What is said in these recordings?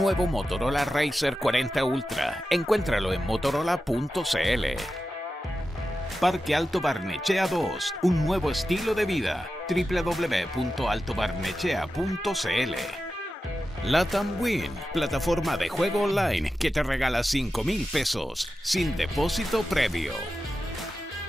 Nuevo Motorola Racer 40 Ultra. Encuéntralo en motorola.cl. Parque Alto Barnechea 2, un nuevo estilo de vida. www.altobarnechea.cl. Latam Win, plataforma de juego online que te regala 5 mil pesos sin depósito previo.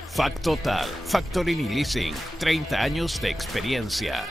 Factotal, Factoring y Leasing, 30 años de experiencia.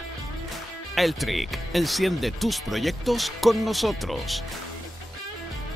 Eltrick, enciende tus proyectos con nosotros.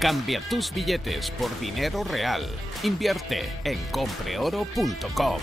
Cambia tus billetes por dinero real. Invierte en compreoro.com.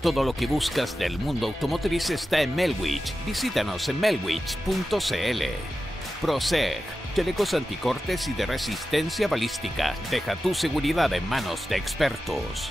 Todo lo que buscas del mundo automotriz está en Melwich. Visítanos en melwich.cl. Proseg, chalecos anticortes y de resistencia balística. Deja tu seguridad en manos de expertos.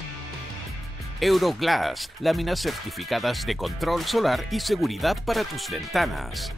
Euroglass, láminas certificadas de control solar y seguridad para tus ventanas.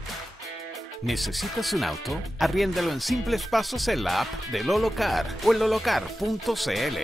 ¿Necesitas un auto? Arriéndalo en simples pasos en la app de Lolocar o en lolocar.cl.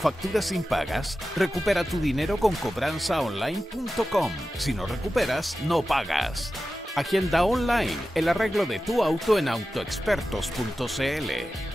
Facturas sin pagas, recupera tu dinero con cobranzaonline.com. Si no recuperas, no pagas. Agenda online el arreglo de tu auto en autoexpertos.cl.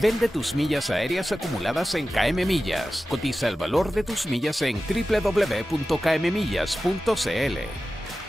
Vende tus millas aéreas acumuladas en KM Millas. Cotiza el valor de tus millas en www.kmmillas.cl.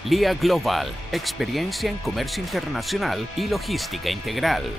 LIA Global, experiencia en comercio internacional y logística integral.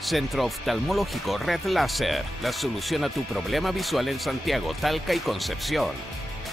Centro Oftalmológico Red Láser, la solución a tu problema visual en Santiago, Talca y Concepción.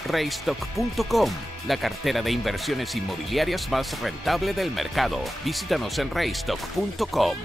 Raystock.com, la cartera de inversiones inmobiliarias más rentable del mercado. Visítanos en raystock.com.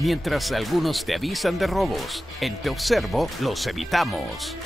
Mientras algunos te avisan de robos, en Te Observo los evitamos.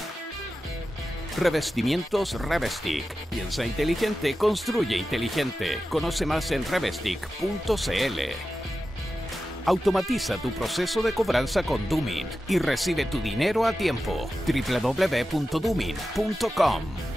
Revestimientos Revestic. Piensa inteligente, construye inteligente. Conoce más en revestic.cl. Automatiza tu proceso de cobranza con Doomint y recibe tu dinero a tiempo. www.doomint.com.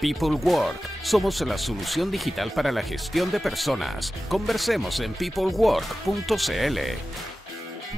People Work. Somos la solución digital para la gestión de personas. Conversemos en peoplework.cl.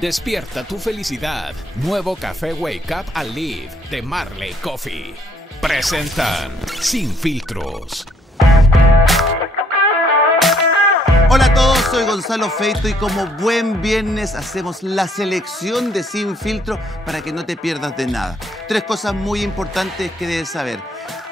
Despierta tu felicidad. Nuevo café Wake Up and Live de Marley Coffee. Presentan Sin Filtros. Hola a todos, soy Gonzalo Feito y como buen viernes hacemos la selección de Sin Filtro para que no te pierdas de nada. Tres cosas muy importantes que debes saber.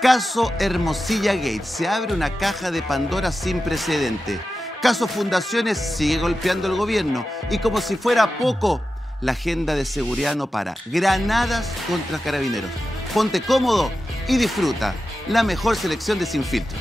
Caso Hermosilla Gate. Se abre una caja de Pandora sin precedente. Caso Fundaciones sigue golpeando el gobierno. Y como si fuera poco, la agenda de seguridad no para. Granadas contra carabineros. Ponte cómodo y disfruta. La mejor selección de Sin Filtro.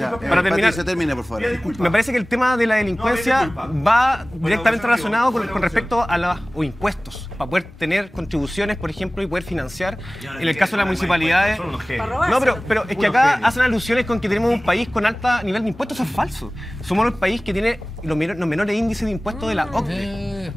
Ya, Para eh, terminar- Patricio, termine, por favor. Me parece que el tema de la delincuencia va Bueno, directamente relacionado con, respecto a los impuestos, para poder tener contribuciones, por ejemplo, y poder financiar. En el caso de las municipalidades. No, pero, pero es que acá hacen alusiones con que tenemos un país con alto nivel de impuestos, eso es falso. Somos el país que tiene los, menor- los menores índices de impuestos de la OCDE.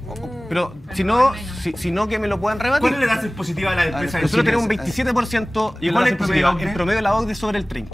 Pero si no, si, si no que me lo puedan rebatir. ¿Cuál es la tasa impositiva de la empresa Nosotros tenemos un 27% y ¿Y el, cuál es el promedio el OCDE? promedio de la OCDE sobre el 30%.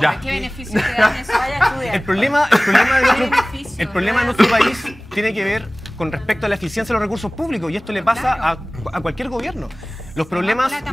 Ya. ¿Qué beneficio te dan eso? Vaya a estudiar. El problema, el problema de nuestro, beneficio? el problema de nuestro país tiene que ver con respecto a la eficiencia de los recursos públicos y esto le pasa a, a cualquier gobierno. Los problemas plata,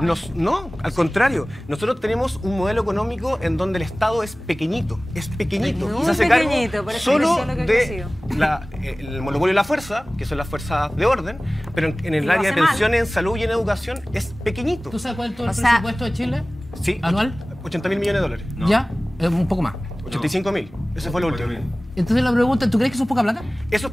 nos- no, al contrario, nosotros tenemos un modelo económico en donde el Estado es pequeñito, es pequeñito Muy y se hace cargo pequeñito, solo de la- eh, el monopolio de la fuerza, que son las fuerzas de orden, pero en, el área de pensiones, en salud y en educación es pequeñito. ¿Tú sabes cuál es todo el O sea- presupuesto de Chile? Sí, ¿Anual? 80 mil millones de dólares. ¿Ya? Es un poco más. 85 mil. Ese fue lo último. Entonces la pregunta, ¿tú crees que eso es poca plata? Eso es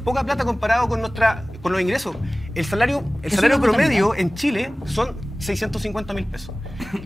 poca plata comparado con nuestra con los ingresos. El salario, el salario promedio en Chile son 650 mil pesos.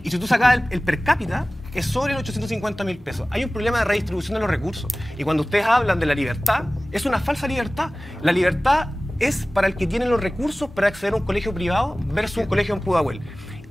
Y si tú sacas el, el per cápita, es sobre los 850 mil pesos. Hay un problema de redistribución de los recursos. Y cuando ustedes hablan de la libertad, es una falsa libertad. La libertad es para el que tiene los recursos para acceder a un colegio privado versus un colegio en Pudahuel.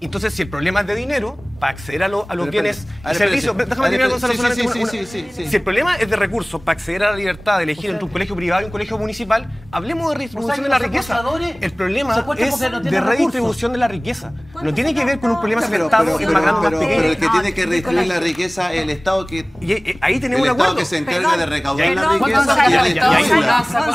Entonces, si el problema es de dinero, para acceder a, lo- a los Pero bienes espérate. y servicios. espérate. Déjame terminar, Gonzalo, sí, sí, una- sí, una-. Si el problema es de recursos para acceder a la libertad de elegir entre un colegio privado y un colegio municipal, hablemos de redistribución de la riqueza. El problema es no de redistribución de la riqueza. No tiene que ver con un problema el pero, Estado pero, es pero- más pero- pequeño. pero el que tiene que redistribuir la riqueza es el Estado que Y eh, ahí el tenemos un Estado acuerdo. que se encarga de recaudar la riqueza y el Estado ya, que ya, la- ya. ¿Cuánto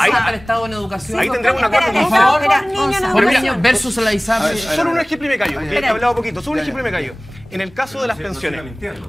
ahí- saca el en educación? ahí tendremos un acuerdo. Por favor, versus la ver. Solo un ejemplo y me callo. Hablado poquito, solo un ejemplo y me callo. en el caso de las pensiones,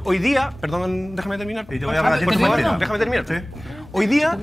hoy día, perdón, déjame terminar. Y te voy a Por rebatir tu favor, mentira. déjame terminar. Hoy día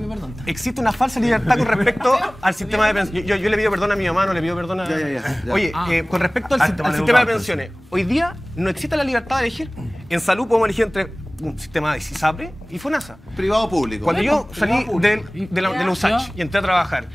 existe una falsa libertad con respecto al sistema de pensiones. Yo, yo le pido perdón a mi mamá, no le pido perdón a. Ya, ya, ya, ya. Oye, Ah. eh, con respecto al, Ah, al sistema de pensiones, hoy día no existe la libertad de elegir. En salud podemos elegir entre un sistema de CISAPRE y FONASA. Privado o público. Cuando yo salí del- de, la, de la USACH y entré a trabajar,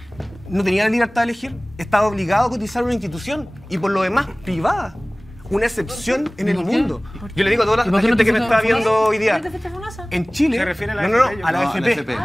no tenía la libertad de elegir, estaba obligado a cotizar una institución y por lo demás privada. Una excepción en el ¿Por qué? mundo. Yo le digo a toda la, ¿Y por qué gente que me está viendo hoy día, en Chile, Se refiere a la no, no, a la. Ah, FP.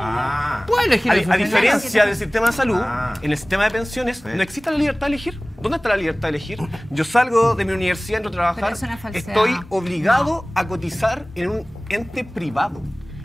Ah. Elegir A, diferencia del sistema de salud, Ah. en el sistema de pensiones no existe la libertad de elegir. ¿Dónde está la libertad de elegir? Yo salgo de mi universidad, entro a trabajar, Pero es una falsedad. estoy obligado a cotizar en un ente privado,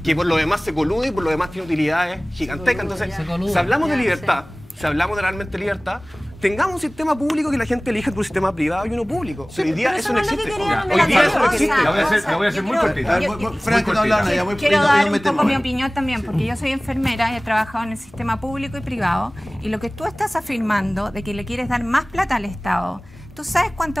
que por lo demás se colude y por lo demás tiene utilidades gigantescas. Entonces, si hablamos de libertad, si hablamos de realmente libertad, tengamos un sistema público que la gente elija entre un sistema privado y uno público. Hoy día pero eso no existe. Hoy día eso no existe. La voy a hacer- la voy a hacer Yo muy cortita. Frank, no Quiero dar un poco mi opinión también, porque yo soy enfermera y he trabajado en el sistema público y privado, y lo que tú estás afirmando de que le quieres dar más plata al Estado, ¿tú sabes cuánto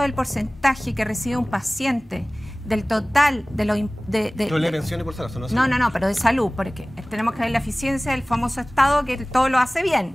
es el porcentaje que recibe un paciente del total de lo... De, de- de- pensiones por sé. no, no, no, pero de salud, porque tenemos que ver la eficiencia del famoso Estado que todo lo hace bien.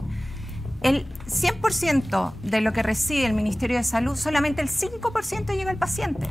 El 100% de lo que recibe el Ministerio de Salud, solamente el 5% llega al paciente.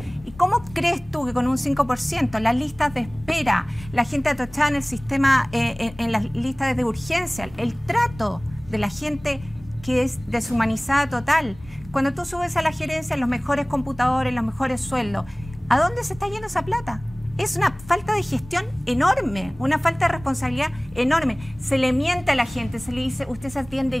¿Y cómo crees tú que con un 5%, las listas de espera, la gente atochada en el sistema, eh, en, en las listas de urgencia, el trato de la gente que es deshumanizada total, cuando tú subes a la gerencia los mejores computadores, los mejores sueldos, ¿a dónde se está yendo esa plata? Es una falta de gestión enorme, una falta de responsabilidad enorme. Se le miente a la gente, se le dice, usted se atiende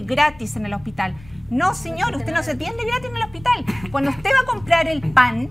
gratis en el hospital. No, señor, usted no se atiende gratis en el hospital. Cuando usted va a comprar el pan,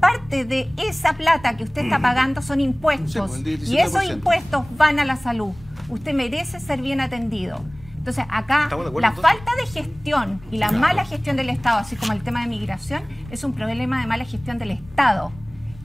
parte de esa plata que usted está pagando son impuestos. pues, y esos 17%. impuestos van a la salud. Usted merece ser bien atendido. Entonces, acá acuerdo, la entonces. falta de gestión y la mala gestión del Estado, así como el tema de migración, es un problema de mala gestión del Estado.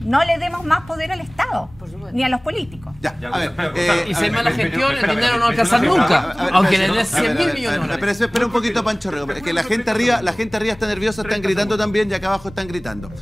No le demos más poder al Estado, ni a los políticos. Ya, Ya, a ver. eh, Y si hay mala gestión, el dinero no alcanza nunca. Aunque le des a ver, 100 a mil millones de dólares. Pero espera un poquito, Pancho Rego. Es que la gente arriba, la gente arriba está nerviosa, están gritando también y acá abajo están gritando.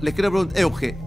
Les quiero preguntar, Euge,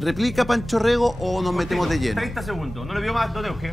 ¿replica Pancho Rego o nos metemos de lleno? 30 segundos. No le vio más, te Euge.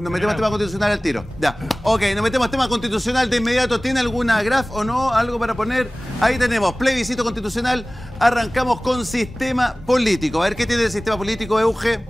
Nos metemos tema constitucional al tiro. Ya. Ok, nos metemos tema constitucional de inmediato. ¿Tiene alguna graf o no? ¿Algo para poner? Ahí tenemos, plebiscito constitucional. Arrancamos con sistema político. A ver qué tiene el sistema político, Euge.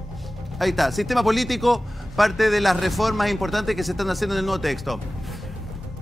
Ahí está. Sistema político, parte de las reformas importantes que se están haciendo en el nuevo texto.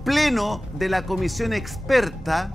Pleno de la comisión experta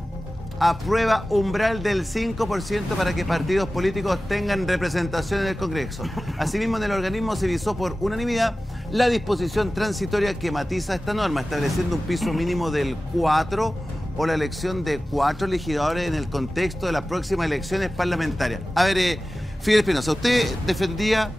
aprueba umbral del 5% para que partidos políticos tengan representación en el Congreso. Asimismo, en el organismo se visó por unanimidad la disposición transitoria que matiza esta norma, estableciendo un piso mínimo del 4 o la elección de cuatro legisladores en el contexto de las próximas elecciones parlamentarias. A ver, eh, Fidel Espinosa, usted defendía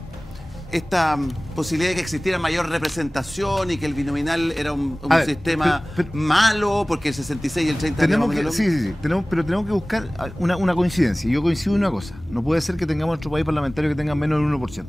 esta mm, posibilidad de que existiera mayor representación y que el binominal era un, un A ver, sistema pero- pero- malo porque el 66 y el 30 Tenemos que, menos sí, sí, sí, tenemos, pero tenemos que buscar una, una coincidencia. Yo coincido en una cosa. No puede ser que tengamos nuestro país parlamentario que tenga menos del 1%. mismo.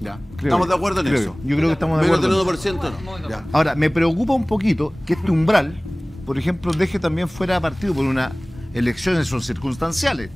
Ya. Creo Estamos de acuerdo en Creo eso. Yo creo que estamos de Menos acuerdo. del en eso. 1% no. Ya. Ahora, me preocupa un poquito que este umbral, por ejemplo, deje también fuera a partidos por una elecciones son circunstanciales.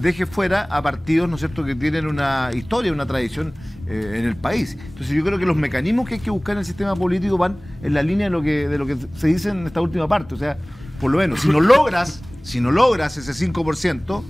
Deje fuera a partidos, ¿no es cierto?, que tienen una historia, una tradición eh, en el país. Entonces yo creo que los mecanismos que hay que buscar en el sistema político van en la línea de lo que, de lo que se dice en esta última parte. O sea, por lo menos, si no logras, si no logras ese 5%,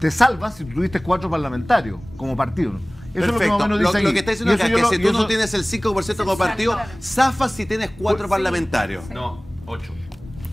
te salvas si tuviste cuatro parlamentarios como partido. ¿no? Eso es lo que Perfecto. menos Lo, dice lo aquí. que está diciendo acá es que yo lo- si tú no tienes el 5% como partido, zafas si tienes cuatro parlamentarios. No, 8.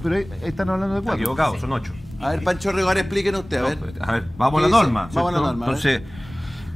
Pero ahí, ahí están hablando de Está cuatro. equivocado, son 8. A ver, Pancho Regar, explíquenos usted, a ver. A ver, vamos a la norma. Vamos a la norma. Entonces,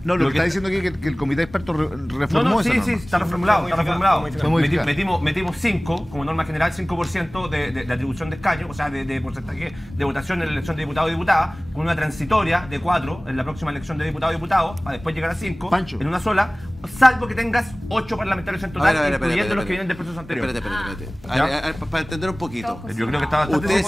No, lo, Lo que, que está diciendo aquí es que, que el comité experto re- No, reformó no, esa sí, norma. sí, está reformulado, está reformulado. Meti- Metimos, metimos 5, como norma general, 5% de, de, de atribución de escaño, o sea, de, de porcentaje de votación en la elección de diputado y diputada, con una transitoria de 4 en la próxima elección de diputado y diputado, para después llegar a 5 Pancho. en una sola, salvo que tengas 8 parlamentarios en A total, ver, a ver, espera, incluyendo espera, los que vienen del proceso anterior. Espérate, espérate, espérate. A ¿Ya? ver, a ver, pa- para entender un poquito. Yo creo que está bastante Usted,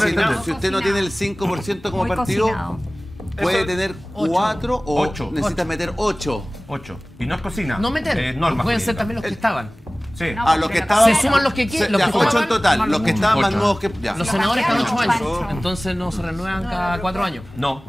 si, si usted no tiene el 5% como Muy partido, cocinado. Puede Eso- tener Ocho. 4 o Ocho. necesita meter 8. 8. Y no es cocina. No meter. Es norma. Pueden ser jurídica. también los que estaban. Sí. No, A los que porque estaban. Se suman los que qui- Se- los ya, que 8 en total. Los que estaban más Ocho. nuevos que. Ya. Los senadores cada ocho años. Entonces no se renuevan cada cuatro años. No.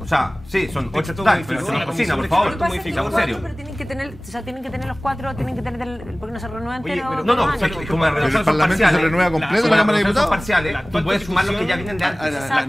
O sea, sí, son ocho total, pero se nos La cocina, por favor. Lo que pasa es que Seamos cuatro, serios. pero tienen que tener, o sea, tienen que tener los cuatro, tienen que tener del, porque no se renuevan Oye, entero pero- No, no, cada o sea, año. como Pero el renuncias son Parlamento se parciales. renueva completo la Cámara de Diputados. parciales, La tú puedes sumar los que ya vienen de Ah, antes. la- la-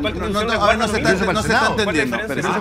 no, se cuatro está, para no se está Senado. ¿Cuál es la entendiendo. Pero Pero no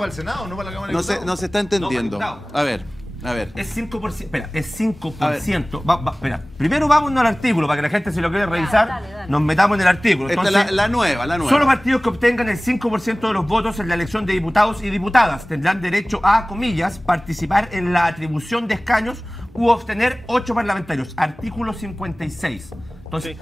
la se, Diputados. no se está entendiendo. A ver, a ver. Es 5%, espera, es 5%. Va, va, espera, primero vamos al artículo para que la gente si lo quiere revisar, dale, dale. nos metamos en el artículo. Esta Entonces, la, la nueva, la nueva. Solo partidos que obtengan el 5% de los votos en la elección de diputados y diputadas tendrán derecho a, comillas, participar en la atribución de escaños u obtener 8 parlamentarios. Artículo 56. Entonces,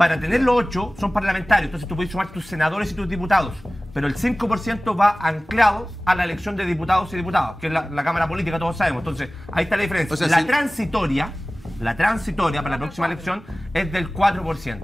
para tener los 8 son parlamentarios, entonces tú puedes sumar tus senadores y tus diputados, pero el 5% va anclado a la elección de diputados y diputadas, que es la, la Cámara Política, todos sabemos. Entonces, ahí está la diferencia. O sea, la si- transitoria, la transitoria para la próxima elección es del 4%.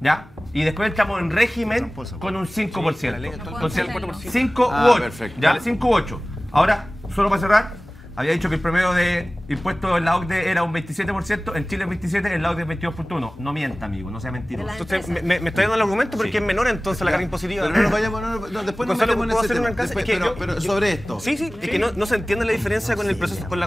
¿Ya? Y después estamos en régimen con un 5%. Entonces, 5 Ah, u 8. perfecto. ¿Ya? 5 u 8. Ahora, solo para cerrar, había dicho que el promedio de impuestos en la OCDE era un 27%, en Chile es 27%, en la OCDE es 22.1. No mienta, amigo, no sea mentiroso. Entonces, me, me, está dando el argumento porque es menor entonces la carga impositiva. Pero no vayamos, no, no, después nos metemos en ¿puedo ese hacer un tema. alcance? Después, Es que pero, yo- pero yo- sobre esto. Sí, sí, es que no, no se entiende la diferencia con el proceso, con la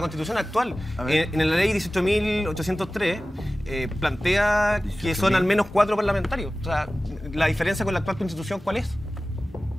constitución actual. En, en la ley 18.803 eh, plantea que son al menos cuatro parlamentarios. O sea, la diferencia con la actual constitución, ¿cuál es?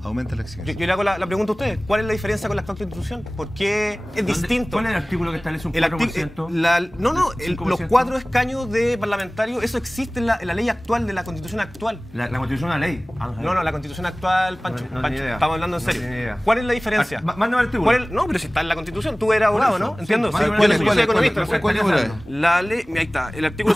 Aumenta la exigencia. yo le hago la, la pregunta a ustedes. ¿Cuál es la diferencia con la actual constitución? ¿Por qué es ¿Dónde- distinto? ¿Cuál es el artículo que establece un El acti- 4%? eh, la- no, no, el- 5%? los cuatro escaños de parlamentarios, eso existe en la, en la ley actual, de la constitución actual. La, la constitución es una ley. No, no, la constitución actual, Pancho, No, no Pancho, tenía idea. estamos hablando en serio. ¿Cuál es la diferencia? Mándame el artículo. ¿Cuál es- no, pero si está en la constitución, tú eres abogado, ¿no? Entiendo. sí, el. ¿Cuál es? La ley, ahí está, el artículo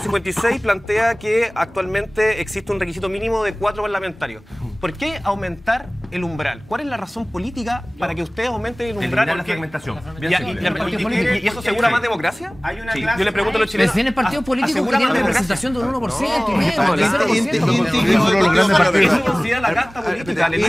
56 plantea que actualmente existe un requisito mínimo de cuatro parlamentarios. ¿Por qué aumentar el umbral? ¿Cuál es la razón política para que ustedes aumenten el umbral? Eliminar la fragmentación. Y- Bien y- y- y- y- ¿Y eso asegura más democracia? Hay una Sí, clase- Yo le pregunto a los chilenos. si tienes partidos ¿as- políticos que tienen representación de un 1%, No, y medio, estamos del hablando- 0%.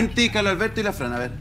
Inti- Carlos Alberto y la Fran, a ver.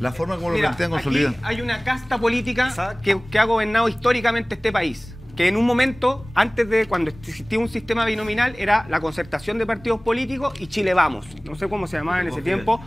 La forma como lo plantean aquí consolida. hay una casta política que ha gobernado históricamente este país. Que en un momento, antes de cuando existía un sistema binominal, era la concertación de partidos políticos y Chile Vamos. No sé cómo se llamaba en ese tiempo.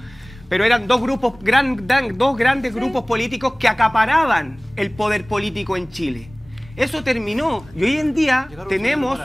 Pero eran dos grupos, gran, gran- dos grandes grupos políticos que acaparaban el poder político en Chile. Eso terminó y hoy en día Llegaron tenemos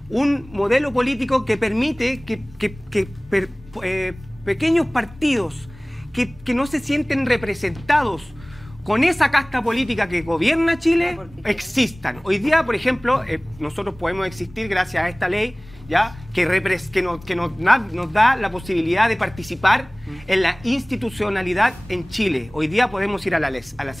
un modelo político que permite que, que- que per- eh, pequeños partidos que, que no se sienten representados con esa casta política que gobierna Chile existan. Hoy día, por ejemplo, eh, nosotros podemos existir gracias a esta ley ya que, repres- que, nos, que nos, da, nos da la posibilidad de participar en la institucionalidad en Chile. Hoy día podemos ir a, la les- a las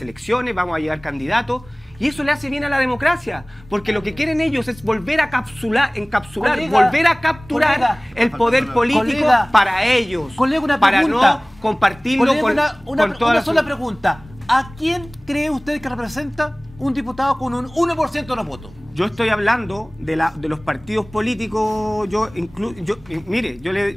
elecciones, vamos a llevar candidatos y eso le hace bien a la democracia, porque lo que quieren ellos es volver a capsular, encapsular, Colega, volver a capturar colega, el poder político Colega, para ellos, una para pregunta. no compartirlo con, una, una- con toda una la sola so- pregunta. ¿A quién cree usted que representa un diputado con un 1% de los votos? Yo estoy hablando de, la, de los partidos políticos. Yo, inclu- yo eh, mire, yo, le-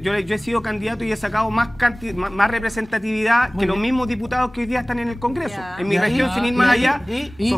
yo, le- yo he sido candidato y he sacado más, canti- más, más representatividad Muy que los mismos diputados que hoy día están en el Congreso. Ya. En mi región, sin ir más allá, y- y-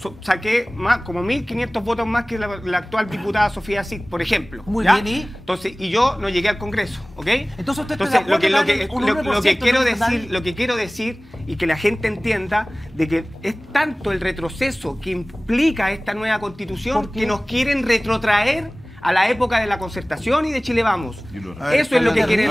so- saqué más, como 1.500 votos más que la, la actual diputada Sofía Cid, por ejemplo. Muy ¿ya? bien, ¿y? Entonces, y yo no llegué al Congreso, ¿ok? Entonces, ¿usted está de lo que, lo, que, lo- lo que 1% quiero decir, lo que quiero decir y que la gente entienda de que es tanto el retroceso que implica esta nueva constitución que nos quieren retrotraer a la época de la concertación y de Chile Vamos. Eso es lo que quieren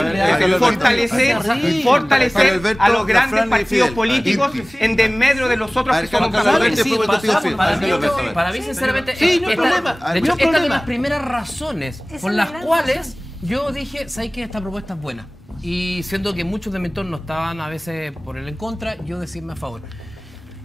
fortalecer, fortalecer a los grandes partidos políticos en desmedro de los otros que pasamos Phil. Para mí, sinceramente, Sí, no hay esta, problema. de No hecho, hay esta es de problema. las primeras razones por las cuales yo dije, ¿sabes que esta propuesta es buena? Y siendo que muchos de mi entorno estaban a veces por el en contra, yo decirme a favor.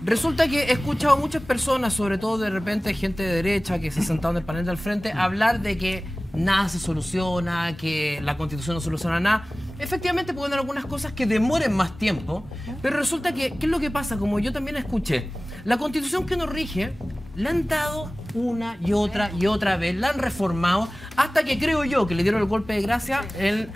Resulta que he escuchado a muchas personas, sobre todo de repente gente de derecha que se ha sentado en el panel del frente, hablar de que nada se soluciona, que la constitución no soluciona nada. Efectivamente pueden haber algunas cosas que demoren más tiempo, pero resulta que, ¿qué es lo que pasa? Como yo también escuché, la constitución que nos rige le han dado una y otra y otra vez, la han reformado, hasta que creo yo que le dieron el golpe de gracia el,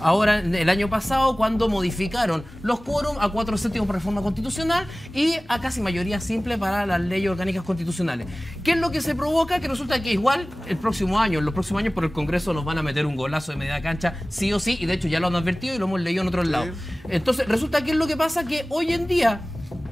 ahora el año pasado cuando modificaron los quórum a cuatro séptimos por reforma constitucional y a casi mayoría simple para las leyes orgánicas constitucionales. ¿Qué es lo que se provoca? Que resulta que igual el próximo año, en los próximos años por el Congreso nos van a meter un golazo de media cancha, sí o sí, y de hecho ya lo han advertido y lo hemos leído en otros lados. Entonces, resulta que es lo que pasa que hoy en día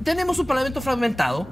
tenemos un parlamento fragmentado.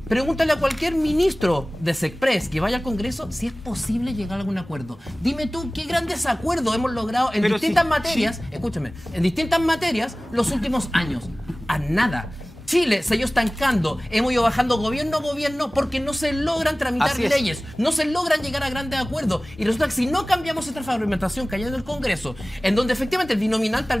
Pregúntale a cualquier ministro de SECPRES que vaya al Congreso si es posible llegar a algún acuerdo. Dime tú qué grandes acuerdos hemos logrado en Pero distintas sí, materias, escúchame, en distintas materias los últimos años. A nada. Chile se ha ido estancando, hemos ido bajando gobierno a gobierno porque no se logran tramitar Así es. leyes, no se logran llegar a grandes acuerdos. Y resulta que si no cambiamos esta fragmentación que hay en el Congreso, en donde efectivamente el binominal tal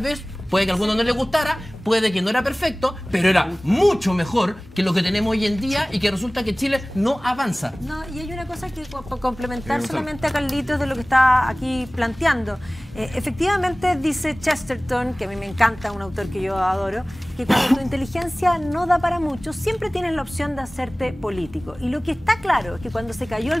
vez, puede que a alguno no le gustara, puede que no era perfecto, pero era mucho mejor que lo que tenemos hoy en día y que resulta que Chile no avanza. No, y hay una cosa que por complementar solamente a Carlitos de lo que está aquí planteando. Eh, efectivamente dice Chesterton, que a mí me encanta, un autor que yo adoro, que cuando tu inteligencia no da para mucho, siempre tienes la opción de hacerte político. Y lo que está claro es que cuando se cayó el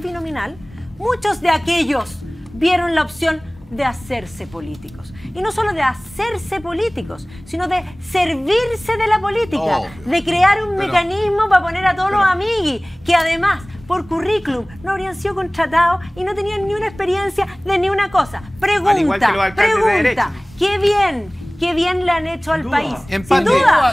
binominal, muchos de aquellos vieron la opción de hacerse políticos. Y no solo de hacerse políticos, sino de servirse de la política, Obvio. de crear un Pero- mecanismo para poner a todos los amiguis, que además, por currículum, no habrían sido contratados y no tenían ni una experiencia de ni una cosa. Pregunta, pregunta, qué bien, qué bien le han hecho al país. Empate. Sin duda,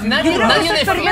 Nadie- yo creo que nadie eso es defiende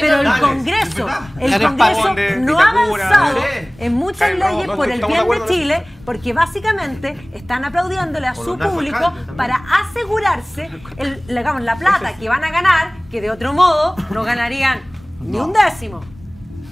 Pero el. Congreso, el Congreso no ha avanzado en muchas leyes por el bien de. Chile, porque básicamente están aplaudiéndole a su público para asegurarse el, digamos, la plata que van a ganar, que de otro modo no ganarían ni un décimo.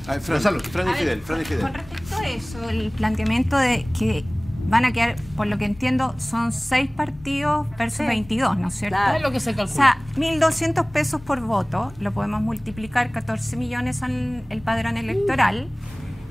Fran, Fran y Fidel, Fran y Fidel. Con respecto a eso, el planteamiento de que van a quedar, por lo que entiendo, son seis partidos versus Sí. 22, ¿no es cierto? Claro. Es lo que se O calcula. sea, 1.200 pesos por voto, lo podemos multiplicar, 14 millones son el padrón electoral,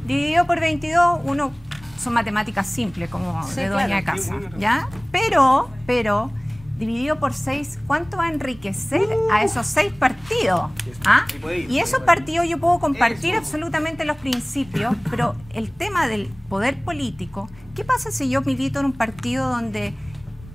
dividido por 22, uno son matemáticas simples, como Sí, de dueña claro. de casa, ¿ya? Pero, pero, dividido por 6, ¿cuánto va a enriquecer a esos seis partidos? ¿Ah? Ir, Y esos partidos yo puedo compartir absolutamente los principios, pero el tema del poder político, ¿qué pasa si yo milito en un partido donde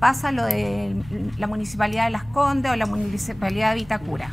pasa lo de la municipalidad de Las Condes o la municipalidad de Vitacura?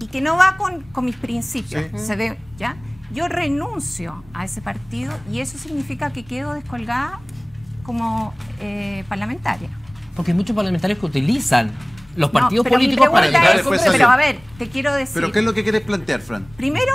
Y que no va con, con mis principios, se ve, ¿ya? Yo renuncio a ese partido y eso significa que quedo descolgada como eh, parlamentaria. Porque hay muchos parlamentarios que utilizan los No, partidos políticos para llegar es-. Pero a ver, te quiero decir. ¿Pero qué es lo que quieres plantear, Fran? Primero,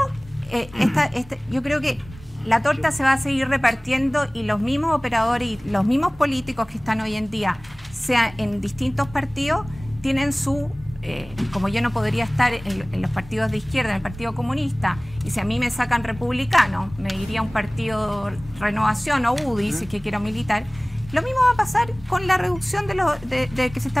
eh, esta- este- yo creo que la torta se va a seguir repartiendo y los mismos operadores y los mismos políticos que están hoy en día, sea en distintos partidos, tienen su, eh, como yo no podría estar en, en los partidos de izquierda, en el Partido Comunista, y si a mí me sacan republicano, me iría a un partido Renovación o UDI, si es que quiero militar, lo mismo va a pasar con la reducción de, lo, de- de que se está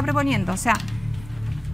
proponiendo. O sea,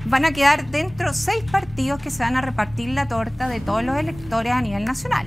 van a quedar dentro seis partidos que se van a repartir la torta de todos los electores a nivel nacional.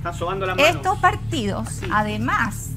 Está sobando la mano. Estos partidos, además,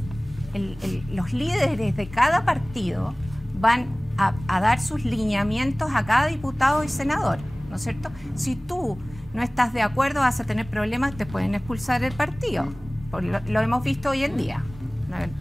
el- el- los líderes de cada partido van a, a dar sus lineamientos a cada diputado y senador, ¿no es cierto? Si tú no estás de acuerdo, vas a tener problemas, te pueden expulsar del partido. Por lo, lo hemos visto hoy en día,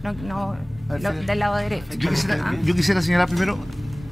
no, no- no- A ver, lo- Fidel. del lado derecho. Yo quisiera, Ah. yo quisiera señalar primero,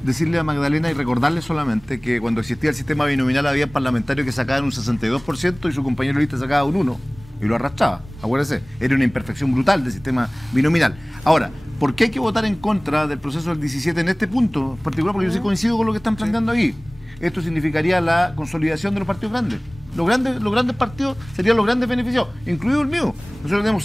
decirle a Magdalena y recordarle solamente que cuando existía el sistema binominal había parlamentarios que sacaban un 62% y su compañero lista sacaba un 1% y lo arrastraba. Acuérdese, era una imperfección brutal del sistema binominal. Ahora, ¿por qué hay que votar en contra del proceso del 17 en este punto en particular? Porque yo sí coincido con lo que están planteando ahí. Esto significaría la consolidación de los partidos grandes. Los grandes, los grandes partidos serían los grandes beneficiados, incluido el mío. Nosotros tenemos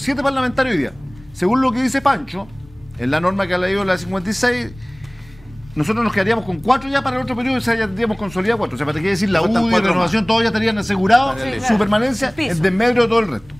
siete parlamentarios hoy día. Según lo que dice Pancho, en la norma que ha leído la 56, nosotros nos quedaríamos con cuatro ya para el otro periodo, o sea, ya tendríamos consolidado cuatro. O sea, para qué quiere decir la UDI, cuatro renovación, todos ya estarían asegurados su permanencia en desmedro de todo el resto.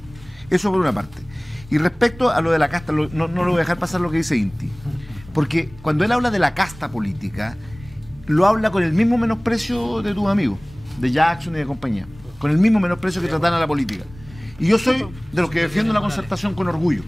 Eso por una parte. Y respecto a lo de la casta, lo- no, no lo voy a dejar pasar lo que dice Inti. Porque cuando él habla de la casta política, lo habla con el mismo menosprecio de tus amigos, de Jackson y de compañía. Con el mismo menosprecio que tratan a la política. Y yo soy de los que defiendo la concertación con orgullo.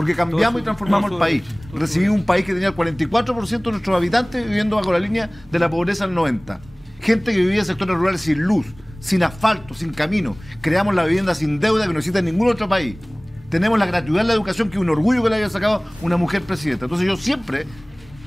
Porque cambiamos y transformamos el país. Recibimos un país que tenía el 44% de nuestros habitantes viviendo bajo la línea de la pobreza del 90%. Gente que vivía en sectores rurales sin luz, sin asfalto, sin camino. Creamos la vivienda sin deuda que no existe en ningún otro país. tenemos la gratuidad en la educación, que es un orgullo que le haya sacado una mujer presidenta. Entonces yo siempre,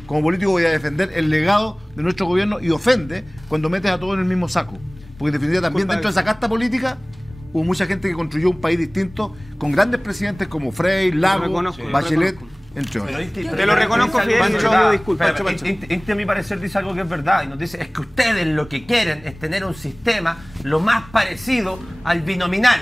como político, voy a defender el legado de nuestro gobierno y ofende cuando metes a todos en el mismo saco. Porque en definitiva también dentro de esa casta política hubo mucha gente que construyó un país distinto con grandes presidentes como Frey, Lago, reconozco, Bachelet, reconozco. entre otros. Te lo reconozco, Dice Fidel, Pancho, Pancho. Inti- Inti, a mi parecer dice algo que es verdad y nos dice es que ustedes lo que quieren es tener un sistema lo más parecido al binominal.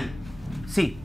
Sí.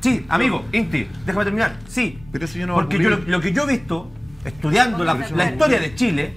Sí, amigo, Inti, déjame terminar. Sí. Pero eso yo no Porque yo, lo, lo que yo he visto, estudiando la, la historia de Chile,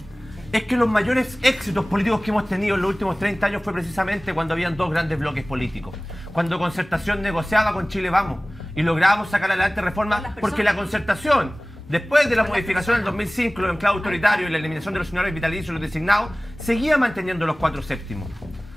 es que los mayores éxitos políticos que hemos tenido en los últimos 30 años fue precisamente cuando habían dos grandes bloques políticos. Cuando Concertación negociaba con Chile Vamos y lográbamos sacar adelante reformas porque la Concertación, después de la modificación del 2005, los enclaves autoritarios y la eliminación de los señores vitalicios y los designados, seguía manteniendo los cuatro séptimos.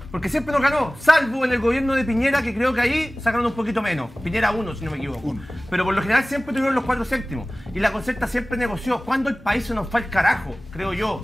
Porque siempre nos ganó, salvo en el gobierno de Piñera, que creo que ahí sacaron un poquito menos. Piñera uno, si no me equivoco. Pero por lo general siempre tuvieron los cuatro séptimos. Y la concerta siempre negoció. Cuando el país se nos fue al carajo, creo yo.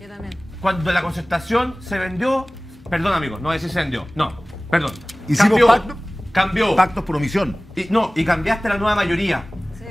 Yo también. Cuando la concertación se vendió. Perdón, amigo, no voy a decir se vendió. No, perdón. Hicimos cambió, pacto- cambió. Pactos por omisión. Y, no, y cambiaste la nueva mayoría.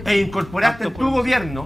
E incorporaste en tu gobierno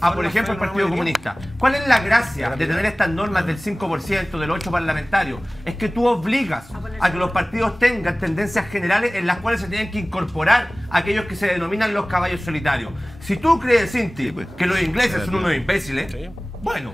a, por ejemplo, el Partido Comunista. ¿Cuál es la gracia de tener estas normas del 5%, del 8% parlamentario? Es que tú obligas a que los partidos tengan tendencias generales en las cuales se tienen que incorporar aquellos que se denominan los caballos solitarios. Si tú crees, Cinti, que los ingleses son unos imbéciles, bueno.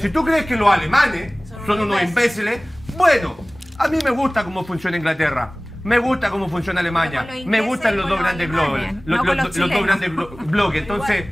Si tú crees que los alemanes son unos imbéciles, bueno. A mí me gusta cómo funciona Inglaterra. Me gusta cómo funciona Alemania. Con Me gustan los con dos grandes no Los, con dos grandes blo- bloques. Entonces,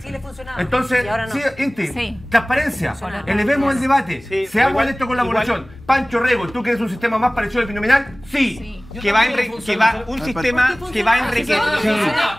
entonces no. sí, Inti, Sí. transparencia. Elevemos el debate. Sí, Seamos igual- en esta colaboración. Pancho Rego, ¿tú quieres un sistema más parecido al binominal? Sí. Sí. Que va, que va un sistema que va en Porque enriquecer. no funciona.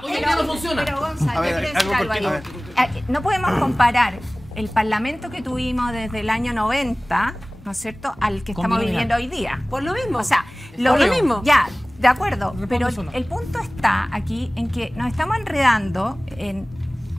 A No podemos comparar el parlamento que tuvimos desde el año 90, ¿no es cierto?, al que estamos viviendo hoy día. Por lo mismo. O sea, Por lo mismo. Ya, de acuerdo, Responde pero el punto está aquí en que nos estamos enredando en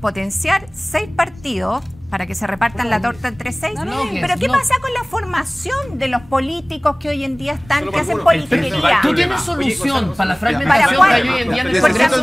potenciar seis partidos para que se repartan la torta entre seis. Bloques, Pero ¿qué bloques. pasa con la formación de los políticos que hoy en día están, Solo que hacen politiquería? Tú tienes solución para la fragmentación ¿Para que hoy en día. Necesito, necesito,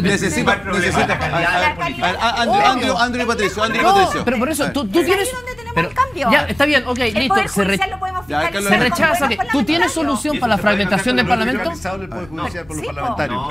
necesito, necesito. Andrew, y Patricio, Andrew y No, Patricio. pero por eso, tú, tienes. Pero- el cambio. Ya, está bien, ok, El listo. Poder Se, re- lo podemos Ya, Carlos, fiscalizar se rechaza. ¿Tú tienes solución para la fragmentación del Parlamento? el Poder Judicial por los parlamentarios.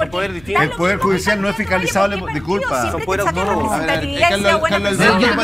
El Poder Judicial no es que fiscalizable, disculpa. Son poderes que autónomos. Yo te Patricio.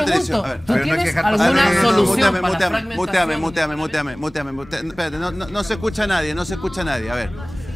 pregunto, A ver, ¿tú pero no hay tienes que dejar alguna solución muteame, para la muteame, fragmentación? muteame, muteame, muteame, muteame. Espérate, no, se escucha a nadie, no se escucha a nadie. A ver,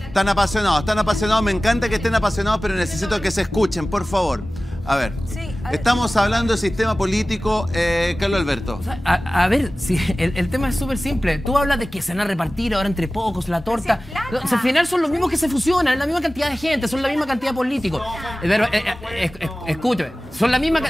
están apasionados, están apasionados. Me encanta que estén apasionados, pero necesito que se escuchen, por favor. A ver, Sí, a ver. Estamos hablando de sistema político, eh, Carlos Alberto. A, a ver, el, el tema es súper simple. Tú hablas de que se van a repartir ahora entre pocos la torta. O sea, al final son los mismos que se fusionan, es la misma cantidad de gente, son la misma cantidad de políticos. Pero, eh, eh, eh, eh, escúchame, son la misma,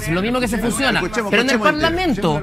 es lo mismo que se fusiona. Escuchemos, Pero en el Parlamento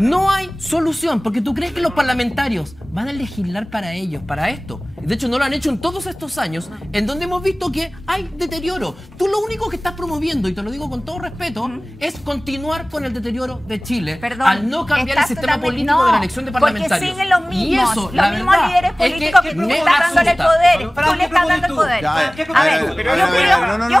no hay solución, porque tú crees que los parlamentarios van a legislar para ellos, para esto. De hecho, no lo han hecho en todos estos años, en donde hemos visto que hay deterioro. Tú lo único que estás promoviendo, y te lo digo con todo respeto, es continuar con el deterioro de Chile Perdón, al no cambiar el sistema político de la no, elección de porque parlamentarios. siguen los Y mismos, eso, los la mismos verdad, líderes es que- políticos que, que tú le estás dándole el asusta. poder. Pero, Tú le ¿qué estás dando el poder. Ya, a ver, ¿Qué a ver, Pero a yo ver, no, no, no, yo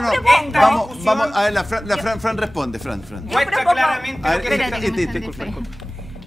no. propongo- Vamos, vamos, a ver, la Fran, la Fran, Fran responde, Fran, Fran. Yo propongo- claramente A lo ver, están disculpa, distrayendo.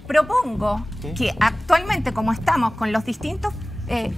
Propongo que actualmente, como estamos con los distintos, eh,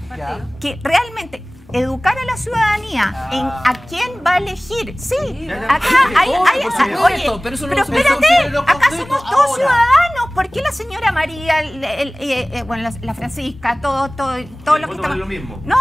que realmente educar a la ciudadanía en a quién va a elegir. Sí, acá hay, hay- ah, oye, pero espérate, acá somos todos ciudadanos. ¿Por qué la señora María, el- el- eh, eh, bueno, la, la Francisca, todo, todo, todo lo que estamos... vale lo mismo. No,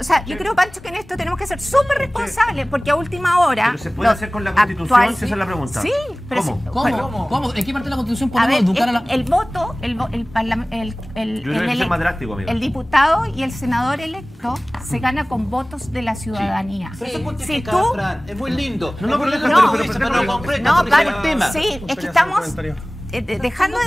o sea, yo creo, Pancho, que en esto tenemos que ser súper responsables, porque a última hora... Pero se puede hacer con la Constitución, actual- si esa es la pregunta. Sí, pero ¿Cómo? si- ¿Cómo? ¿Cómo? ¿En qué parte de la Constitución a podemos ver, educar a el, la.? el voto, el, vo- el, el, el- Yo creo el que es ele- más drástico, amigo. el diputado y el senador electo se gana con votos de la ciudadanía. Pero eso es Si tú... Fran, es muy lindo. No, no, Es muy pero lindo, déjame, No, pero- eso, pero- pero pero- concreto, No, porque Pablo, el tema. sí, es que Gustaría hacer un estamos comentario. eh, de- dejando de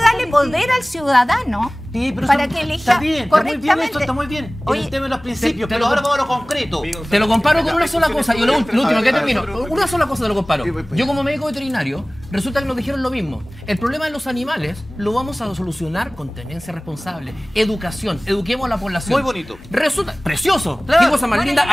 darle poder al ciudadano Sí, pero para que elija está bien, está muy bien correctamente. eso, está muy bien. Oye, el tema de los principios, te pero lo- ahora vamos a lo concreto. Te lo comparo con una sola cosa. Y lo, lo último, que termino. Una sola cosa te lo comparo. Pues, pues. Yo como médico veterinario, resulta que nos dijeron lo mismo. El problema de los animales lo vamos a solucionar con tenencia responsable, educación, eduquemos a la población. Muy bonito. Resulta precioso. Claro. Qué cosa más Bueno, linda.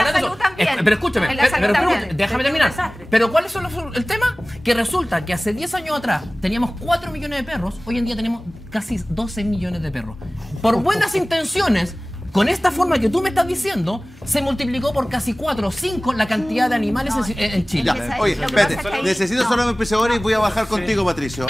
Eh, Pero escúchame, pero- déjame terminar. Pero ¿cuál es el, el tema? Que resulta que hace 10 años atrás teníamos 4 millones de perros, hoy en día tenemos casi 12 millones de perros. Por buenas intenciones, con esta forma que tú me estás diciendo, se multiplicó por casi 4 o 5 la cantidad de animales en- en, en Chile. Ya, oye, espérate, necesito no. solo mi ahora y voy a bajar contigo, Patricio.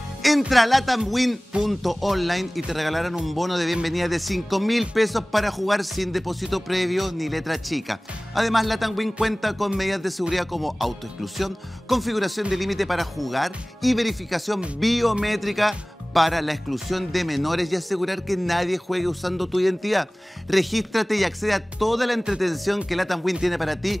Entra a latamwin.online y te regalarán un bono de bienvenida de 5 mil pesos para jugar sin depósito previo ni letra chica. Además, Latamwin cuenta con medidas de seguridad como autoexclusión, configuración de límite para jugar y verificación biométrica para la exclusión de menores y asegurar que nadie juegue usando tu identidad. Regístrate y accede a toda la entretención que Latamwin tiene para ti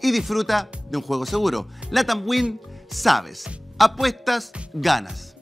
y disfruta de un juego seguro. Latamwin, sabes, apuestas, ganas.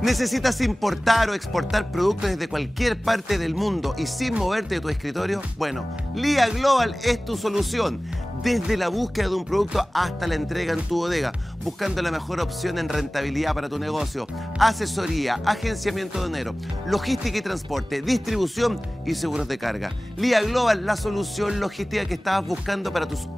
¿Necesitas importar o exportar productos desde cualquier parte del mundo y sin moverte de tu escritorio? Bueno, Lía Global es tu solución. Desde la búsqueda de un producto hasta la entrega en tu bodega, buscando la mejor opción en rentabilidad para tu negocio, asesoría, agenciamiento de dinero, logística y transporte, distribución y seguros de carga. Lía Global, la solución logística que estabas buscando para tus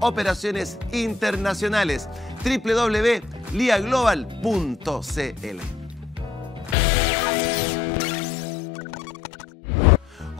operaciones internacionales. www.liaglobal.cl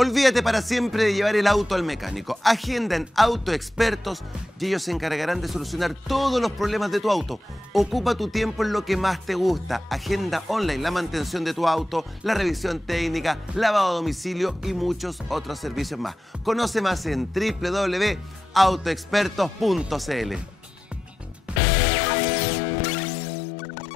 Olvídate para siempre de llevar el auto al mecánico. Agenda en Autoexpertos y ellos se encargarán de solucionar todos los problemas de tu auto. Ocupa tu tiempo en lo que más te gusta. Agenda online la mantención de tu auto, la revisión técnica, lavado a domicilio y muchos otros servicios más. Conoce más en www.autoexpertos.cl.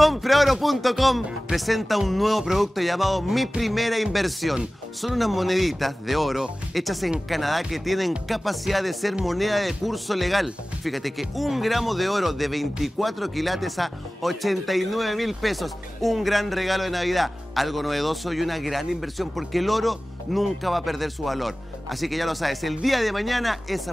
Compreoro.com presenta un nuevo producto llamado Mi Primera Inversión. Son unas moneditas de oro hechas en Canadá que tienen capacidad de ser moneda de curso legal. Fíjate que un gramo de oro de 24 quilates a 89 mil pesos. Un gran regalo de Navidad. Algo novedoso y una gran inversión porque el oro nunca va a perder su valor. Así que ya lo sabes, el día de mañana esa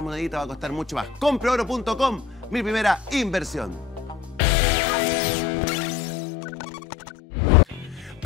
monedita va a costar mucho más. Compreoro.com, mi primera inversión.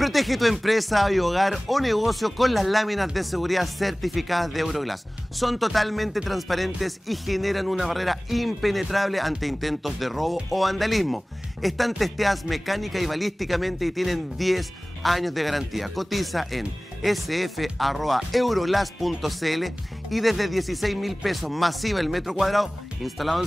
Protege tu empresa y hogar o negocio con las láminas de seguridad certificadas de Euroglass. Son totalmente transparentes y generan una barrera impenetrable ante intentos de robo o vandalismo. Están testeadas mecánica y balísticamente y tienen 10 años de garantía. Cotiza en sf.euroglass.cl y desde 16 mil pesos masiva el metro cuadrado instalado en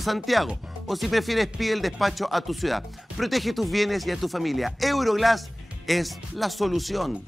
Santiago. O si prefieres, pide el despacho a tu ciudad. Protege tus bienes y a tu familia. Euroglass es la solución.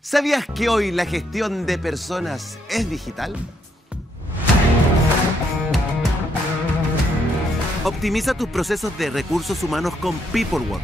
¿Sabías que hoy la gestión de personas es digital? Optimiza tus procesos de recursos humanos con PeopleWork.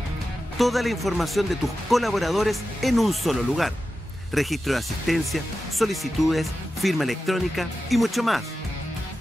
Toda la información de tus colaboradores en un solo lugar. Registro de asistencia, solicitudes, firma electrónica y mucho más.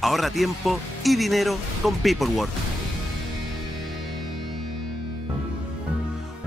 Ahorra tiempo y dinero con PeopleWork.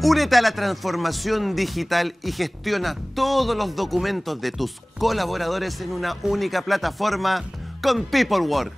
Únete a la transformación digital y gestiona todos los documentos de tus colaboradores en una única plataforma con PeopleWork.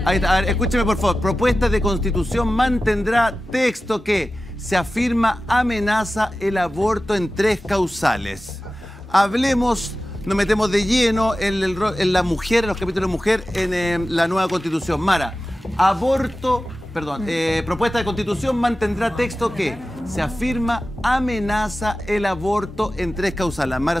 Ahí a ver, escúcheme por favor. Propuesta de constitución mantendrá texto que se afirma amenaza el aborto en tres causales. Hablemos, nos metemos de lleno en la mujer, en los capítulos de mujer, en eh, la nueva constitución. Mara, aborto, perdón, eh, propuesta de constitución mantendrá texto que se afirma amenaza el aborto en tres causales. Mara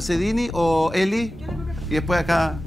Sedini o Eli, y después acá.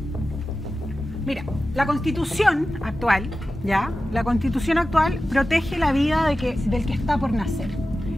Mira, la constitución actual, ¿ya? La constitución actual protege la vida de que, del que está por nacer.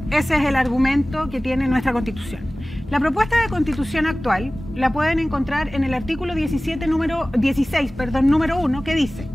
Ese es el argumento que tiene nuestra constitución. La propuesta de constitución actual la pueden encontrar en el artículo 17, número, 16, perdón, número 1, que dice,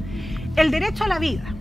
el derecho a la vida.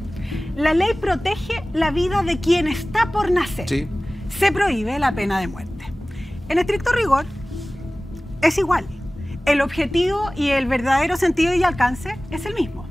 La ley protege la vida de quien está por nacer. Sí. Se prohíbe la pena de muerte. En estricto rigor, es igual. El objetivo y el verdadero sentido y alcance es el mismo.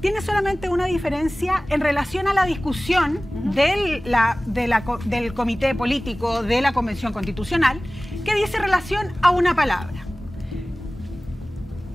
Tiene solamente una diferencia en relación a la discusión del, la- de la co- del comité político de la Convención Constitucional, que dice relación a una palabra.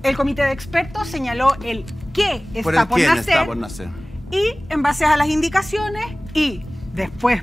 El comité de expertos señaló el qué Por está el por quién nacer está por nacer. Y en base a las indicaciones y después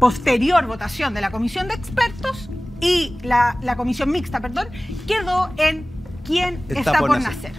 posterior votación de la comisión de expertos y la, la comisión mixta, perdón, quedó en quién está, por, nacer.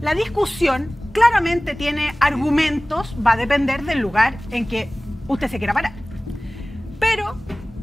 La discusión claramente tiene argumentos, va a depender del lugar en que usted se quiera parar. Pero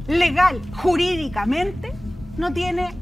legal, jurídicamente, no tiene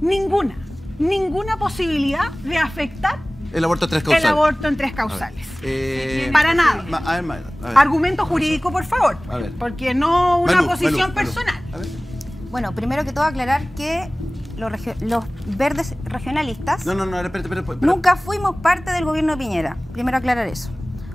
ninguna, ninguna posibilidad de afectar El aborto tres causales. el aborto en tres causales. Eh, Para nada. ma- a ver, a ver. Argumento jurídico, por favor. A ver. Porque no una Malú, posición Malú, Malú. personal. A ver. Bueno, primero que todo aclarar que los, los verdes regionalistas No, no, no, espérate, espérate, espérate. nunca fuimos parte del gobierno de Piñera. Primero aclarar eso.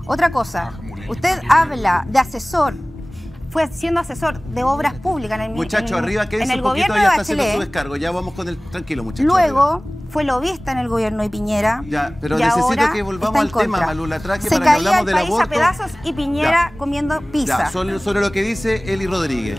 Otra cosa, usted habla de asesor, fue siendo asesor de obras públicas en el, Muchacho, en- arriba, en quédense el un poquito, gobierno ya está haciendo su descargo. Ya vamos con el. Tranquilo, muchacho. Luego fue lobista en el gobierno de Piñera. Ya, pero y necesito ahora que volvamos al tema, contra. Malú, la traje Se para que hablamos el del país aborto. a pedazos y Piñera comiendo pizza. Ya, sobre, sobre lo que dice Eli Rodríguez.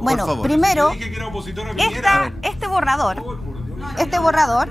Bueno, por favor. primero, esta, este borrador, este borrador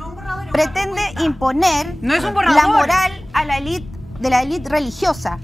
pretende imponer No es un borrador. la moral a la élite de la élite religiosa.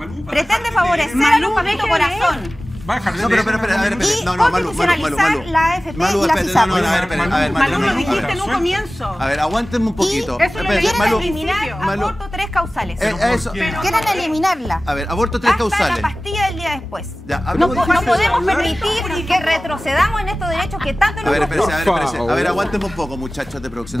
Pretende favorecer al Malú, Movimiento deje de No, pero, pero, espera, a ver, espera. No, no, Malú, Malú, Malú, constitucionalizar Malú. la AFP Malú, y la FISAP. no, no, a ver, espera, a ver, lo dijiste en un comienzo. A ver, aguántenme un poquito. eso al eliminar aborto tres causales. Eh, eso. Quieren eliminarla. A ver, aborto tres Hasta causales. la pastilla del día después. Ya, No, podemos permitir que retrocedamos en estos derechos que tanto A nos ver, gustan. espérense, a ver, espérense. A ver, aguánteme un poco, muchachos de producción.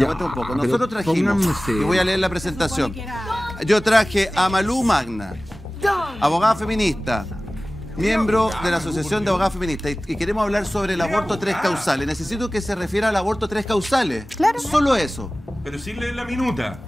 Aguánteme un poco. Nosotros trajimos, y voy a leer la presentación. Yo traje a Malú Magna, abogada feminista, miembro de la Asociación de Abogadas Feministas, y, queremos hablar sobre el aborto tres causales. Necesito que se refiera al aborto tres causales. Claro. Solo eso. Pero sin leer la minuta.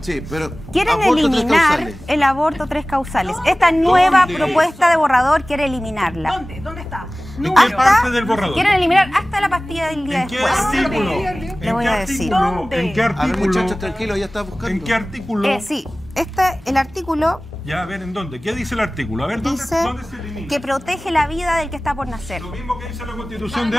Sí, pero. Quieren eliminar el aborto tres causales. Esta nueva propuesta de borrador quiere eliminarla. ¿Dónde? ¿Dónde está? ¿En qué parte del borrador? Quieren eliminar hasta la pastilla del día ¿En qué después. artículo? Le voy ¿En a decir. artículo? ¿En qué A ver, artículo? muchachos, tranquilos, ya está buscando. ¿En qué artículo? Eh, sí, este, el artículo Ya, a ver, ¿en dónde? ¿Qué dice el artículo? A ver, ¿dónde, dice dónde se elimina? que protege la vida del que está por nacer. Lo mismo que dice la constitución de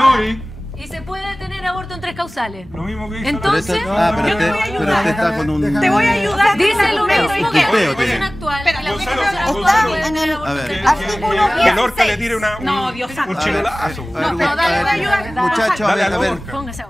hoy. Y se puede tener aborto en tres causales. Lo mismo que dice Pero Entonces, esto- ah, pero yo te usted, voy a pero ayudar. usted está con un. Te voy a ayudar. Dice lo mismo que la constitución actual. Que la Gonzalo, constitución Está en el artículo causales. Que Lorca le 16. tire una, un, No, Dios un A ver, chilolazo. No, no, dale, voy a ayudar. Muchachos, a ver, a ver. Póngase a.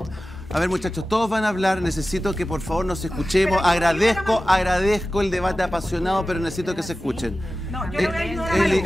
A ver, muchachos, todos van a hablar. Necesito que por favor nos escuchemos. Agradezco, agradezco el debate apasionado, pero necesito que se escuchen. No, yo le voy a ayudar a Malú.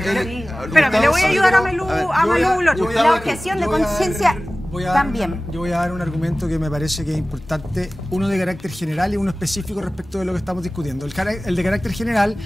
Espérame, le voy a ayudar a Malú, a Malú La objeción de conciencia voy a dar también. yo voy a dar un argumento que me parece que es importante, uno de carácter general y uno específico respecto de lo que estamos discutiendo. El, de carácter general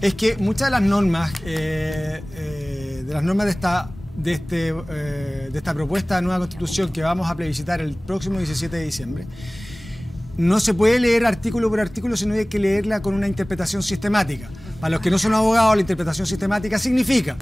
es que muchas de las normas, eh, eh, de las normas de esta, de, este, eh, de esta propuesta de nueva constitución que vamos a plebiscitar el próximo 17 de diciembre, no se puede leer artículo por artículo, sino que hay que leerla con una interpretación sistemática. Para los que no son abogados, la interpretación sistemática significa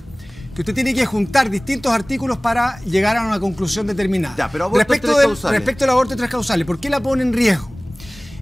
que usted tiene que juntar distintos artículos para llegar a una conclusión determinada. Ya, pero respecto, del- respecto al aborto de tres causales, ¿por qué la pone en riesgo?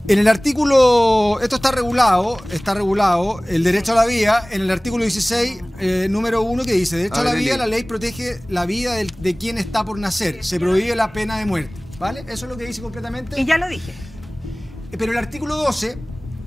En el artículo, esto está regulado, está regulado, el derecho a la vida, en el artículo 16, eh, número 1, que dice, derecho A a, la Eli. la ley protege la vida del- de quien está por nacer, se prohíbe la pena de muerte, ¿vale? Eso es lo que dice concretamente. Y ya lo dije. Pero el artículo 12,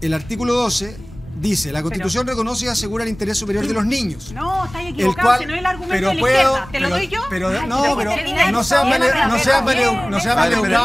el artículo 12 dice, la Constitución reconoce y asegura el interés superior de los niños. No, estás El equivocado, cual- si no es el argumento pero de la puedo- izquierda. ¿Te lo pero- doy yo? pero- Ay, no, pero pero no seas no male- no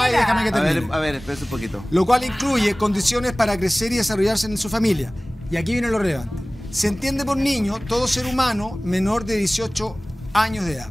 y déjame que A ver, termine. a ver, espérese un poquito. Lo cual incluye condiciones para crecer y desarrollarse en su familia. Y aquí viene lo relevante. Se entiende por niño todo ser humano menor de 18 años de edad.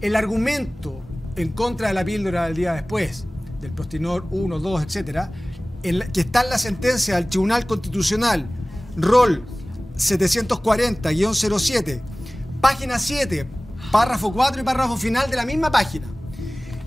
El argumento en contra de la píldora del día después, del Prostinor 1, 2, etcétera, en la- que está en la sentencia del Tribunal Constitucional, rol 740-07, página 7, párrafo 4 y párrafo final de la misma página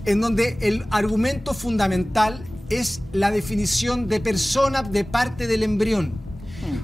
en donde el argumento fundamental es la definición de persona de parte del embrión.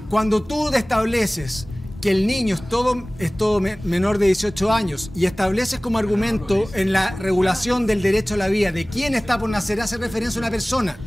Cuando tú estableces que el niño es todo, es todo me- menor de 18 años y estableces como argumento en la regulación del derecho a la vida de quién está por nacer, hace referencia a una persona,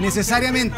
necesariamente.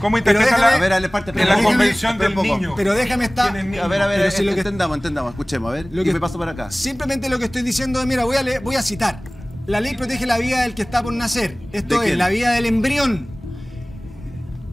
¿Cómo Pero interpreta déjame- la, A ver, dale parte de la déjame- convención del un poco. niño? Pero déjame estar. A ver, a ver, Pero si lo que- entendamos, entendamos, escuchemos, a ver. Lo y que- me paso para acá. Simplemente lo que estoy diciendo es, mira, voy a, leer- voy a citar. La ley protege la vida del que está por nacer. Esto ¿De es, quién? la vida del embrión.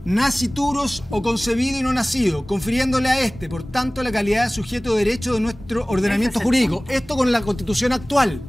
Nacituros o concebido y no nacido, confiriéndole a este, por tanto, la calidad de sujeto de derecho de nuestro ordenamiento jurídico. Esto con la constitución actual.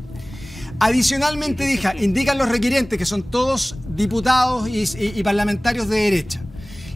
Adicionalmente, dija, indican los requirientes, que son todos diputados y, y- y parlamentarios de derecha.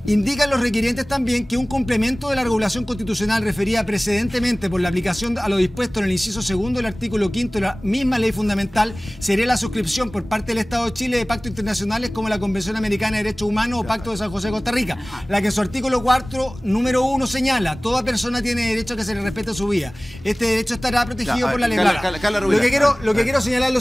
Indican los requirientes también que un complemento de la regulación constitucional referida precedentemente por la aplicación a lo dispuesto en el inciso segundo del artículo quinto de la misma ley fundamental sería la suscripción por parte del Estado de Chile de pactos internacionales como la Convención Americana de Derechos Humanos o Pacto de San José de Costa Rica, la que en su artículo 4, número 1 señala, toda persona tiene derecho a que se le respete su vida. Este derecho estará protegido Ya, por la ley. Lo que quiero, lo que quiero señalar es lo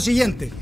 siguiente.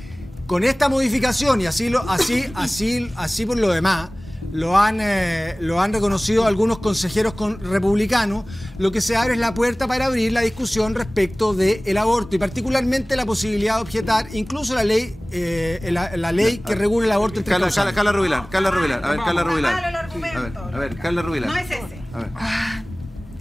Con esta modificación y así, lo, así, así, así por lo demás, lo han, eh, lo han reconocido algunos consejeros con- republicanos, lo que se abre es la puerta para abrir la discusión respecto del aborto y particularmente la posibilidad de objetar incluso la ley, eh, la, la ley que regula el aborto en tres Carla. Carla, Carla Rubilar, Carla Rubilar. A ver, Carla Rubilar. Malo el A argumento. ver, a ver, Carla Rubilar. No es ese. A ver.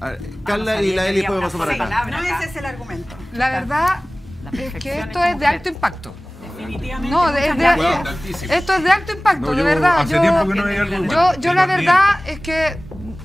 A ver, Carla y la Eli después paso para acá. No es ese el argumento. La verdad es que esto es de alto impacto. Definitivamente. No, de- es de- esto es de alto impacto, No, de verdad. hace yo, tiempo que no veía algo yo, igual. yo Y la verdad es que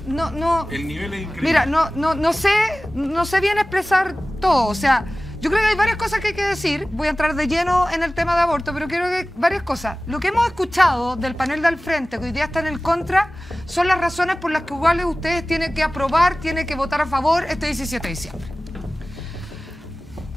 no, no, El nivel es increíble. mira, no, no, no sé, no sé bien expresar todo. O sea, yo creo que hay varias cosas que hay que decir. Voy a entrar de lleno en el tema de aborto, pero quiero que varias cosas. Lo que hemos escuchado del panel del frente, que hoy día está en el contra, son las razones por las que iguales ustedes tienen que aprobar, tienen que votar a favor este 17 de diciembre.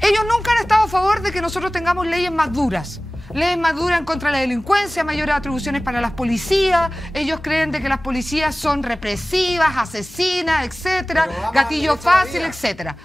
Ellos nunca han estado a favor de que nosotros tengamos leyes más duras. Leyes más duras en contra de la delincuencia, mayores atribuciones para las policías. Ellos creen de que las policías son represivas, asesinas, etcétera, gatillo fácil, etcétera.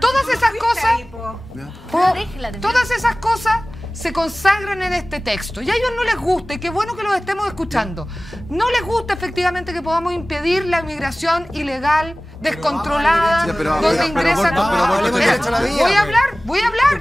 Todas esas cosas, po- todas esas cosas se consagran en este texto. Y a ellos no les gusta, y qué bueno que los estemos escuchando. No les gusta efectivamente que podamos impedir la inmigración ilegal, descontrolada, donde pero- pero ingresan. voy a hablar, voy a hablar.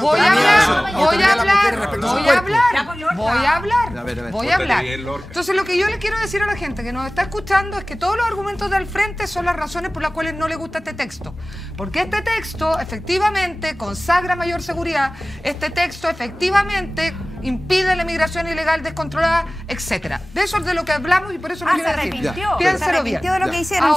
Voy a hablar, voy a hablar, voy a hablar, voy a hablar, A ver, a ver. voy a hablar. Entonces lo que yo le quiero decir a la gente que nos está escuchando es que todos los argumentos del frente son las razones por las cuales no le gusta este texto. Porque este texto efectivamente consagra mayor seguridad, este texto efectivamente impide la migración ilegal descontrolada, etcétera. De eso es de lo que hablamos y por eso Ah, quiero se decir. Piénselo Se bien. arrepintió de lo que hicieron su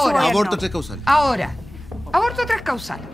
Ahora. Aborto causales. Ahora, aborto tres causales.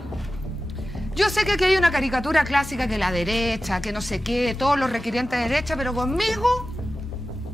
Yo sé que aquí hay una caricatura clásica que la derecha, que no sé qué, todos los requirientes de derecha, pero conmigo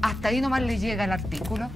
hasta ahí nomás le llega el artículo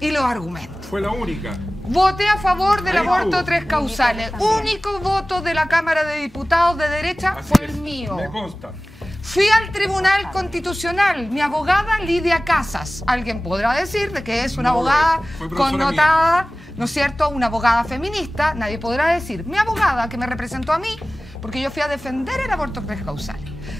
y los argumentos. Fue la única. Voté a favor del Ahí aborto tres causales. Único voto de la Cámara de Diputados de derecha Así fue es. el mío. Me consta. Fui al Tribunal Constitucional, mi abogada Lidia Casas. Alguien podrá decir de que es una No, abogada connotada, ¿no es cierto? Una abogada feminista. Nadie podrá decir, mi abogada que me representó a mí, porque yo fui a defender el aborto tres.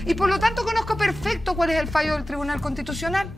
Y por lo tanto conozco perfecto cuál es el fallo del Tribunal Constitucional.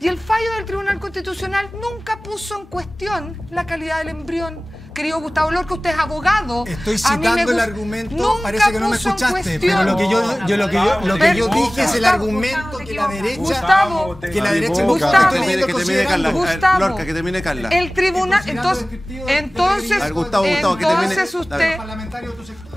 Y el fallo del Tribunal Constitucional nunca puso en cuestión la calidad del embrión. Querido Gustavo Lorca, usted es abogado. Estoy citando el gu- argumento, Nunca parece que no me escuchaste, pero lo que yo, yo- lo que yo, lo que yo dije es el Gustavo, argumento que la derecha, Gustavo, que la derecha Que Gustavo, termine, que termine Carla. Gustavo. Lorca, que termine Carla. El tribunal, entonces, entonces, Gustavo, Gustavo, que termine. entonces A usted,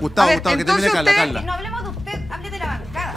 Gustavo, Gustavo, que termine Carla, Carla.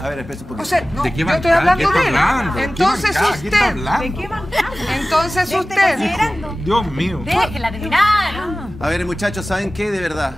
A ver, espérese un poquito. o sea, no, ¿De qué yo estoy bancada? hablando ¿Qué de él. Entonces está usted? ¿De qué bancada? entonces ¿Le estoy usted? Dios mío. Déjela terminar. A ver, muchachos, ¿saben qué? De verdad.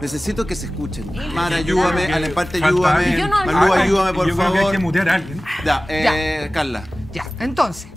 Necesito que se escuchen. Mar, ayúdame. Que Alemparte, ayúdame. alguien. Yo no- Malú, Ay, ayúdame, por yo creo que hay favor. que mutear a alguien. Ya, eh, Carla. ya, entonces,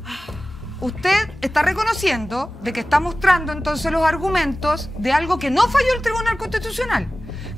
usted está reconociendo de que está mostrando entonces los argumentos de algo que no falló el Tribunal Constitucional.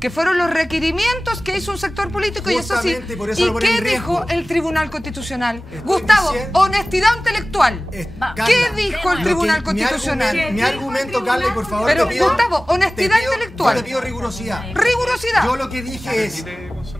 Que fueron los requerimientos que hizo un sector político y eso sí. Y por eso ¿Y lo pone qué dijo el Tribunal Constitucional? Estoy Gustavo, diciendo- honestidad intelectual. Es- ¿Qué Carla, dijo el Tribunal que- mi Constitucional? Mi argumento, Carla, y por favor, Pero, te pido, Gustavo, honestidad te pido- intelectual. Yo te pido rigurosidad. Rigurosidad. Yo lo que dije es,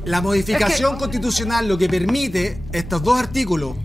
la modificación constitucional lo que permite estos dos artículos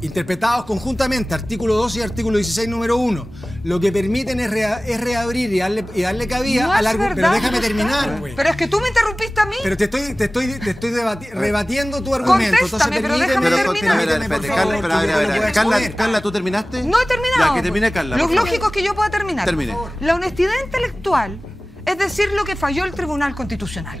interpretados conjuntamente, artículo 12 y artículo 16, número 1, lo que permiten es, rea- es reabrir y darle, y darle cabida No al argumento. Pero déjame terminar, güey. Pero es que tú me interrumpiste a mí. Pero te estoy, te estoy, te estoy debati- rebatiendo tu argumento. Contéstame, Entonces, pero déjame terminar. Carla, ¿tú terminaste? No he terminado. Ya, que termine Carla. Lo lógico es que yo pueda terminar. Termine. La honestidad intelectual es decir lo que falló el Tribunal Constitucional.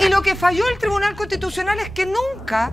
Y lo que falló el Tribunal Constitucional es que nunca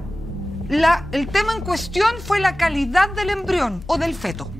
la- el tema en cuestión fue la calidad del embrión o del feto.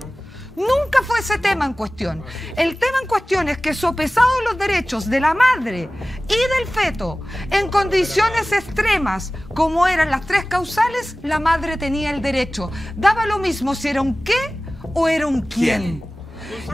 Nunca fue ese tema en cuestión. El tema en cuestión es que sopesados los derechos de la madre y del feto en condiciones extremas, como eran las tres causales, la madre tenía el derecho. Daba lo mismo si era un qué o era un quién.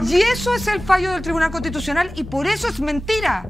Y eso es el fallo del Tribunal Constitucional y por eso es mentira.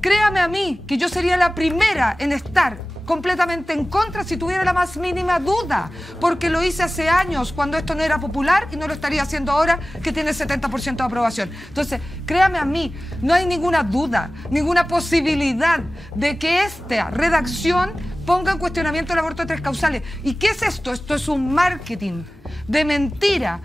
Créame a mí que yo sería la primera en estar completamente en contra si tuviera la más mínima duda, porque lo hice hace años cuando esto no era popular y no lo estaría haciendo ahora que tiene 70% de aprobación. Entonces, créame a mí, no hay ninguna duda, ninguna posibilidad de que esta redacción ponga en cuestionamiento el aborto de tres causales. ¿Y qué es esto? Esto es un marketing de mentira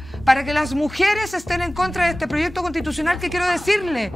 para que las mujeres estén en contra de este proyecto constitucional que quiero decirle.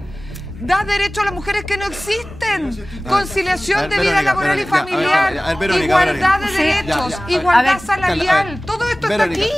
Da derecho a las mujeres que no existen. Conciliación ver, de vida Verónica, laboral y Verónica, familiar. a ver, Verónica, Igualdad de derechos. Ya, ya, a- Igualdad salarial. Todo esto está aquí.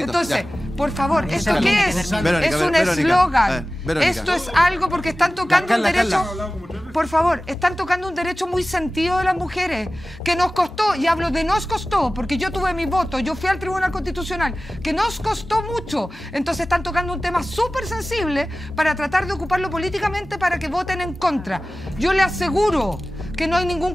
Entonces, por favor, ¿esto qué es? Es un eslogan. Verónica. Esto es algo porque están tocando Carla, un derecho. Carla. Por favor, están tocando un derecho muy sentido de las mujeres, que nos costó, y hablo de nos costó, porque yo tuve mi voto, yo fui al Tribunal Constitucional, que nos costó mucho. Entonces están tocando un tema súper sensible para tratar de ocuparlo políticamente para que voten en contra. Yo le aseguro que no hay ningún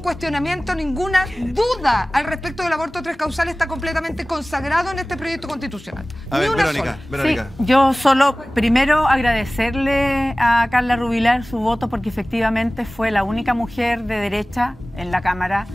cuestionamiento, ninguna duda al respecto del aborto tres causales, está completamente consagrado en este proyecto constitucional. A Ni ver, una Verónica, sola. Verónica. Sí, yo solo primero agradecerle a Carla Rubilar su voto porque efectivamente fue la única mujer de derecha en la Cámara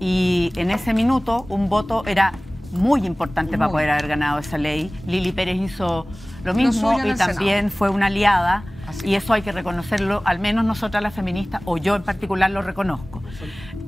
y en ese minuto un voto era muy importante para poder haber ganado esa ley. Lili Pérez hizo lo mismo y también fue una aliada y eso hay que reconocerlo, al menos nosotras las feministas o yo en particular lo reconozco.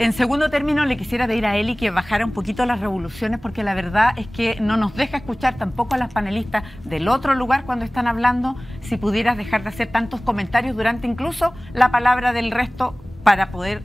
En segundo término, le quisiera pedir a Eli que bajara un poquito las revoluciones porque la verdad es que no nos deja escuchar tampoco a las panelistas del otro lugar cuando están hablando. Si pudieras dejar de hacer tantos comentarios durante incluso la palabra del resto para poder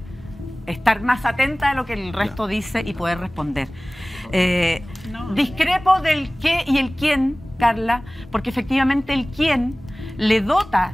estar más atenta a lo que el resto dice y poder responder. Eh, Discrepo del qué y el quién, Carla, porque efectivamente el quién le dota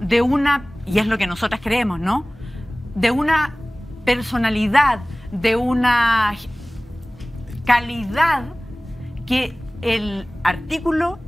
de una, y es lo que nosotras creemos, ¿no? De una personalidad, de una calidad que el artículo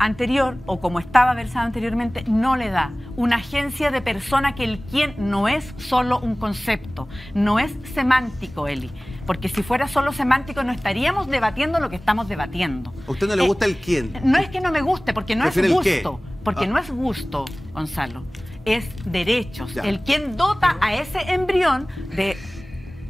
anterior o como estaba versado anteriormente no le da una agencia de persona que el quién no es solo un concepto, no es semántico, Eli, porque si fuera solo semántico no estaríamos debatiendo lo que estamos debatiendo. ¿A usted no le Eh, gusta el quién? No es que no me guste, porque no es gusto, porque Ah. no es gusto, Gonzalo, es derechos. Ya. El quien dota a ese embrión de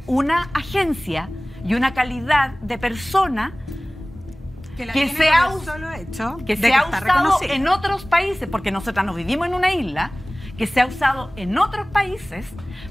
una agencia y una calidad de persona Que la que se ha, solo hecho que se que ha está usado en otros países, porque nosotras nos vivimos en una isla, que se ha usado en otros países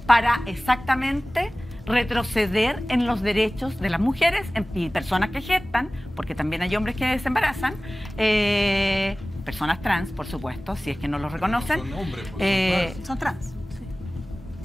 para exactamente retroceder en los derechos de las mujeres en- y personas que gestan, porque también hay hombres que se embarazan, eh, personas trans, por supuesto, si es que no los reconocen. Son hombres, pues, Eh, Son trans.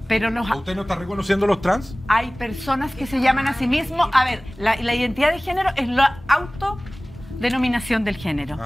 pero los, ¿Usted no está reconociendo los trans? hay personas que se llaman a sí mismos. A ver, la, la identidad de género es la autodenominación del género.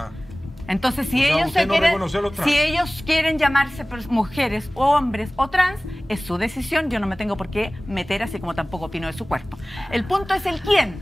Entonces, si O sea, ellos usted se no quieren, si ellos quieren llamarse mujeres o hombres o trans, es su decisión. Yo no me tengo por qué meter, así como tampoco opino de su cuerpo. El punto es el quién.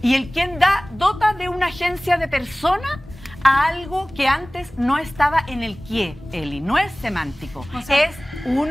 Y el quién da dota de una agencia de persona a algo que antes no estaba en el qué, Eli. No es semántico. es un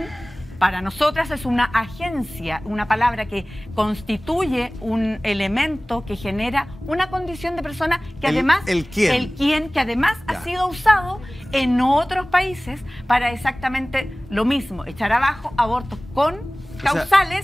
para nosotras es una agencia, una palabra que constituye un elemento que genera una condición de persona que El- además el quién. el quién que además Ya. ha sido usado en otros países para exactamente lo mismo, echar abajo abortos con sea, causales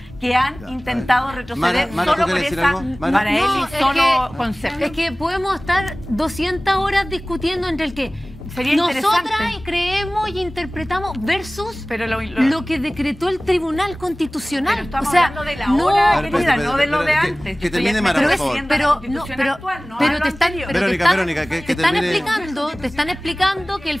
que han Ya, intentado retroceder Mara, Mara, ¿tú solo por esa para él No, solo que- concepto. Es que podemos estar 200 horas discutiendo entre el que Sería Nosotras creemos y interpretamos versus Pero lo- lo, lo- que decretó el Tribunal Constitucional. Pero estamos o sea, hablando de la no, hora, ver, querida, espérate, no de lo de que- antes. que Yo termine Mara, por pero, favor. pero, no, pero, actual, no pero te están, pero te Verónica, están, Verónica, que- que te están explicando, te están explicando que el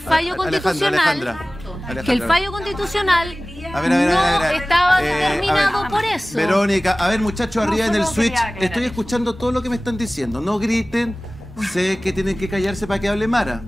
fallo Alejandra, constitucional, Alejandra, que el Alejandra. fallo constitucional A ver, a ver, no a ver, a ver. estaba Eh, determinado por eso. Verónica, a ver muchachos arriba en el switch, estoy escuchando todo lo que me están diciendo. No griten, sé que tienen que callarse para que hable Mara.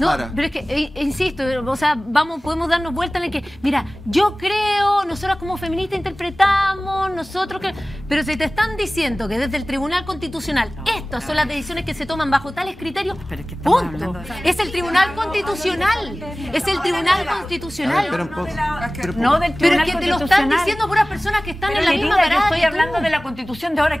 No, Mara. pero es que, eh, insisto, o sea, vamos, podemos darnos vuelta en el que, mira, yo creo, nosotros como feministas interpretamos, nosotros que... Pero si te están diciendo que desde el Tribunal Constitucional estas son las decisiones que se toman bajo tales criterios, punto. Es el Tribunal Constitucional, es el Tribunal Constitucional. Espera un poco. Espera un No del Pero Tribunal es que te lo están Constitucional. diciendo puras personas que están Pero en la misma yo parada estoy que hablando tú. de la constitución de ahora,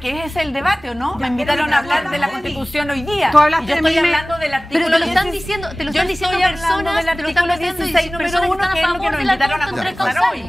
que ese es el debate, ¿o no? Me invitaron a hablar de la constitución hoy día. Tú hablaste Y yo de estoy hablando del Pero artículo te lo están 16. diciendo, te lo Yo diciendo estoy hablando personas, del artículo diciendo 16, número personas que es lo que nos invitaron a en tres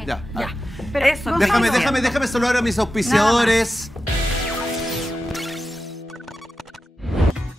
Ya, ya. Pero eso, no Déjame, déjame, déjame saludar a mis auspiciadores.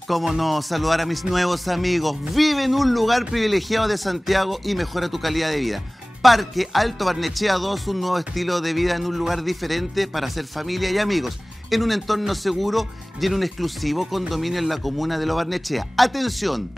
Cómo no, saludar a mis nuevos amigos. Vive en un lugar privilegiado de Santiago y mejora tu calidad de vida. Parque Alto Barnechea 2, un nuevo estilo de vida en un lugar diferente para hacer familia y amigos. En un entorno seguro y en un exclusivo condominio en la comuna de Lo Barnechea. Atención,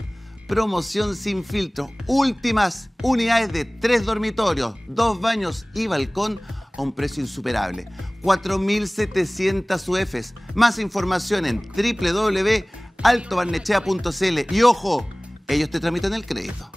promoción sin filtro. Últimas unidades de tres dormitorios, dos baños y balcón a un precio insuperable. 4.700 UFs. Más información en www.altobarnechea.cl. Y ojo, ellos te tramitan el crédito.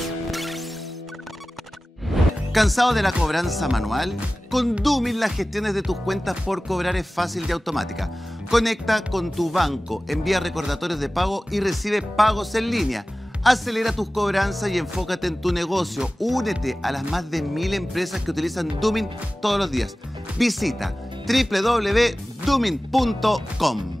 ¿Cansado de la cobranza manual? Con Dumin las gestiones de tus cuentas por cobrar es fácil y automática. Conecta con tu banco, envía recordatorios de pago y recibe pagos en línea. Acelera tus cobranzas y enfócate en tu negocio. Únete a las más de mil empresas que utilizan Dumin todos los días. Visita www.dumin.com.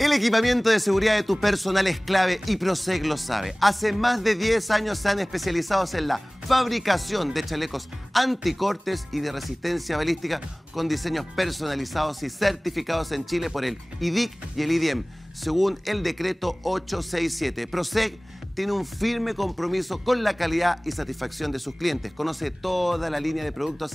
El equipamiento de seguridad de tu personal es clave y Proseg lo sabe. Hace más de 10 años se han especializado en la fabricación de chalecos anticortes y de resistencia balística con diseños personalizados y certificados en Chile por el IDIC y el IDIEM, según el decreto 867. Proseg tiene un firme compromiso con la calidad y satisfacción de sus clientes. Conoce toda la línea de productos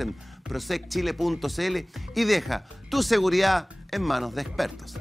en prosecchile.cl y deja tu seguridad en manos de expertos.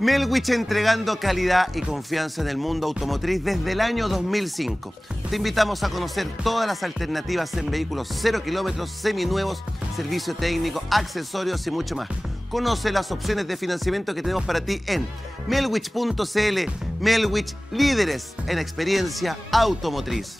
Melwich entregando calidad y confianza en el mundo automotriz desde el año 2005. Te invitamos a conocer todas las alternativas en vehículos 0 kilómetros, seminuevos, servicio técnico, accesorios y mucho más. Conoce las opciones de financiamiento que tenemos para ti en melwich.cl. Melwich, líderes en experiencia automotriz.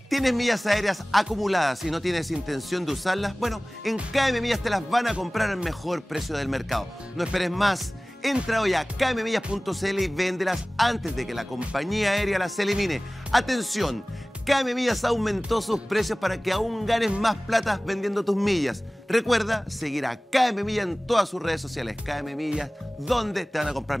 ¿Tienes millas aéreas acumuladas y no tienes intención de usarlas? Bueno, en KM Millas te las van a comprar al mejor precio del mercado. No esperes más. Entra hoy a kmmillas.cl y véndelas antes de que la compañía aérea las elimine. Atención, KM Millas aumentó sus precios para que aún ganes más plata vendiendo tus millas. Recuerda seguir a KM Millas en todas sus redes sociales. KM Millas, donde te van a comprar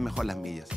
mejor las millas.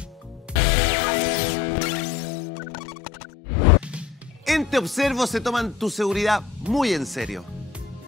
En Te Observo se toman tu seguridad muy en serio.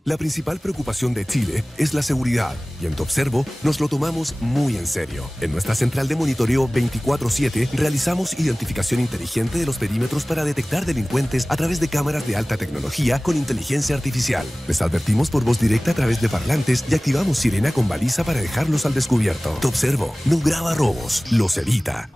La principal preocupación de Chile es la seguridad y en Tu Observo nos lo tomamos muy en serio. En nuestra central de monitoreo 24/7 realizamos identificación inteligente de los perímetros para detectar delincuentes a través de cámaras de alta tecnología con inteligencia artificial. Les advertimos por voz directa a través de parlantes y activamos sirena con baliza para dejarlos al descubierto. Tu Observo no graba robos, los evita.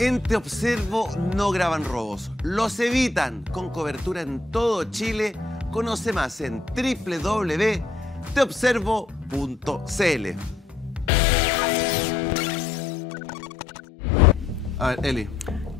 En Te Observo no graban robos, los evitan con cobertura en todo Chile. Conoce más en www.teobservo.cl. A ver, Eli.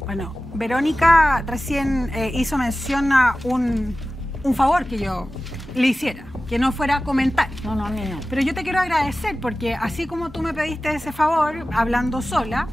Bueno, Verónica recién eh, hizo mención a un, un favor que yo le hiciera, que no fuera a comentar. No, no, a mí no. Pero yo te quiero agradecer porque así como tú me pediste ese favor, hablando sola,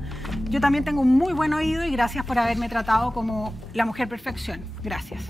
yo también tengo un muy buen oído y gracias por haberme tratado como la mujer perfección. Gracias.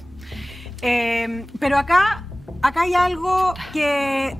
Eh, pero acá, acá hay algo que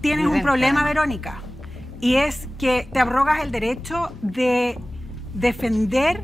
tienes un problema. Verónica, y es que te abrogas el derecho de defender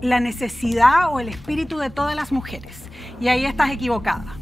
la necesidad o el espíritu de todas las mujeres. Y ahí estás equivocada.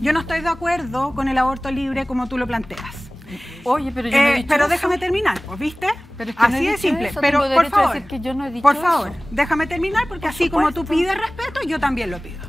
Yo no estoy de acuerdo con el aborto libre como tú lo planteas. Oye, pero yo no he Eh, dicho pero eso. déjame terminar, pues, ¿viste? Pero es que no así he de simple. eso, pero por favor, decir que yo no he dicho por eso. favor, déjame terminar porque así como tú pides respeto, yo también lo pido.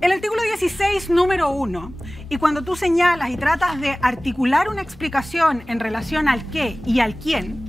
El artículo 16, número 1, y cuando tú señalas y tratas de articular una explicación en relación al qué y al quién,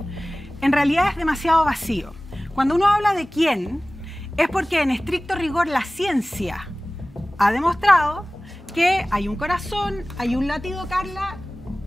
en realidad es demasiado vacío. Cuando uno habla de quién, es porque en estricto rigor la ciencia ha demostrado que hay un corazón, hay un latido, Carla,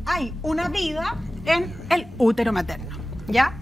hay una vida en el útero materno, ¿ya?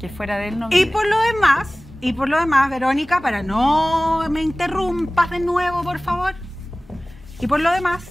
Que fuera de él no Y por lo demás, y por lo demás, Verónica, para no me interrumpas de nuevo, por favor. Y por lo demás,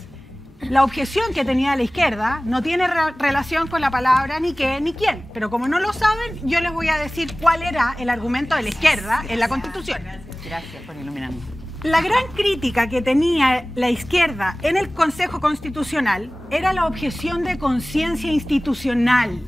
la objeción que tenía la izquierda no tiene re- relación con la palabra ni qué ni quién. Pero como no lo saben, yo les voy a decir cuál era el argumento de la izquierda en la Constitución. Gracias por iluminarme. La gran crítica que tenía la izquierda en el Consejo Constitucional era la objeción de conciencia institucional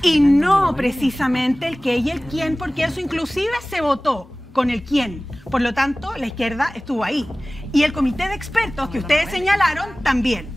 y no precisamente el qué y el quién, porque eso inclusive se votó con el quién. Por lo tanto, la izquierda estuvo ahí. Y el comité de expertos que ustedes señalaron también.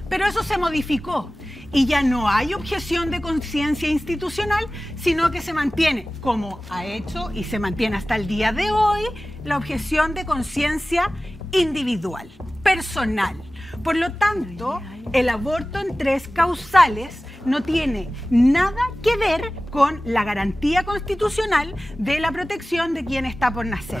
Pero eso se modificó y ya no hay objeción de conciencia institucional, sino que se mantiene, como ha hecho y se mantiene hasta el día de hoy, la objeción de conciencia individual, personal. Por lo tanto, el aborto en tres causales no tiene nada que ver con la garantía constitucional de la protección de quien está por nacer.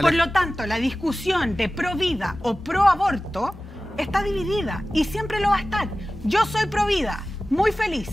Por lo tanto, la discusión de pro vida o pro aborto está dividida y siempre lo va a estar. Yo soy pro vida, muy feliz.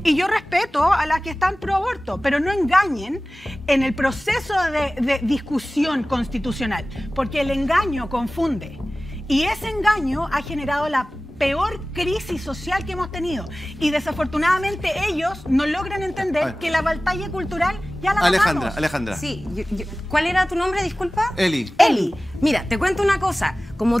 Y yo respeto a las que están pro aborto, pero no engañen en el proceso de, discusión constitucional, porque el engaño confunde. Y ese engaño ha generado la peor crisis social que hemos tenido. Y desafortunadamente ellos no logran entender que la batalla cultural ya la Alejandra, ganamos. Alejandra. Sí, yo- yo- ¿cuál era tu nombre, disculpa? Eli. Eli, mira, te cuento una cosa. Como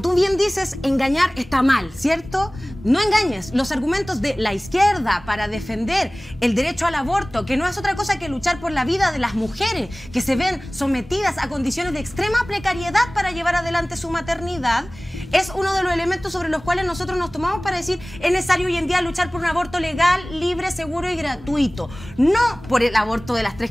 tú bien dices, engañar está mal, ¿cierto? No engañes. Los argumentos de la izquierda para defender el derecho al aborto, que no es otra cosa que luchar por la vida de las mujeres que se ven sometidas a condiciones de extrema precariedad para llevar adelante su maternidad, es uno de los elementos sobre los cuales nosotros nos tomamos para decir es necesario hoy en día luchar por un aborto legal, libre, seguro y gratuito. No por el aborto de las tres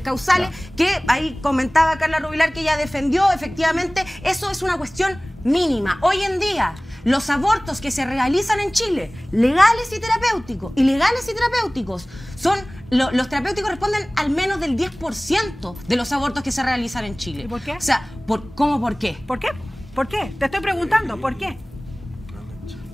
causales, que ahí comentaba Carla Rubilar que ella defendió, efectivamente, eso es una cuestión mínima. Hoy en día, los abortos que se realizan en Chile, legales y terapéuticos, ilegales y terapéuticos, son lo- los terapéuticos responden al menos del 10% de los abortos que se realizan en Chile. ¿Y por qué? O sea, por, ¿cómo por qué? ¿Por qué? ¿Por qué? Te estoy preguntando, ¿por qué?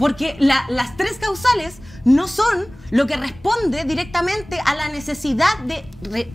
Porque la- las tres causales no son lo que responde directamente a la necesidad de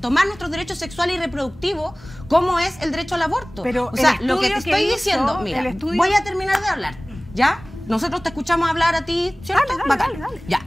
tomar nuestros derechos sexuales y reproductivos, como es el derecho al aborto. Pero o sea, lo que te que estoy diciendo, mira, estudio- voy a terminar de hablar, ¿ya? Nosotros te escuchamos hablar a ti, ¿cierto? Dale, dale, dale, dale. Ya.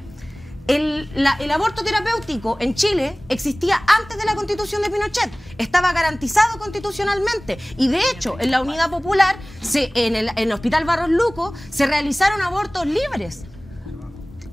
El, aborto terapéutico en Chile existía antes de la constitución de Pinochet. Estaba garantizado constitucionalmente. Y de hecho, en la Unidad Popular, en, el, en el Hospital Barros Luco, se realizaron abortos libres.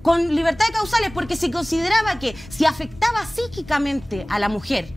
Con libertad de causales, porque se consideraba que si afectaba psíquicamente a la mujer,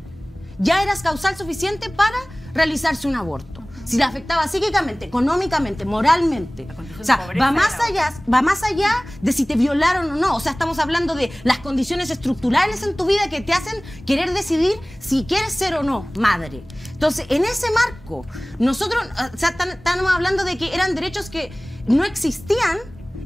ya eras causal suficiente para realizarse un aborto. Si la afectaba psíquicamente, económicamente, moralmente. O sea, va más allá, va más allá de si te violaron o no. O sea, estamos hablando de las condiciones estructurales en tu vida que te hacen querer decidir si quieres ser o no madre. Entonces, en ese marco, nosotros, o sea, estamos hablando de que eran derechos que no existían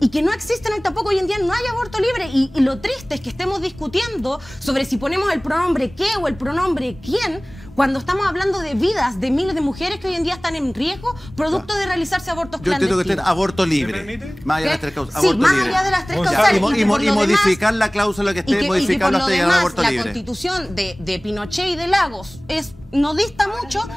y que no existen hoy tampoco hoy en día no hay aborto libre y, y lo triste es que estemos discutiendo sobre si ponemos el pronombre qué o el pronombre quién cuando estamos hablando de vidas de miles de mujeres que hoy en día están en riesgo producto de realizarse abortos Yo entiendo que clandestinos. usted aborto libre. Más allá de las tres causas. Sí, aborto más libre. allá de las tres Ya, causales, y que modificar la cláusula que que, esté y que modificando por lo hasta llegar al demás aborto la libre. constitución de, de Pinochet y de Lagos es no dista mucho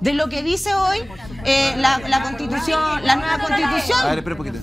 de lo que dice hoy eh, la, la constitución, la nueva constitución. A ver, espera un poquito.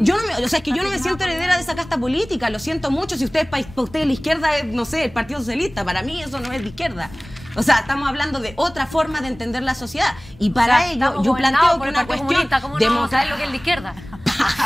Yo no me, o sea, es que yo no me siento heredera de esa casta política, lo siento mucho. Si ustedes, para ustedes la izquierda es, no sé, el Partido Socialista, para mí eso no es de izquierda. O sea, estamos hablando de otra forma de entender la sociedad. Y para O sea, ello, yo planteo que una cuestión ¿cómo no vamos a lo que es la izquierda?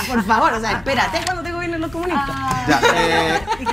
Por favor, o sea, espérate cuando te gobiernen los comunistas. Ya, eh,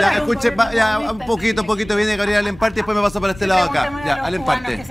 ya. Escuche, va, ya, un poquito, un poquito viene Gabriel al emparte y después me paso para este lado acá. Ya, al emparte.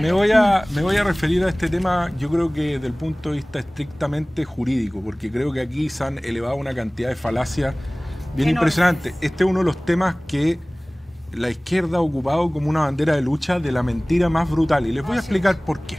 Me voy, a, me voy a referir a este tema, yo creo que desde el punto de vista estrictamente jurídico, porque creo que aquí se han elevado una cantidad de falacias bien Enormes. impresionante. Este es uno de los temas que la izquierda ha ocupado como una bandera de lucha de la mentira más brutal. Y les voy a explicar por qué.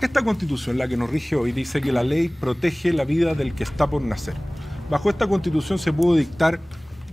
Esta constitución, la que nos rige hoy, dice que la ley protege la vida del que está por nacer. Bajo esta constitución se pudo dictar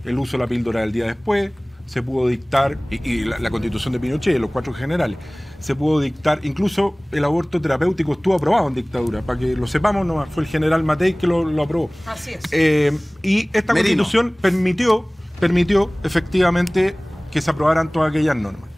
el uso de la píldora del día después, se pudo dictar, y, y la, la constitución de Pinochet, los cuatro generales, se pudo dictar, incluso el aborto terapéutico estuvo aprobado en dictadura, para que lo sepamos nomás, fue el general Matei que lo, lo aprobó. Así es. Eh, y esta Merino. constitución permitió, permitió efectivamente que se aprobaran todas aquellas normas.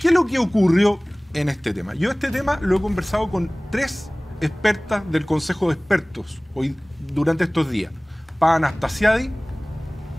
¿Qué es lo que ocurrió en este tema? Yo este tema lo he conversado con tres expertas del Consejo de Expertos hoy, durante estos días. Pa Anastasiadi,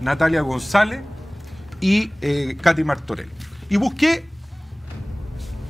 Natalia González y eh, Katy Martorell. Y busqué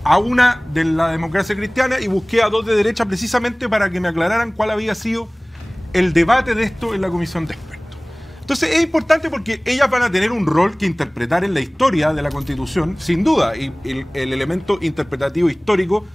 a una de la democracia cristiana y busqué a dos de derecha precisamente para que me aclararan cuál había sido el debate de esto en la comisión de expertos. Entonces es importante porque ellas van a tener un rol que interpretar en la historia de la Constitución, sin duda, y el, el elemento interpretativo histórico,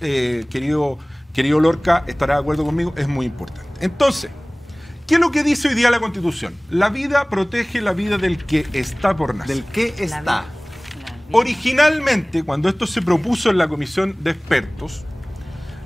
eh, querido, querido Lorca estará de acuerdo conmigo, es muy importante. Entonces, ¿qué es lo que dice hoy día la Constitución? La vida protege la vida del que está por nacer. Del que está. Originalmente, cuando esto se propuso en la comisión de expertos,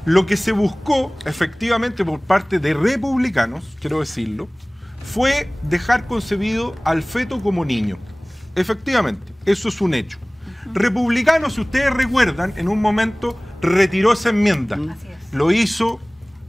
lo que se buscó efectivamente por parte de republicanos, quiero decirlo, fue dejar concebido al feto como niño. Efectivamente, eso es un hecho. Republicanos, si ustedes recuerdan, en un momento retiró esa enmienda. Lo hizo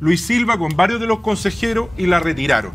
Luis Silva con varios de los consejeros y la retiraron.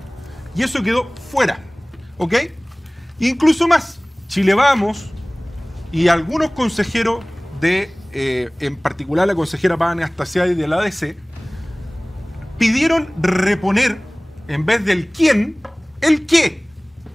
Y eso quedó fuera. ¿Ok? Incluso más, Chile Vamos y algunos consejeros de, eh, en particular la consejera Paz Anastasiadi de la ADC, pidieron reponer, en vez del quién, el qué,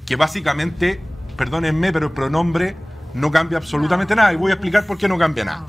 que básicamente, perdónenme, pero el pronombre no cambia absolutamente nada, y voy a explicar por qué no cambia nada.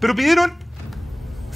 Pero pidieron,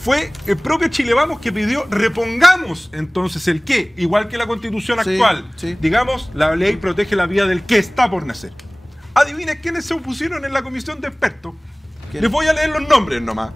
fue el propio Chile Vamos que pidió, repongamos entonces el qué, igual que la constitución Sí, actual. Digamos, la ley protege la vida del que está por nacer. Adivinen quiénes se opusieron en la comisión de expertos. Les voy a leer los nombres nomás.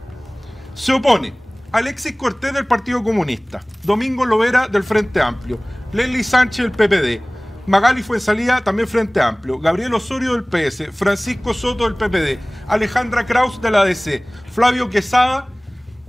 Se opone Alexis Cortés del Partido Comunista, Domingo Lovera del Frente Amplio, Leslie Sánchez del PPD, Magali Fuensalía también Frente Amplio, Gabriel Osorio del PS, Francisco Soto del PPD, Alejandra Kraus de la ADC, Flavio Quesada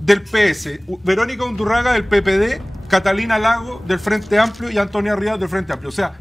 del PS, Verónica Undurraga del PPD, Catalina Lago del Frente Amplio y Antonia Rivas del Frente Amplio. O sea,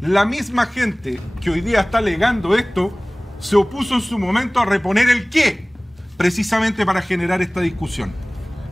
la misma gente que hoy día está alegando esto se opuso en su momento a reponer el qué, precisamente para generar esta discusión.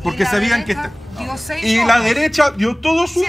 Porque sabían que... esta- y votos. la derecha dio todo su...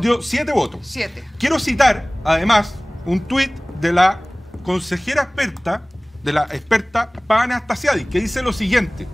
dio siete votos. Siete. Quiero citar, además, un tuit de la consejera experta, de la experta Pana Anastasiadi, que dice lo siguiente.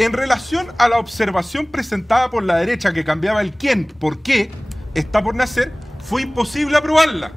En relación a la observación presentada por la derecha que cambiaba el quién por qué está por nacer, fue imposible aprobarla.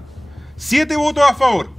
Siete votos a favor.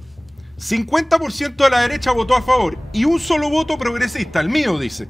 50% de la derecha votó a favor y un solo voto progresista, el mío, dice.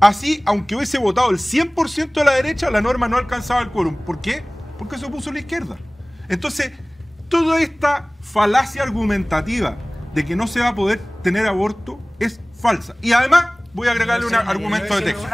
Así, aunque hubiese votado el 100% de la derecha, la norma no alcanzaba el quórum. ¿Por qué? Porque se opuso la izquierda. Entonces, toda esta falacia argumentativa de que no se va a poder tener aborto es falsa. Y además, voy a agregarle un argumento de texto.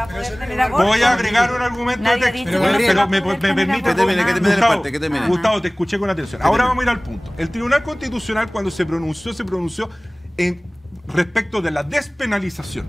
Voy a agregar un argumento de texto. Pero, me, me permite. Gustavo. Gustavo, te escuché con atención. Ahora vamos a ir al punto. El Tribunal Constitucional, cuando se pronunció, se pronunció en respecto de la despenalización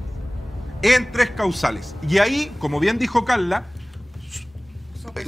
en tres causales. Y ahí, como bien dijo Carla,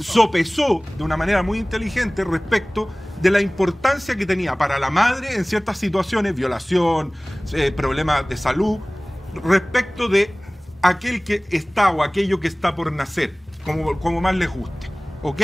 sopesó de una manera muy inteligente respecto de la importancia que tenía para la madre en ciertas situaciones, violación, eh, problemas de salud, respecto de aquel que está o aquello que está por nacer, como, como más les guste. ¿Ok?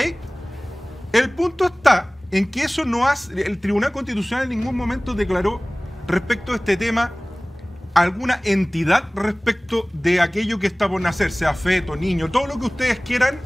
El punto está en que eso no hace, el Tribunal Constitucional en ningún momento declaró respecto a este tema alguna entidad respecto de aquello que está por nacer, sea feto, niño, todo lo que ustedes quieran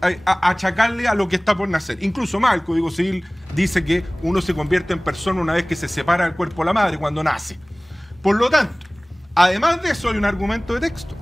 a- achacarle a lo que está por nacer. Incluso más, el Código Civil dice que uno se convierte en persona una vez que se separa del cuerpo de la madre, cuando nace. Por lo tanto, además de eso hay un argumento de texto.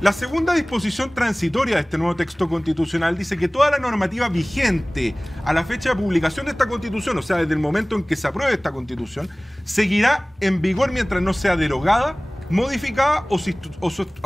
La segunda disposición transitoria de este nuevo texto constitucional dice que toda la normativa vigente a la fecha de publicación de esta constitución, o sea, desde el momento en que se apruebe esta constitución, seguirá en vigor mientras no sea derogada, modificada o,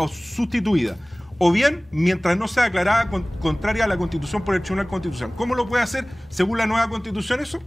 sustituida. O bien, mientras no sea declarada con- contraria a la constitución por el Tribunal Constitucional. ¿Cómo lo puede hacer según la nueva constitución eso?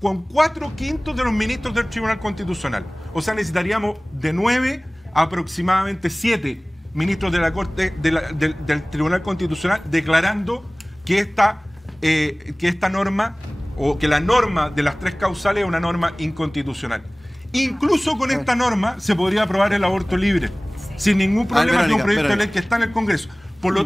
Con cuatro quintos de los ministros del Tribunal Constitucional. O sea, necesitaríamos de nueve aproximadamente siete ministros de la Corte de la- del, del Tribunal Constitucional declarando que esta, eh, que esta norma o que la norma de las tres causales es una norma inconstitucional. Incluso con esta norma se podría aprobar el aborto libre, sin ningún problema, es un proyecto de ley que está en el Congreso. Por lo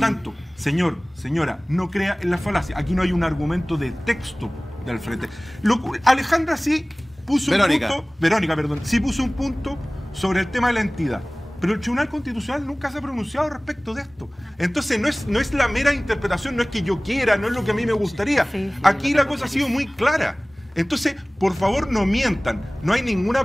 tanto, señor, señora, no crea en la falacia. Aquí no hay un argumento de texto del frente. Lo Alejandra sí puso Verónica. un punto, Verónica, perdón, sí puso un punto sobre el tema de la entidad. Pero el Tribunal Constitucional nunca se ha pronunciado respecto de esto. Entonces no es, no es la mera interpretación, no es que yo quiera, no es lo que a mí me gustaría. Aquí la cosa ha sido muy clara. Entonces, por favor, no mientan. No hay ninguna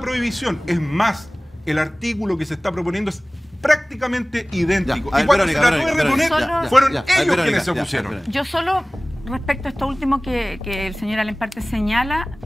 prohibición. Es más, el artículo que se está proponiendo es prácticamente idéntico. Ya, y cuando Verónica, se trató de reponer, fueron ya, ellos Verónica, quienes se ya, opusieron. Yo solo, respecto a esto último que, que el señor Alemparte señala,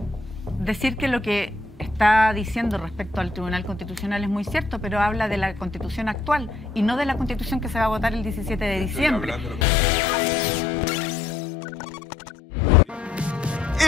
decir que lo que está diciendo respecto al Tribunal Constitucional es muy cierto, pero habla de la constitución actual y no de la constitución que se va a votar el 17 de diciembre.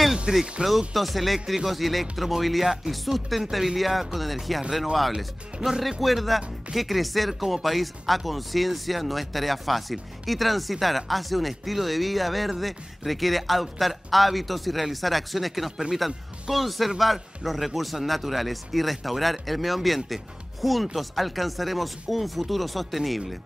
Eltric, productos eléctricos y electromovilidad y sustentabilidad con energías renovables. Nos recuerda que crecer como país a conciencia no es tarea fácil y transitar hacia un estilo de vida verde requiere adoptar hábitos y realizar acciones que nos permitan conservar los recursos naturales y restaurar el medio ambiente. Juntos alcanzaremos un futuro sostenible.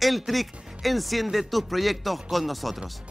Eltric enciende tus proyectos con nosotros.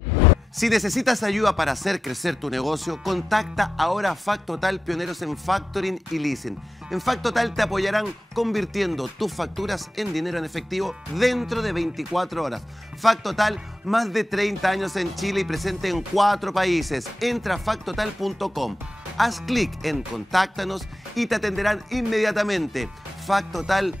Si necesitas ayuda para hacer crecer tu negocio, contacta ahora a Factotal, pioneros en factoring y leasing. En Factotal te apoyarán convirtiendo tus facturas en dinero en efectivo dentro de 24 horas. Factotal, más de 30 años en Chile y presente en cuatro países. Entra a factotal.com, haz clic en Contáctanos y te atenderán inmediatamente. Factotal,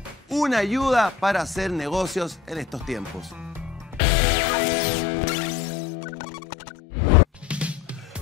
una ayuda para hacer negocios en estos tiempos.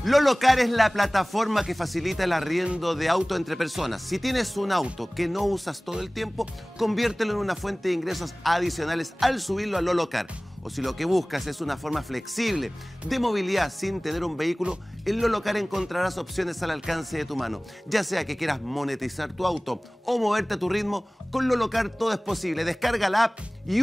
Lolocar es la plataforma que facilita el arriendo de auto entre personas. Si tienes un auto que no usas todo el tiempo, conviértelo en una fuente de ingresos adicionales al subirlo a Lolocar. O si lo que buscas es una forma flexible de movilidad sin tener un vehículo, en Lolocar encontrarás opciones al alcance de tu mano. Ya sea que quieras monetizar tu auto o moverte a tu ritmo, con Lolocar todo es posible. Descarga la app y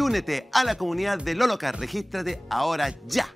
únete a la comunidad de Lolocar. Regístrate ahora ya.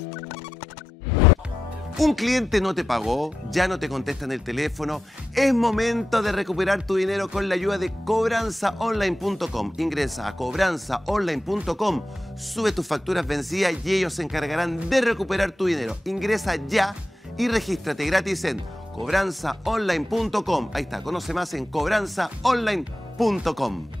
Un cliente no te pagó, ya no te contesta en el teléfono. Es momento de recuperar tu dinero con la ayuda de cobranzaonline.com. Ingresa a cobranzaonline.com, sube tus facturas vencidas y ellos se encargarán de recuperar tu dinero. Ingresa ya y regístrate gratis en cobranzaonline.com. Ahí está, conoce más en cobranzaonline.com.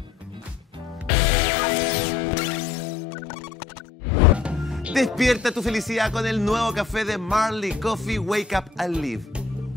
Despierta tu felicidad con el nuevo café de Marley Coffee Wake Up and Live.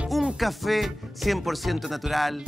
Un café 100% natural,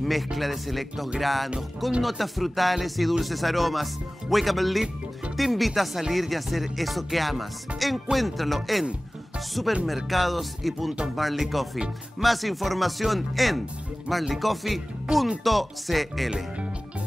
mezcla de selectos granos, con notas frutales y dulces aromas. Wake Up and Live te invita a salir y hacer eso que amas. Encuéntralo en supermercados y puntos Marley Coffee. Más información en marleycoffee.cl.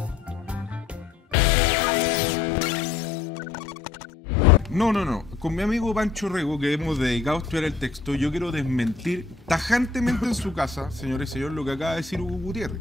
No, no, no. Con mi amigo Pancho Rego, que hemos dedicado a estudiar el texto, yo quiero desmentir tajantemente en su casa, señores y señores, lo que acaba de decir Hugo Gutiérrez.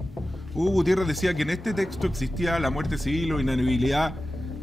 Hugo Gutiérrez decía que en este texto existía la muerte civil o inanibilidad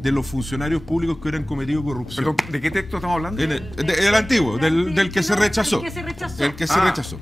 de los funcionarios públicos que hubieran cometido corrupción. ¿De qué texto estamos hablando? En el, de- el antiguo, del, del que se rechazó. el que se rechazó. El que se Ah. rechazó.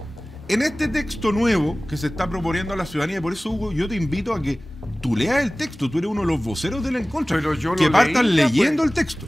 En este texto nuevo que se está proponiendo a la ciudadanía, y por eso, Hugo, yo te invito a que tú leas el texto, tú eres uno de los voceros del encuentro, yo que lo partan leí, leyendo pues. el texto.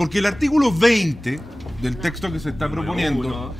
Porque el artículo 20 del texto que se está proponiendo,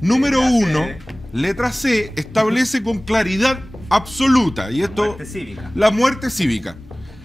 número 1, letra C, establece con claridad absoluta, y esto, la muerte cívica,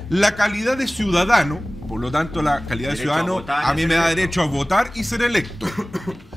la calidad de ciudadano, por lo tanto la calidad de a ciudadano votar a mí me da electo. derecho a votar y ser electo.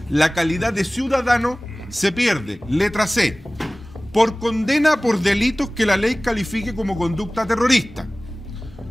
La calidad de ciudadano se pierde. Letra C. por condena por delitos que la ley califique como conducta terrorista.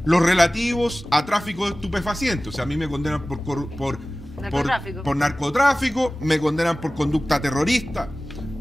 Los relativos a tráfico de estupefacientes. O sea, a mí me condenan por, por, Narcotráfico. por narcotráfico, me condenan por conducta terrorista,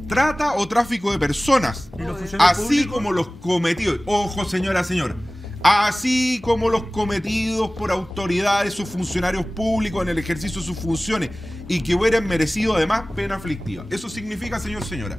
trata o tráfico de personas. Así como los cometidos. Ojo, señora, señora. Así como los cometidos por autoridades o funcionarios públicos en el ejercicio de sus funciones y que hubieran merecido además pena aflictiva. Eso significa, señor, señora,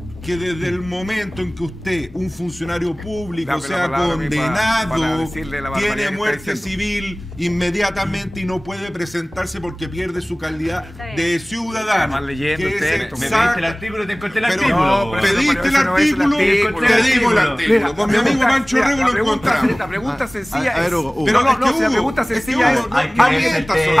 que desde el momento en que usted, un funcionario público, Dame sea para- para condenado, tiene muerte civil inmediatamente y no puede presentarse porque pierde su calidad de ciudadano. Además, leyendo que el es texto. Me pediste el artículo, te encontré el Pero artículo. no, pediste el no artículo, te dimos el Mira, artículo. Con mi amigo mira, Rego la lo encontramos. La pregunta sencilla es. Pero no, Es que no, si la pregunta es que sencilla es. ¿Alguien escuchó?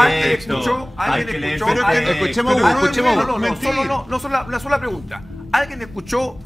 ¿Alguien escuchó? Hay ¿Alguien que leer escuchó? el ¿Alguien- texto. Escuchemos no, escuchemos no, no, no, no, no, solo la, la sola pregunta. ¿Alguien escuchó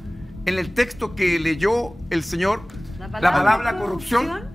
en el texto que leyó el señor la palabra, corrupción?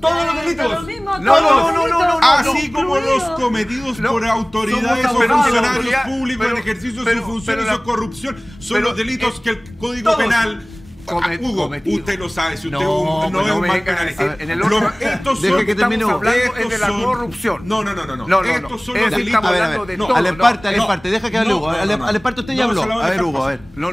Todos los delitos. lo mismo, No, todos no, los no, no, no, no, no, Así no, como los cometidos No, por autoridades o funcionarios públicos en ejercicio de funciones pero la- o corrupción son pero, los delitos que el Código todos. Penal. Ah, Hugo, usted lo sabe, si usted No, no, pues es no un a decir, penalista. en el Los- estos Deja son que estamos hablando es de la son- corrupción. No, no, no, no, no. No, no, no. Estos son Es los delitos. estamos hablando de todo. Al no, emparte, al no, emparte, deja que hable no, Hugo. no, Al no, al emparte usted ya no, habló. A ver, Hugo, a ver. No,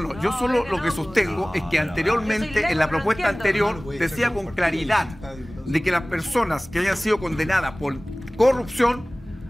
no, yo solo lo que sostengo es que anteriormente en la propuesta anterior decía con claridad de que las personas que hayan sido condenadas por corrupción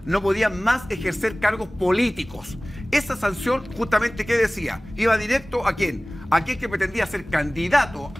no podían más ejercer cargos políticos. Esa sanción justamente ¿qué decía? Iba directo a quién? Aquel que pretendía ser candidato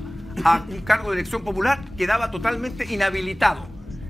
a un cargo de elección popular quedaba totalmente inhabilitado.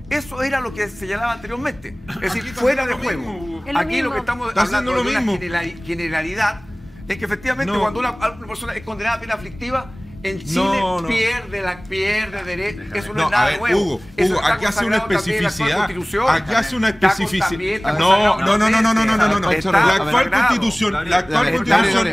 Eso era lo que señalaba anteriormente. Es decir, fuera de juego. Aquí lo que estamos Está hablando de una mismo. generali- generalidad es que efectivamente No. cuando una, una persona es condenada a pena aflictiva, en Chile No, no. pierde la pierde derecho. Eso no, No, es nada a ver, nuevo. Hugo, aquí hace una especificidad. Aquí hace una especificidad. No, no, no, no, no, no, no, no, no. Está La actual constitución, la actual constitución,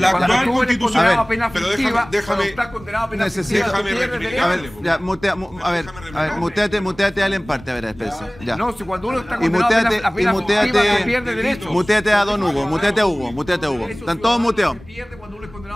la actual constitución. A a pero déjame- déjame- a Necesito. A derecho. ver, ya, mutea, mu- a ver, a ver, muteate, muteate al emparte, a ver, espérense. Ya. No, si cuando uno está condenado a pena- muteate, a y pierde derechos. muteate a Don Hugo, muteate a Hugo, muteate a Hugo. Están todos muteados.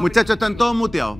Muchachos, están todos muteados.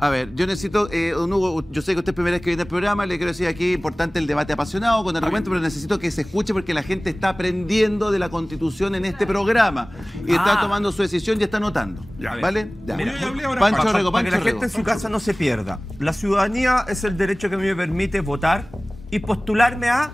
A ver, yo necesito, eh, don Hugo, yo sé que usted es primera vez que viene al programa, le quiero decir aquí, importante el debate apasionado con argumentos, pero necesito que se escuche porque la gente está aprendiendo de la Constitución en este programa y está Ah. tomando su decisión y está anotando. ¿Vale? Ya. Mira, Pancho para, Rego, para que Pancho la Rego. gente en su casa no se pierda. La ciudadanía es el derecho que a mí me permite votar y postularme a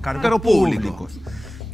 cargos Cargos públicos.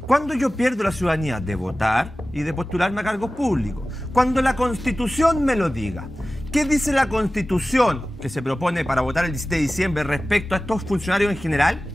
¿Cuándo yo pierdo la ciudadanía? De votar y de postularme a cargos públicos. Cuando la Constitución me lo diga. ¿Qué dice la Constitución que se propone para votar el 17 de diciembre respecto a estos funcionarios en general?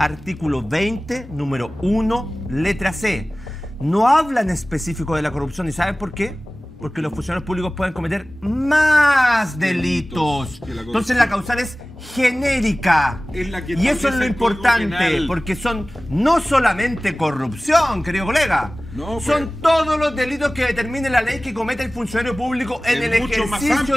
Artículo 20, número 1, letra C. No habla en específico de la corrupción. ¿Y sabes por qué? Porque los funcionarios públicos pueden cometer más delitos. Entonces la causal es genérica. Es la que y eso es lo importante, porque son no solamente corrupción, querido colega. No, son todos los delitos que determine la ley que comete el funcionario público en el ejercicio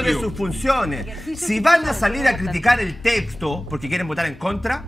de sus funciones. Si van a salir a criticar el texto porque quieren votar en contra,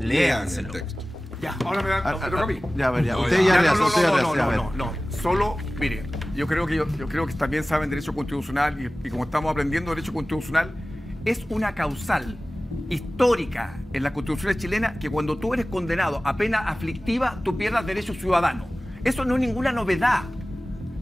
léanselo. Ya, ahora me, da, no, me toca a mí. Ya, a ver, ya. No, Usted ya no, no, usted ya no, rehace, no, a ver. no, no, Solo, mire, yo creo que yo, yo creo que también saben derecho constitucional y, y como estamos aprendiendo derecho constitucional, es una causal histórica en las constituciones chilenas que cuando tú eres condenado a pena aflictiva, tú pierdas derechos ciudadanos. Eso no es ninguna novedad.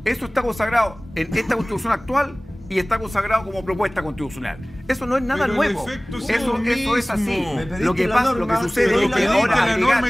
Eso está consagrado en esta constitución actual y está consagrado como propuesta constitucional. Eso no es nada Pero nuevo. efecto es Eso, eso es así. Lo que la pasa, lo que sucede es que ahora la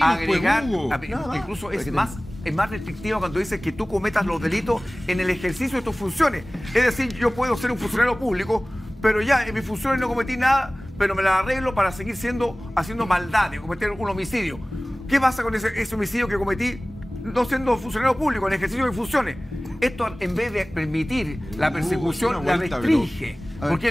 agregar- la incluso es más es más restrictiva cuando dice que tú cometas los delitos en el ejercicio de tus funciones. Es decir, yo puedo ser un funcionario público, pero ya en mis funciones no cometí nada, pero me las arreglo para seguir siendo haciendo maldades, cometer un homicidio. ¿Qué pasa con ese, ese homicidio que cometí no siendo funcionario público, en ejercicio de funciones? Esto, en vez de permitir la persecución, una la restringe. Porque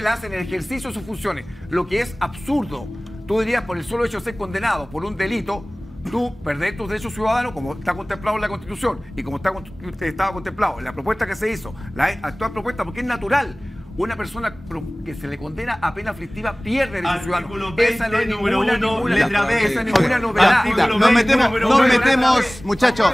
la hace en el ejercicio de sus funciones. Lo que es absurdo. Tú dirías, por el solo hecho de ser condenado por un delito, tú perdés tus derechos ciudadanos, como está contemplado en la Constitución y como está, estaba contemplado en la propuesta que se hizo, la actual propuesta, porque es natural. Una persona que se le condena a pena aflictiva pierde derechos ciudadanos. Esa no es 20, número ninguna, uno, ninguna, letra B. esa es ninguna novedad. Nos metemos, nos metemos, muchachos,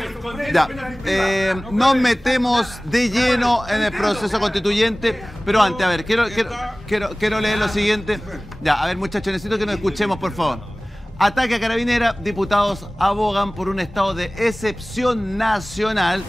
ya, eh, nos metemos de lleno en el proceso constituyente, pero antes, a ver, quiero, quiero, quiero, quiero leer lo siguiente. Ya, a ver, muchachos, necesito que nos escuchemos, por favor. Ataque a carabinera, diputados abogan por un estado de excepción nacional.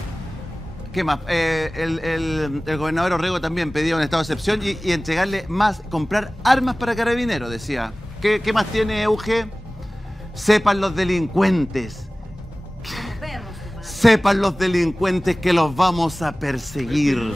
¿Qué más? Eh, el, el- el gobernador Orrego también pedía un estado de excepción y, y entregarle más, comprar armas para carabineros, decía. ¿Qué, qué más tiene Euge? Sepan los delincuentes. Sepan los delincuentes que los vamos a perseguir.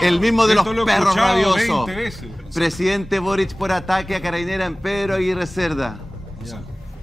El mismo de los perros rabiosos. 20 veces. Presidente Boric por ataque a carabinera en Pedro Aguirre Cerda.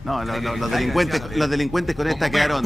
No, lo- lo- los, delincuentes, los delincuentes con esta quedaron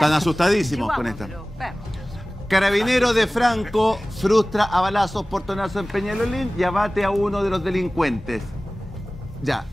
tan asustadísimos con esta. Carabinero de Franco frustra a balazos portonazo en Peñalolín y abate a uno de los delincuentes. Ya.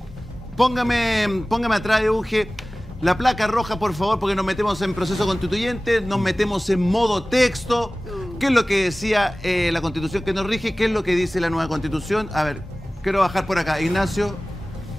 Póngame, póngame atrás, Euge, la placa roja, por favor, porque nos metemos en proceso constituyente, nos metemos en modo texto. ¿Qué es lo que decía eh, la constitución que nos rige? ¿Qué es lo que dice la nueva constitución? A ver, quiero bajar por acá. Ignacio.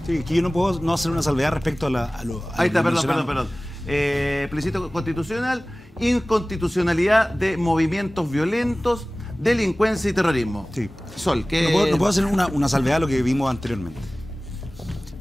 Sí, que yo no puedo no hacer una salvedad respecto a, la, a lo. a Ahí lo está, perdón, perdón, perdón. Eh, plebiscito constitucional, inconstitucionalidad de movimientos violentos, delincuencia y terrorismo. Sí. Sol, que... No puedo, no puedo hacer una, una salvedad a lo que vimos anteriormente.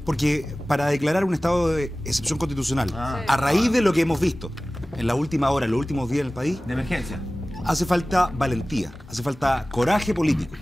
Porque para declarar un estado de excepción constitucional, Ah. a raíz de lo que hemos visto en la última hora, en los últimos días en el país, De emergencia. hace falta valentía, hace falta coraje político.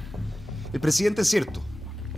El presidente es cierto,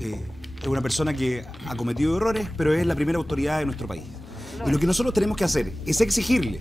eh, es una persona que ha cometido errores, pero es la primera autoridad de nuestro país. Y lo que nosotros tenemos que hacer es exigirle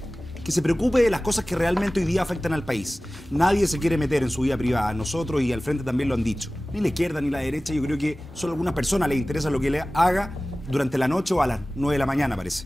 que se preocupe de las cosas que realmente hoy día afectan al país. Nadie se quiere meter en su vida privada, nosotros y al frente también lo han dicho. Ni la izquierda ni la derecha, yo creo que solo a algunas personas les interesa lo que le haga durante la noche o a las 9 de la mañana, parece.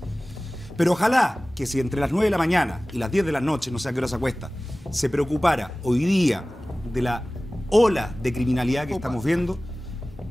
Pero ojalá que si entre las 9 de la mañana y las 10 de la noche, no sé a qué hora se acuesta, se preocupara hoy día de la ola de criminalidad que estamos viendo,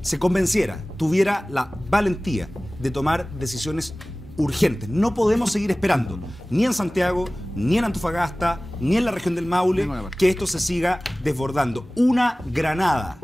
se convenciera, tuviera la valentía de tomar decisiones urgentes. No podemos seguir esperando, ni en Santiago, ni en Antofagasta, ni en la región del Maule, que esto se siga desbordando. Una granada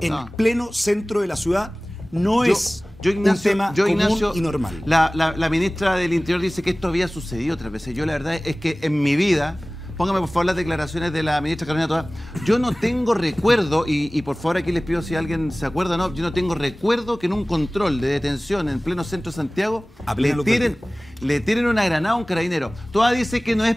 en No. pleno centro de la ciudad no Yo- es yo, Ignacio, un tema yo, común Ignacio, y normal. La, la- la ministra del Interior dice que esto había sucedido otras veces. Yo la verdad es que en mi vida, póngame por favor las declaraciones de la ministra Carolina Toa, yo no tengo recuerdo, y, y por favor aquí les pido si alguien se acuerda o no, yo no tengo recuerdo que en un control de detención en pleno centro de Santiago le tiren, le tiren una granada a un carabinero. Toa dice que no es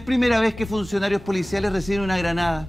primera vez que funcionarios policiales reciben una granada.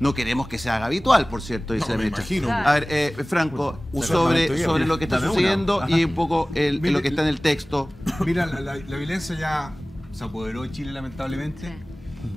No queremos que se haga habitual, por cierto, dice la me imagino. A ver, eh, Franco, sobre, lo que está sucediendo Ajá. y un poco el- Mire, lo que está en el texto. Mira, la, la- la violencia ya se apoderó de Chile, lamentablemente.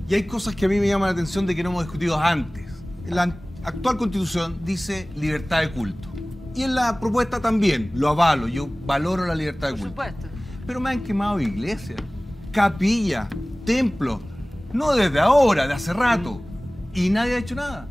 Y hay cosas que a mí me llaman la atención de que no hemos discutido antes. La actual constitución dice libertad de culto. Y en la propuesta también, lo avalo, yo valoro la libertad de culto. Pero me han quemado iglesias, capillas, templos. No desde ahora, de hace rato. Y nadie ha hecho nada.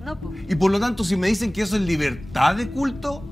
Y por lo tanto, si me dicen que eso es libertad de culto,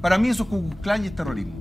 para mí eso es Ku y es terrorismo.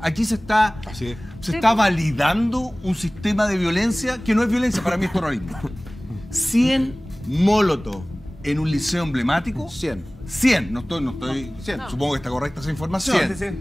Aquí se está, se está validando un sistema de violencia que no es violencia, para mí es terrorismo. 100 molotov en un liceo emblemático. 100. 100, no estoy, no estoy, supongo que está correcta esa información. Sí, sí, sí.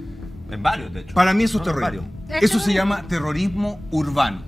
En varios, de hecho. Para mí eso es No, terrorismo. Eso se llama terrorismo urbano.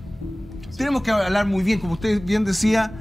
Tenemos que hablar muy bien, como usted bien decía,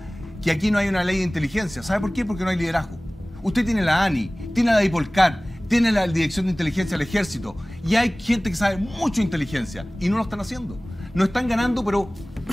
que aquí no hay una ley de inteligencia. ¿Sabe por qué? Porque no hay liderazgo. Usted tiene la ANI, tiene la DIPOLCAR, tiene la Dirección de Inteligencia del Ejército y hay gente que sabe mucho de inteligencia y no lo están haciendo. No están ganando, pero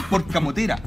por camotera.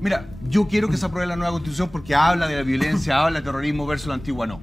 Mira, yo quiero que se apruebe la nueva constitución porque habla de la violencia, habla de terrorismo versus la antigua no.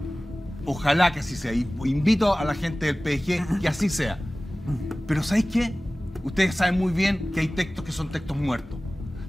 Ojalá que así sea. Y invito a la gente del PG que así sea. Pero ¿sabéis qué? Ustedes saben muy bien que hay textos que son textos muertos.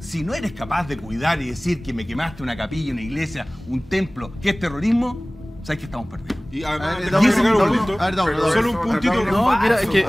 Si no eres capaz de cuidar y decir que me quemaste una capilla, una iglesia, un templo, que es terrorismo, sabes que estamos perdidos. Y además, un puntito. Solo un puntito. No, mira, es que,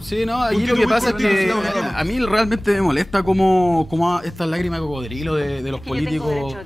sí, no, aquí lo que pasa es que a mí realmente me molesta como, como estas lágrimas de cocodrilo de, de los políticos a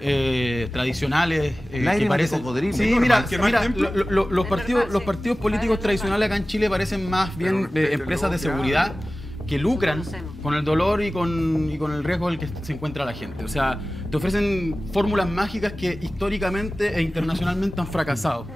eh, tradicionales eh, que parecen cocodrilo. Sí, ¿Es mira, mira, lo- lo- los partidos los partidos políticos tradicionales acá en Chile parecen más bien eh, empresas de seguridad que lucran con el dolor y con, y con el riesgo en el que se encuentra la gente. O sea, te ofrecen fórmulas mágicas que históricamente e internacionalmente han fracasado.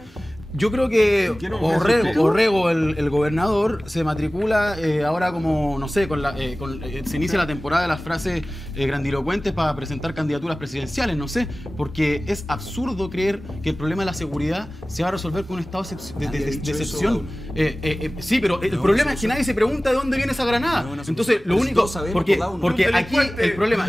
Yo creo que Quiero- Orrego, Orrego, el, el gobernador, se matricula eh, ahora como, no sé, con la, eh, con- eh, se inicia la temporada de las frases eh, grandilocuentes para presentar candidaturas presidenciales, no sé, porque es absurdo creer que el problema de la seguridad se va a resolver con un estado de, de- excepción. Eh, eh, eh, sí, pero el No, problema es que nadie se pregunta de dónde viene esa granada. Entonces, lo único, porque, porque aquí el problema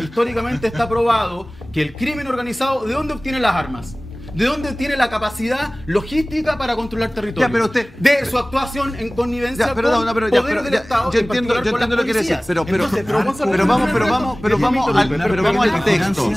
históricamente está probado que el crimen organizado, ¿de dónde obtiene las armas? ¿De dónde tiene la capacidad logística para controlar territorio? Ya, pero usted- de su actuación en connivencia Ya, pero con pero ya, poder pero del ya, Estado, yo en entiendo, yo lo que quiere decir, pero, pero, Entonces, pero, Gonzalo, pero vamos, pero vamos, pero vamos al, pero vamos al texto.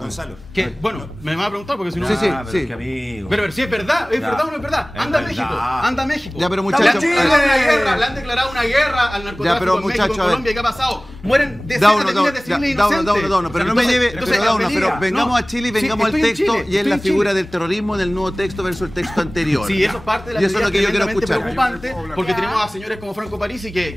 Gonzalo. Que, bueno, me van a preguntar porque si no. Sí, sí, Ah, sí. pero, es que amigo. pero, pero si es verdad, es Ya. verdad o no es verdad. Es Anda a verdad. México, anda a México. Ya, pero muchachos, eh, una guerra, le han declarado una guerra al narcotráfico pero en México, en. Colombia. ¿Y qué ha pasado? Mueren de miles de civiles inocentes. Dauno, pero no me lleve, Entonces, pero vengamos no. a Chile y Sí, vengamos al estoy en texto Chile, y es la figura del terrorismo en el nuevo texto versus el texto anterior. Sí, eso es parte de la Y eso es lo que yo quiero tremendamente escuchar. preocupante porque tenemos a señores como Franco Parisi que,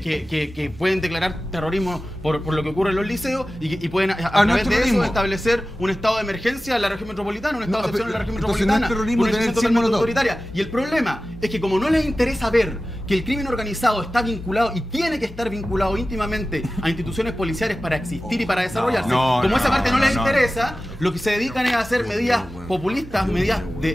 que, que, que pueden declarar terrorismo por, por lo que ocurre en los liceos y, pueden a, a Ah, no través de eso establecer un estado de emergencia en la región metropolitana, un estado No, de excepción en la región no metropolitana. terrorismo una 100 totalmente autoritaria. Y el problema es que como no les interesa ver que el crimen organizado está vinculado y tiene que estar vinculado íntimamente a instituciones policiales para existir y para desarrollarse, No, como no, esa parte no, no, les no. interesa, lo que se dedican es a hacer medidas populistas, medidas de,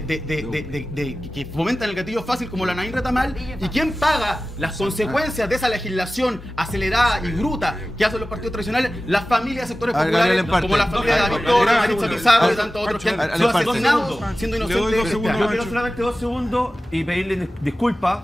de- de- de- de- de- que fomentan el gatillo fácil como la Nain Retamal. ¿Y quién paga las consecuencias de esa legislación acelerada y bruta que hacen los partidos tradicionales? Las familias de sectores populares, como la familia de A ver, Victoria, Gabriel, Maritza Pizarro y tantos otros que han sido asesinados siendo inocentes. Yo quiero solamente dos segundos y pedirle dis- disculpas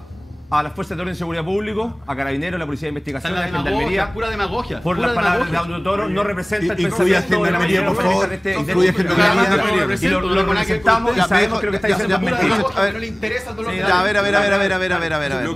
a las fuerzas de orden y seguridad público, a carabineros, a la policía de investigación, a la gendarmería. Pura demagogia. Por las palabras de Audio Toro, no representa el pensamiento de la mayoría por favor, este, incluye gendarmería. Y Lo representamos y sabemos que lo que está diciendo es No le interesa el dolor de A ver, a ver, a ver, a ver, a ver, a ver, a ver.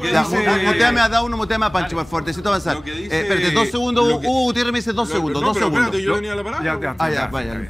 Moteame a Dauno, moteame a Pancho, por favor, necesito avanzar. Eh, espérate, dos segundos. Uh, Gutiérrez me dice dos segundos, dos segundos. yo venía a la parada. Ah, ya, vaya.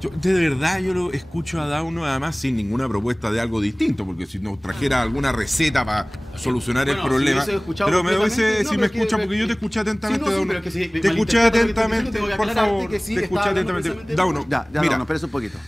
Yo, de verdad, yo lo escucho a Dauno además sin ninguna propuesta de algo distinto, porque si nos trajera alguna receta para solucionar Bueno, el problema. pero me hubiese, no, si me es que- escucha, porque yo te escuché atentamente, Sí, no, sí, Dauno. pero es que si te escuché atentamente, por favor. que sí, te escuché atentamente. Dauno, Ya, ya, mira, Dauno, un poquito.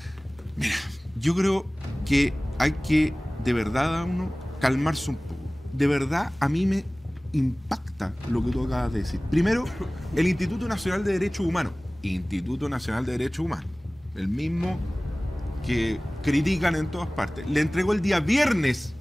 yo creo que hay que, de verdad, Dauno, calmarse un poco. De verdad, a mí me impacta lo que tú acabas de decir. Primero, el Instituto Nacional de Derechos Humanos. Instituto Nacional de Derechos Humanos. El mismo que critican en todas partes. Le entregó el día viernes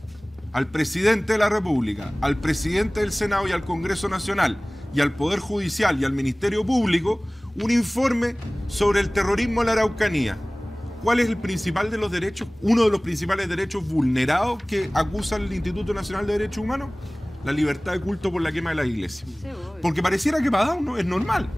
al presidente de la República, al presidente del Senado y al Congreso Nacional y al Poder Judicial y al Ministerio Público un informe sobre el terrorismo en la Araucanía. ¿Cuál es el principal de los derechos, uno de los principales derechos vulnerados que acusa el Instituto Nacional de Derechos Humanos? La libertad de culto por la quema de la iglesia. Porque pareciera que para uno es normal.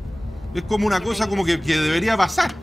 Es como una cosa como que, que debería pasar.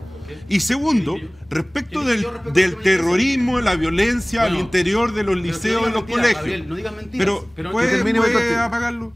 Y segundo, respecto del, del terrorismo, la violencia al interior de los liceos, en los colegios. Gabriel, no digas mentiras, pero, pero ¿puede, que termine puede Beto. apagarlo?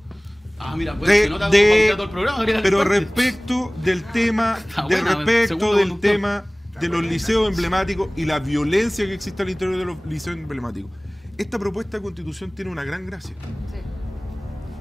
Ah, mira, pues De- que no te de- todo el programa, Gabriel pero respecto del tema, de buena, respecto del conductor. tema de los liceos emblemáticos y la violencia que existe al interior de los liceos emblemáticos. Esta propuesta de constitución tiene una gran gracia.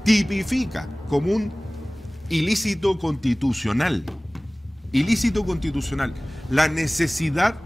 Tipifica como un ilícito constitucional, ilícito constitucional, la necesidad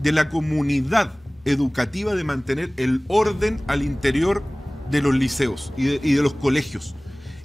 de la comunidad educativa de mantener el orden al interior de los liceos y de, los colegios.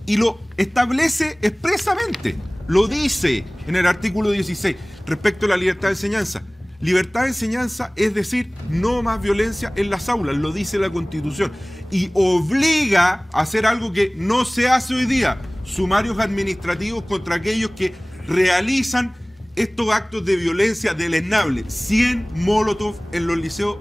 Y lo establece expresamente, lo dice en el artículo 16 respecto a la libertad de enseñanza. Libertad de enseñanza es decir, no más violencia en las aulas, lo dice la Constitución. Y obliga a hacer algo que no se hace hoy día, sumarios administrativos contra aquellos que realizan estos actos de violencia deleznable. 100 molotov en los liceos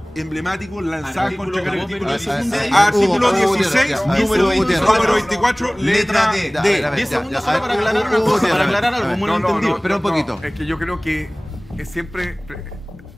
emblemáticos lanzados Artículo- contra vamos, Artículo pero Artículo Hugo, 16, Hugo, Hugo, 16, ya, número Hugo, Gutiérrez. número 24, letra D. 10 segundos solo para aclarar una cosa, para aclarar algo, como no he entendido. Pero un poquito. Es que yo creo que es siempre pre-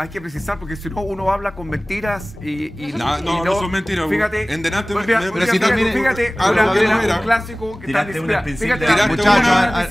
hay que precisar porque si no uno habla con mentiras y, y- No, y no, no son mentiras, Fíjate, en delante pues me- mira, me- mira, pero si fíjate, fíjate, algo una- una- era. un clásico que está una fíjate, muchacho,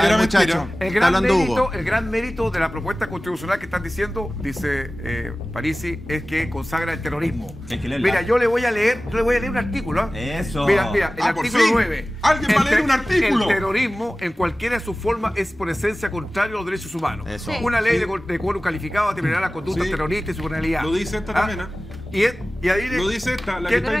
una- muchacho. El gran mérito, el gran mérito de la propuesta constitucional que están diciendo, dice eh, Parisi, es que consagra el terrorismo. Mira, yo le voy a leer, yo le voy a leer un artículo. ¿ah? Eso. Mira, mira, el Ah, artículo fin. 9. Alguien va a El leer un artículo. El terrorismo, en cualquiera de sus formas, es por esencia contrario a los derechos humanos. Eso. Una ley de, de calificado determinará la conducta. Terrorista y su penalidad. Lo dice esta ¿Ah? también, ¿ah? Y, es- y ahí Lo dice esta, la ¿Qué- que estáis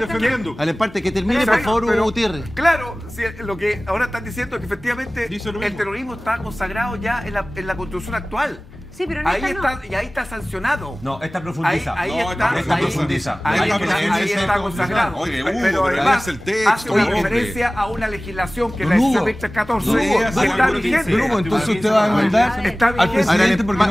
defendiendo. Ale, parte, que termine, Pero- por favor, Hugo pero- Gutiérrez. Claro, si lo que ahora están diciendo es que efectivamente el terrorismo está consagrado ya en la, en la constitución actual. Sí, pero en ahí esta no. está, y ahí está sancionado. No, esta profundiza. Ahí, ahí No, está, esta ahí- profundiza. ahí Esta está, profundiza. ahí está consagrado. Oye, Hugo, pero pero además el texto, hace una hombre. referencia a una legislación que es la Hugo, 2014 Don Hugo, que don está vigente. Hugo, entonces usted va a demandar Está al vigente. presidente porque no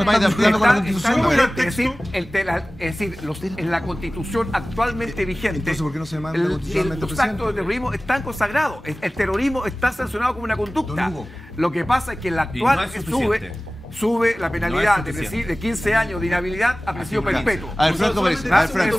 está Está- cumpliendo con la está- Constitución. está Es decir, el de la- es decir, los- en la constitución actualmente vigente. Entonces, ¿por qué no se demanda el- constitucionalmente Los actos de terrorismo están consagrados. El, el terrorismo está sancionado como una conducta. Lo que pasa es que la Y no actual sube. Sube la penalidad No de, de 15 años de inhabilidad a presidio perpetuo. A ver, Franco. A ver, Franco, Franco,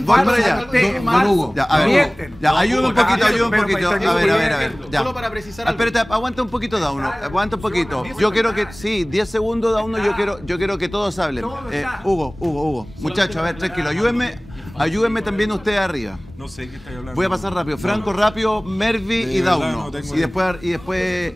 Voy para allá. Ya, a ver, mienten. ya, Don ayúdame un poquito, ayúdame un poquito. A ver, a ver, a ver. Ya. Solo para precisar. Espérate, aguanta un poquito, da uno. Aguanta un poquito. Yo quiero que, sí, 10 segundos, da uno. Yo quiero, yo quiero que todos hablen. Eh, Hugo, Hugo, Hugo. Muchachos, a ver, tranquilo. Ayúdenme, ayúdenme también ustedes arriba. No sé qué estáis hablando. Voy a pasar rápido. Franco, rápido, Mervi y Dauno. no tengo Y después, y después.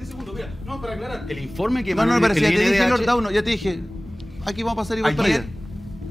No, para aclarar, el informe que No, no, pero si ya te dije, Lord Dauno, ya te dije. Aquí vamos a pasar igual para allá.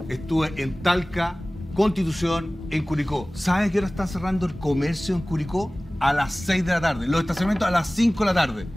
Estuve en Talca, Constitución, en Curicó. ¿Sabe qué hora está cerrando el comercio en Curicó? A las 6 de la tarde. Los estacionamientos a las 5 de la tarde.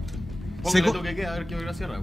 Se de queda, a ver qué hora cierra.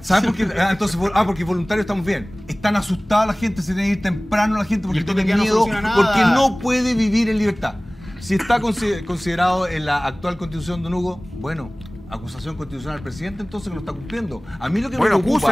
¿Sabe por qué? Ah, entonces, ah, porque voluntarios estamos bien. Están asustados la gente, se tiene que ir temprano la gente porque tiene de no miedo, nada. porque no puede vivir en libertad. Si está consi- considerado en la actual constitución, don Hugo, bueno, acusación constitucional al presidente, entonces que lo está cumpliendo. A mí lo que Bueno, me preocupa...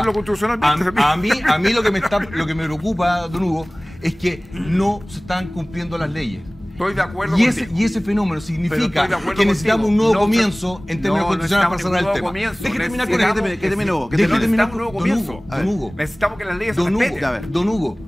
A, a mí, a mí lo que me está, lo que me preocupa, don Hugo, es que no se están cumpliendo las leyes. Estoy de acuerdo y ese, y ese fenómeno significa que necesitamos un nuevo. No, comienzo en términos no, constitucionales para cerrar el tema. comienzo. Deje terminar con Necesitamos- que termine, Hugo, Necesitamos un nuevo Don comienzo. Don Hugo. Necesitamos que las leyes se Don Hugo, respeten. Don Hugo,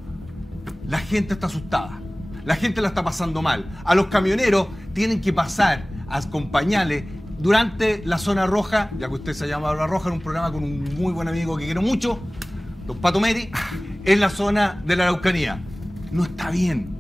la gente está asustada. La gente la está pasando mal. A los camioneros tienen que pasar a acompañarles durante la zona roja, ya que usted se llama La Roja, en un programa con un muy buen amigo que quiero mucho, don Pato Meri, en la zona de la Araucanía. No está bien.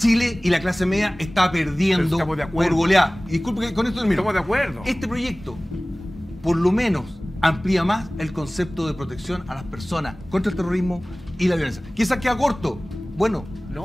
Chile y la clase media está perdiendo estamos de acuerdo. por goleada. Y disculpe que con esto termino. Estamos de acuerdo. Este proyecto, por lo menos, amplía más el concepto de protección a las personas contra el terrorismo y la violencia. Quizás queda corto. Bueno,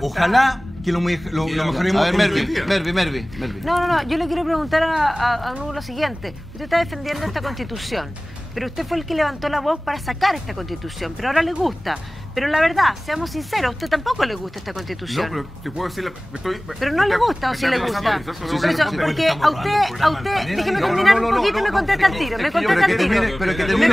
ojalá que lo, lo, lo mejoremos. A ver, Mervi. Mervi, Mervi, Mervi. No, no, no. Yo le quiero preguntar a, a, a Nuno lo siguiente. Usted está defendiendo esta constitución, pero usted fue el que levantó la voz para sacar esta constitución, pero ahora le gusta. Pero la verdad, seamos sinceros, a usted tampoco le gusta esta No, constitución. pero te puedo decir. la- estoy- Pero no le gusta o sí le gusta. porque a usted, a usted, déjeme No, no, terminar no, no, un poquito y no, me no, contesta al no, tiro, me contesta que tiro. termine- pero que termine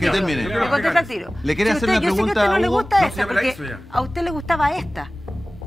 que termine. Me contesta al tiro. ¿Le quiere Si hacer una Yo sé que a pregunta usted no le gusta No, esta, porque a usted le gustaba esta.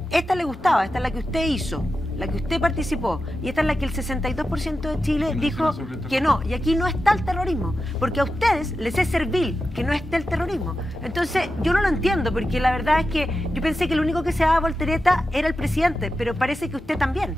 Esta le gustaba, esta es la que usted hizo, la que usted participó. Y esta es la que el 62% de Chile dijo que no. Y aquí no está el terrorismo. Porque a ustedes les es servil que no esté el terrorismo. Entonces, yo no lo entiendo, porque la verdad es que yo pensé que el único que se daba voltereta era el presidente, pero parece que usted también.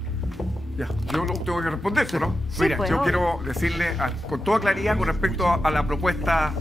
Ya, yo lo tengo que responder, ¿no? Sí, Mira, pues, yo obvio. quiero decirle a- con toda claridad con respecto a, a la propuesta.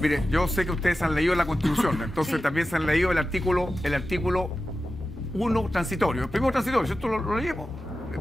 Mire, yo sé que ustedes han leído la Constitución, entonces también se han leído el artículo, el artículo 1 transitorio. El primero transitorio, ¿cierto? Lo, lo leímos.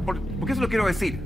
¿Por, por qué se lo quiero decir?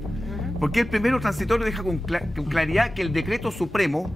Porque el primero transitorio deja con, cla- con claridad que el decreto supremo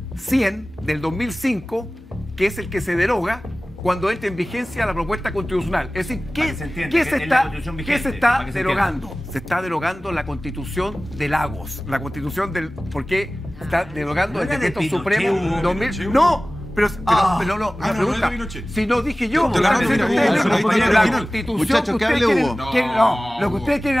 100 del 2005, que es el que se deroga cuando entra en vigencia la propuesta constitucional. Es decir, ¿qué, se qué es está, qué se está se derogando? Se está derogando la constitución de Lagos, la constitución del... ¿Por qué está derogando No el de decreto supremo Hugo. 2000? Pinochet, Hugo. No, pero, pero, Ah. pero no, Ah, no, pregunta, no si no dije yo, la constitución Muchachos, que ustedes quieren, Hugo. quieren- no, lo que ustedes quieren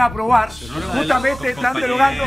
aprobar, justamente están derogando.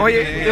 Oye,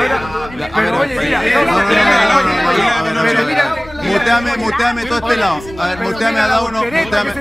pero oye, mira, no, no, oye, oye, pero mira, Muteame, muteame todo este lado. A ver, muteame a Dauno, muteame.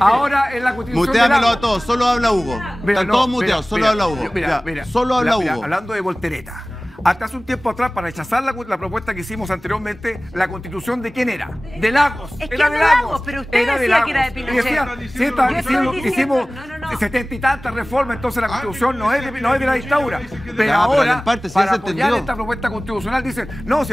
Ahora en la constitución Muteamelo a todos, solo habla Hugo. Están todos muteados, solo habla Hugo. Mira, Ya, mira, solo habla Hugo. hablando de voltereta. Hasta hace un tiempo atrás, para rechazar la, la propuesta que hicimos anteriormente, la constitución de quién era? De Lagos. Es que era de Lagos. Lagos, pero usted Era decía que era de Pinochet. Decía, sí, está- hicimos, diciendo- hicimos no, no, no. setenta y tantas reformas, entonces la constitución no es de, no es de la dictadura. Pero pero ahora, en parte sí para se apoyar entendió. esta propuesta constitucional, dicen, no, si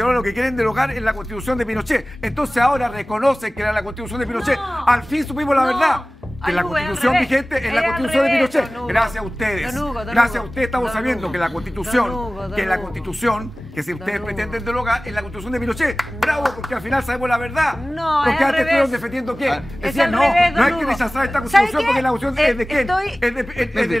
ahora lo que quieren derogar es la constitución de Pinochet. Entonces ahora reconocen que era la constitución de Pinochet. Al fin supimos la No. verdad. Que la Ay, constitución vigente es la constitución de Pinochet. Gracias a ustedes. Don Hugo, don Gracias a ustedes estamos Don sabiendo Hugo. que la constitución, Don Hugo, don que la constitución, que si ustedes pretenden derogar, es la constitución de Pinochet. Bravo, porque al final sabemos la verdad. No, Porque antes estuvieron defendiendo qué. Es Decían, no, revés, no hay que rechazar esta ¿Sabe constitución qué? porque la constitución Eh, es de quién. estoy- Es de, es- es de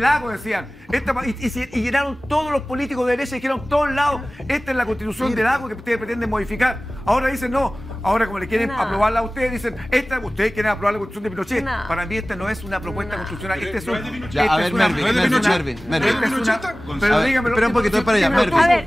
Lago, decían. Esta, y, y si- y llenaron todos los políticos de derecha y dijeron todos lados, esta es la constitución de Lago que ustedes pretenden modificar. Ahora dicen no. Ahora como le quieren No. aprobarla a ustedes, dicen, esta, ustedes quieren aprobar la constitución de Pinochet. No. Para mí esta no es una propuesta constitucional. Este es un, a es ver, una- Mervi, esta es Mervi, una- Mervi, Mervi. esta es una- A Pero ver, dígamelo. espera un poquito, para allá, Mervi. A ver,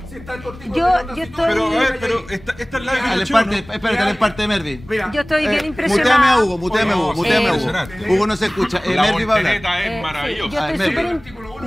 yo, yo estoy... Pero, a ver, pero esta, es la espérate, dale parte de Mervi. Yo estoy bien Eh, impresionada. Muteame a Hugo, muteame a Hugo, muteame a Hugo. Eh, Hugo no se escucha. Eh, La Mervi va a hablar. es Eh, maravillosa.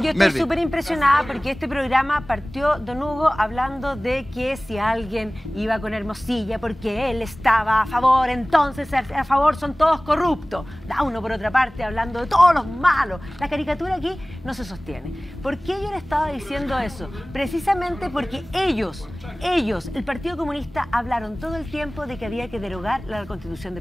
Yo estoy súper impresionada porque este programa partió Don Hugo hablando de que si alguien iba con Hermosilla porque él estaba a favor, entonces a favor son todos corruptos. Da uno por otra parte hablando de todos los malos. La caricatura aquí no se sostiene. ¿Por qué yo le estaba diciendo eso? Precisamente porque ellos, ellos, el Partido Comunista, hablaron todo el tiempo de que había que derogar la constitución de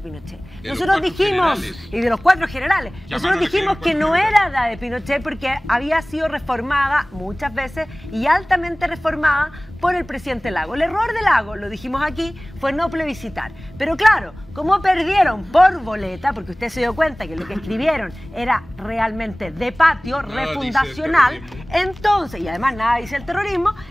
Pinochet. De Nosotros dijimos, generales. y de los cuatro generales, nosotros dijimos que no era la de Pinochet porque había sido reformada muchas veces y altamente reformada por el presidente Lago. El error de Lago, lo dijimos aquí, fue no plebiscitar. Pero claro, como perdieron por boleta, porque usted se dio cuenta que lo que escribieron era realmente de patio, Nada refundacional, entonces, y además nada dice el terrorismo,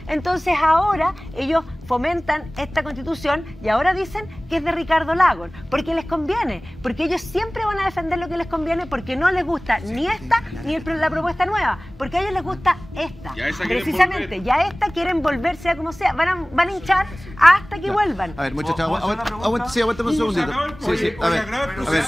entonces ahora ellos fomentan esta constitución y ahora dicen que es de Ricardo Lagos, porque les conviene, porque ellos siempre van a defender lo que les conviene porque no les gusta ni esta ni el- la propuesta nueva, porque a ellos les gusta esta. Y a esa quieren Precisamente, ya esta quieren volver sea como sea, van a, van a hinchar hasta que vuelvan. A ver, muchachos, ¿Puedo hacer aguanta, sí, aguántame un ¿Cómo se segundito. Sí, sí, a ver, a ver.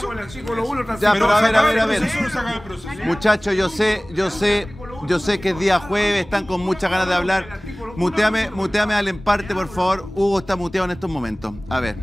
Ya, pero a ver, a ver, a. Muchachos, yo sé, yo sé, yo sé que es día jueves, están con muchas ganas de hablar. Muteame, muteame al emparte, por favor. Hugo está muteado en estos momentos. A ver,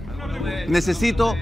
necesito,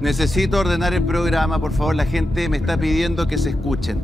necesito ordenar el programa, por favor. La gente me está pidiendo que se escuchen.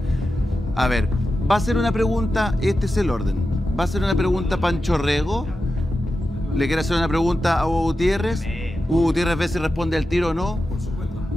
A ver, va a ser una pregunta, este es el orden. Va a ser una pregunta Pancho Rego. ¿Le quiere hacer una pregunta a Hugo Gutiérrez? Hugo Gutiérrez ve si responde al tiro o no.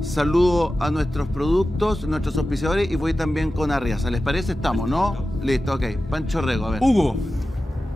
Saludo a nuestros productos, nuestros auspiciadores y voy también con Arriaza. ¿Les parece? Estamos, ¿no? Listo, ok. Pancho Rego, a ver. Hugo,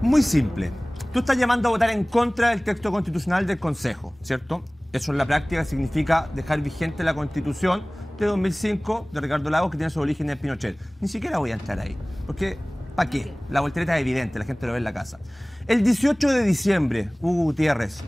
muy simple. Tú estás llamando a votar en contra del texto constitucional del Consejo, ¿cierto? Eso en la práctica significa dejar vigente la constitución de 2005 de Ricardo Lagos que tiene su origen en Pinochet. Ni siquiera voy a entrar ahí. Porque, ¿para qué? La voltereta es evidente, la gente lo ve en la casa. El 18 de diciembre, Hugo Gutiérrez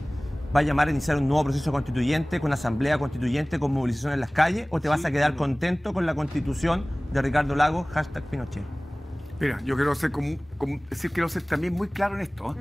va a llamar a iniciar un nuevo proceso constituyente con asamblea constituyente, con movilización en las calles, o te vas a quedar contento con la constitución de Ricardo Lagos, hashtag Pinochet. Mira, yo quiero ser, como, como- decir, quiero ser también muy claro en esto, ¿eh?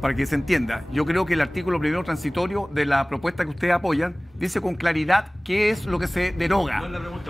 para que se entienda. Yo creo que el artículo primero transitorio de la propuesta que ustedes apoyan dice con claridad qué es lo que se deroga.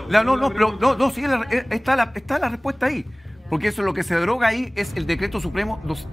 La- no, no, pero no, no, sí, la- eh, está, la, está la respuesta ahí. Porque eso lo que se deroga ahí es el decreto supremo, dos-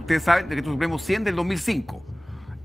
ustedes saben, decreto supremo 100 del 2005.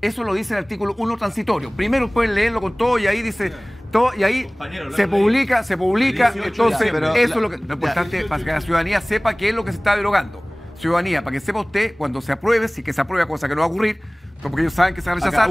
Eso lo dice el artículo 1 transitorio. Primero pueden leerlo con todo y ahí dice todo y ahí se publica, se publica, 18 entonces ya, pero eso la- es lo que lo importante para que la ciudadanía sepa qué es lo que se está derogando. Ciudadanía, para que sepa usted cuando se apruebe, si que se apruebe cosa que no va a ocurrir, porque ellos saben que se va a Acá, rechazar.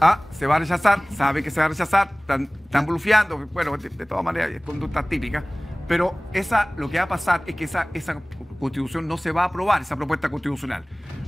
Ah, se va a rechazar, sabe que se va a rechazar, están, están blufeando, bueno, de, de todas maneras es conducta típica. Pero esa, lo que va a pasar es que esa, esa constitución no se va a aprobar, esa propuesta constitucional.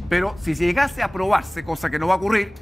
Pero si llegase a aprobarse, cosa que no va a ocurrir,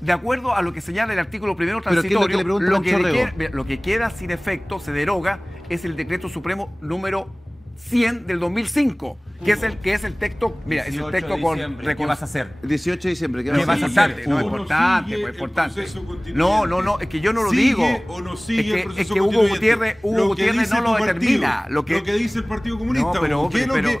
de acuerdo a lo que señala el artículo primero ¿Pero qué es lo que transitorio, le lo, que queda, lo que queda sin efecto, se deroga, es el decreto supremo número 100 del 2005, que es el que es el texto, mira, es el 18 texto con ¿qué vas a hacer? 18 de diciembre, ¿qué, ¿Qué vas a hacer? hacer? No, es Hugo. importante, pues, importante. No, no, no, es que yo no lo ¿Sigue digo. o no es sigue que, el proceso es que Hugo constituyente? Gutiérrez, Hugo Lo que Gutiérrez no lo determina. Lo que, dice el Partido Comunista. No, pero, Hugo. ¿Qué pero- que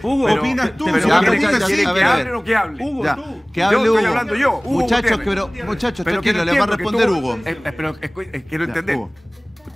pero- opinas tú? pero- sobre Ya, la ¿quiere- muchachos, quiere a que hable o que hable? Hugo, Ya. tú. Que Yo hable estoy Hugo. hablando yo, Hugo Muchachos, pero- muchachos, tranquilo, que le va a que responder Hugo. eh, eh, pero eh, quiero entender.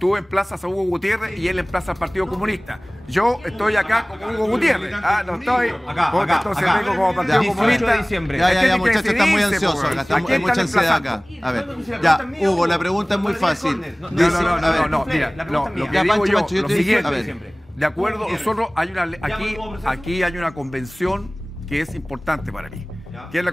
Tú emplazas a Hugo Gutiérrez y él emplaza al Partido Comunista. Yo estoy acá como Hugo Gutiérrez. Ah, no estoy. Acá, porque acá, entonces acá. vengo como Partido 18 Comunista. de diciembre. Ya, ya, ya, muchachos, están muy pues. acá, ¿A estamos- quién hay mucha ansiedad acá. A ver, ya, Hugo, la pregunta es muy fácil. No, no, no, no, mira, lo que digo yo, lo siguiente. a ver. De acuerdo, nosotros hay una aquí, aquí hay una convención que es importante para mí, que es la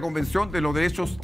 Convención de los Derechos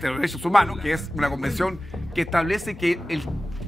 de los Derechos Humanos, que es una convención que establece que el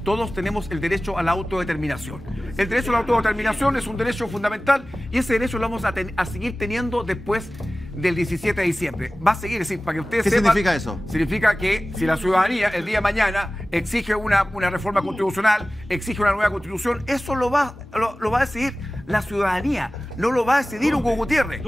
todos tenemos el derecho a la autodeterminación. El derecho a la autodeterminación es un derecho fundamental y ese derecho lo vamos a, ten- a seguir teniendo después del 17 de diciembre. Va a seguir, es decir, para que ustedes ¿Qué sepan, significa eso? Significa que si la ciudadanía el día de mañana exige una, una reforma constitucional, exige una nueva constitución, eso lo va, lo, lo va a decidir la ciudadanía, no lo va a decidir Hugo Gutiérrez.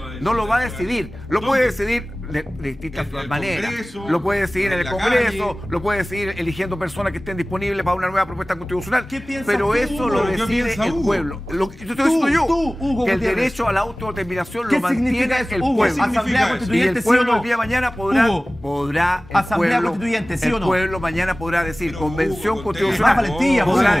No lo va a decidir. Lo puede decidir de, de distintas maneras. Congreso, lo puede decidir en el Congreso, calle. lo puede decidir eligiendo personas que estén disponibles para una nueva propuesta constitucional. piensas Pero tú, eso Hugo? lo ¿Qué decide el Hugo? pueblo. Lo, yo estoy yo, tú, Hugo que el derecho a la autodeterminación ¿Qué lo mantiene el Hugo? pueblo. Asamblea Y el Constituyente, sí o pueblo no? el día de mañana podrá, Hugo, podrá el Asamblea pueblo, Constituyente, ¿sí el o no? pueblo mañana podrá decir convención constitucional, valentía, podrá Hugo.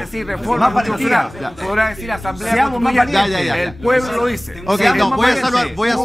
decir reforma constitucional, podrá decir asamblea constituyente. El pueblo lo dice. Voy a saludar, voy a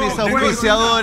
mis tengo-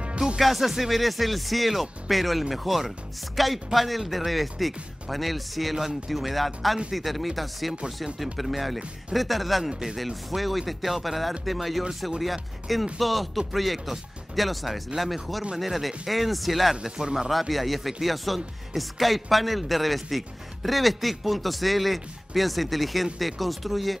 Tu casa se merece el cielo, pero el mejor. Sky Panel de Revestic. Panel cielo antihumedad, antitermitas 100% impermeable, retardante del fuego y testeado para darte mayor seguridad en todos tus proyectos. Ya lo sabes, la mejor manera de encielar de forma rápida y efectiva son Sky Panel de Revestic. Revestic.cl, piensa inteligente, construye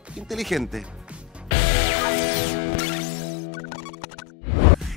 inteligente.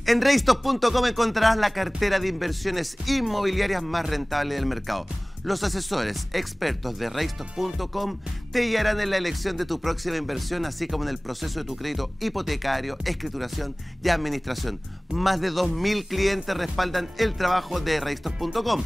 En Reistos.com encontrarás la cartera de inversiones inmobiliarias más rentable del mercado. Los asesores expertos de Reistos.com te guiarán en la elección de tu próxima inversión, así como en el proceso de tu crédito hipotecario, escrituración y administración. Más de 2.000 clientes respaldan el trabajo de Reistos.com.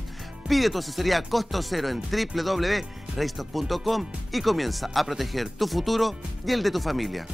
Pide tu asesoría a costo cero en www.reistos.com y comienza a proteger tu futuro y el de tu familia.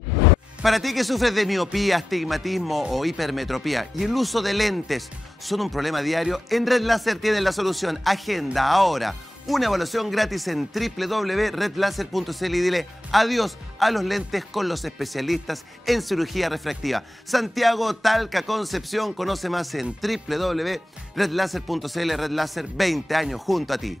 Para ti que sufres de miopía, astigmatismo o hipermetropía y el uso de lentes son un problema diario, en Red Láser la solución. Agenda ahora una evaluación gratis en www.redlaser.cl y dile adiós a los lentes con los especialistas en cirugía refractiva. Santiago, Talca, Concepción, conoce más en www.redlaser.cl. Red Láser 20 años junto a ti.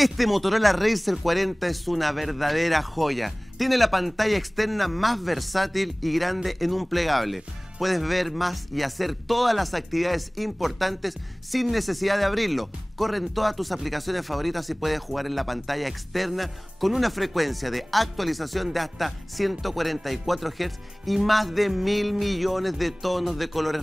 Este Motorola Racer 40 es una verdadera joya. Tiene la pantalla externa más versátil y grande en un plegable. Puedes ver más y hacer todas las actividades importantes sin necesidad de abrirlo. Corren todas tus aplicaciones favoritas y puedes jugar en la pantalla externa con una frecuencia de actualización de hasta 144 Hz y más de mil millones de tonos de colores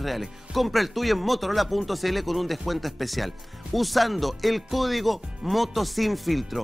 reales. Compra el tuyo en motorola.cl con un descuento especial. Usando el código Moto Sin.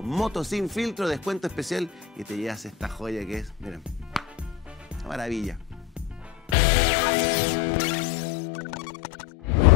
Moto Sin Filtro, descuento especial y te llevas esta joya que es, miren, una maravilla.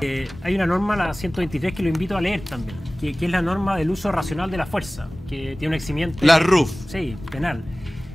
Eh, hay una norma, la 123, que lo invito a leer también, que, que es la norma del uso racional de la fuerza, que tiene un eximiente... La RUF. Sí, penal.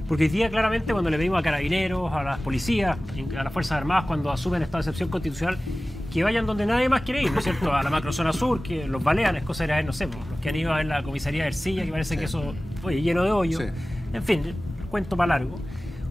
Porque hoy día claramente cuando le pedimos a carabineros, a las policías, a las Fuerzas Armadas, cuando asumen esta excepción constitucional, que vayan donde nadie más quiere ir, ¿no es cierto? A la macrozona sur, que los balean, es cosa de, no sé, los que han ido a ver la comisaría de Ercilla, que parece que eso, oye, lleno de hoyo. Sí. En fin, cuento para largo.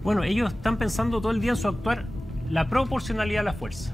Bueno, ellos están pensando todo el día en su actuar la proporcionalidad de la fuerza.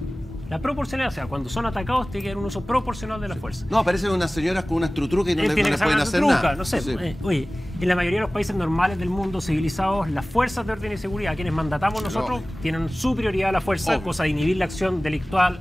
La proporcionalidad, o sea, cuando son atacados tiene que haber un uso proporcional de la fuerza. No, aparecen unas señoras con unas trutrucas y no, le, no que le pueden hacer nada. no sé. Sí. eh, oye, en la mayoría de los países normales del mundo, civilizados, las fuerzas de orden y seguridad, quienes mandatamos nosotros, tienen su prioridad a la fuerza, Obvio. cosa de inhibir la acción delictual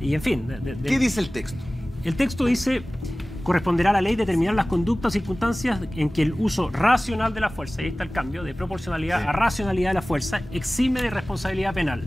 y, en fin. de- de- de- ¿Qué dice el texto? El texto dice, corresponderá a la ley determinar las conductas y circunstancias en que el uso racional de la fuerza, y ahí está el cambio, de proporcionalidad Sí. a racionalidad de la fuerza, exime de responsabilidad penal.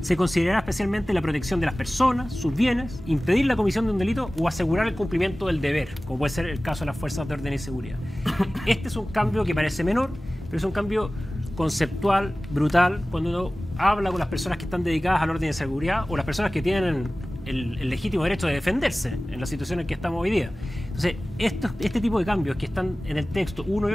Se considerará especialmente la protección de las personas, sus bienes, impedir la comisión de un delito o asegurar el cumplimiento del deber, como puede ser el caso de las fuerzas de orden y seguridad. Este es un cambio que parece menor, pero es un cambio conceptual, brutal, cuando uno habla con las personas que están dedicadas al orden y seguridad o las personas que tienen el, el, legítimo derecho de defenderse en la situación en que estamos hoy día. Entonces, este tipo de cambios que están en el texto uno y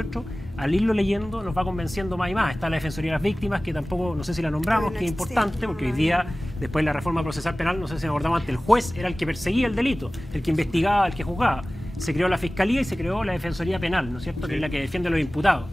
otro, al irlo leyendo nos va convenciendo más y más. Está la Defensoría de las Víctimas, que tampoco, no sé si la nombramos, que es importante, porque hoy día, después de la reforma procesal penal, no sé si abordamos ante el juez, era el que perseguía el delito, el que investigaba, el que juzgaba. Se creó la Fiscalía y se creó la Defensoría Penal, ¿no es cierto?, sí. que es la que defiende a los imputados.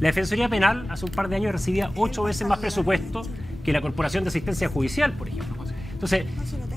La Defensoría Penal hace un par de años recibía ocho veces más presupuesto que la Corporación de Asistencia Judicial, por ejemplo. Entonces,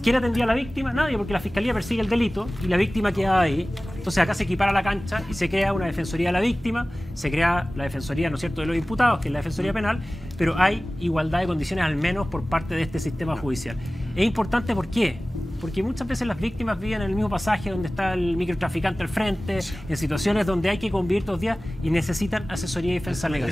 ¿Quién atendía a la víctima? Nadie, porque la fiscalía persigue el delito y la víctima queda ahí. Entonces acá se equipara la cancha y se crea una defensoría de la víctima, se crea la defensoría, ¿no es cierto?, de los imputados, que es la defensoría penal, pero hay igualdad de condiciones al menos por parte de este sistema judicial. Es importante ¿por qué? porque muchas veces las víctimas viven en el mismo pasaje donde está el microtraficante al frente, en situaciones donde hay que convivir todos los días y necesitan asesoría y defensa legal.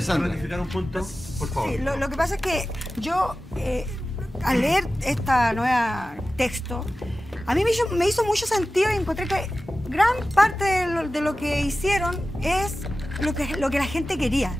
ratificar un punto, por favor? Sí, lo, que pasa es que yo, eh, al leer esta nueva texto, a mí me hizo, mucho sentido y encontré que gran parte de lo que hicieron es lo que, lo que la gente quería.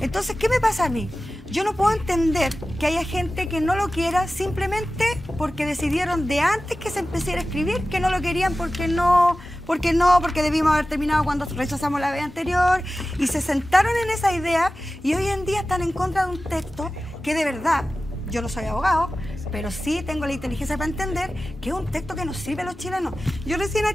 Entonces, ¿qué me pasa a mí? Yo no puedo entender que haya gente que no lo quiera simplemente porque decidieron de antes que se empezara a escribir que no lo querían porque no, porque no, porque debimos haber terminado cuando rechazamos la vez anterior y se sentaron en esa idea y hoy en día están en contra de un texto que de verdad, yo no soy abogado, pero sí tengo la inteligencia para entender que es un texto que nos sirve a los chilenos. Yo recién a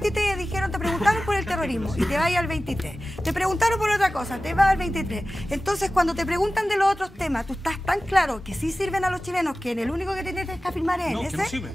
ti te dijeron, te preguntaron por el terrorismo y te vas al 23. Te preguntaron por otra cosa, te vas al 23. Entonces, cuando te preguntan de los otros temas, tú estás tan claro que sí sirven a los chilenos que en el único que tienes que afirmar es ese. No sirve.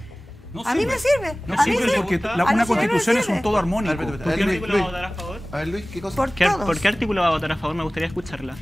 A mí me sirve. No a sirve mí porque la, una constitución es un todo armónico. ¿Por qué artículo va a votar a favor? A ver, Luis, ¿qué cosa? Por, ¿Qué, ¿Por qué artículo va a votar a favor? Me gustaría escucharla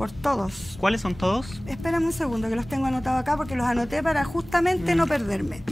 por todos. ¿Cuáles son todos? Espérame un segundo, que los tengo anotados acá porque los anoté para justamente no mm. perderme.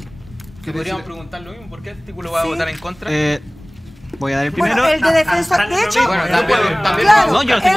podríamos preguntar lo mismo, ¿por qué este artículo va a votar en contra? Eh, Voy a dar el primero. Bueno, el de hecho, claro,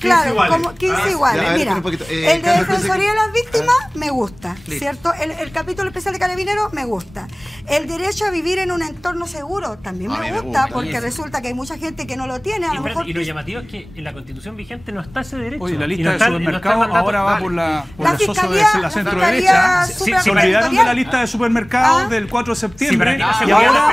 Claro, Como 15 iguales. Mira, el de Defensoría de las Víctimas me gusta, ¿cierto? El, el, capítulo especial de Carabineros me gusta. El derecho a vivir en un entorno seguro también me, gusta, porque resulta que hay mucha gente que no lo tiene. A y, lo mejor... y lo llamativo es que en la constitución vigente no está ese derecho. La lista de supermercados ahora va por la, por la, la de la centro derecha. Se, olvidaron de la lista de supermercados ah. del 4 de septiembre. y ahora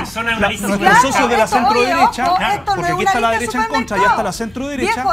nuestros de la centro derecha, porque aquí está la derecha en contra, ya está la centro derecha.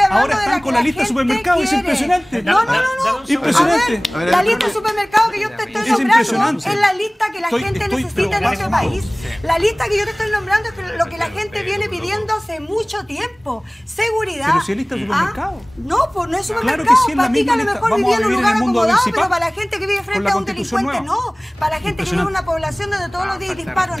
Ahora están con la lista de supermercados, es impresionante. No, no, no, no impresionante. La lista de supermercados que yo te estoy nombrando es la lista que la gente necesita en este país. La lista que yo te estoy nombrando es lo que la gente viene pidiendo hace mucho tiempo. Seguridad. Pero si es lista ah, de supermercados. No, pues no es supermercado. Claro que para ti que a lo mejor vivía en un lugar acomodado, pero para la gente que vive frente a un delincuente, no. Para la gente que vive en una población donde todos los días disparos,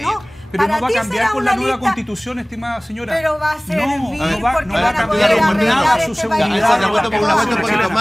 no. Pero no va a cambiar con la nueva constitución, estimada señora. Pero va a servir no, no va, no va a cambiar nada su seguridad.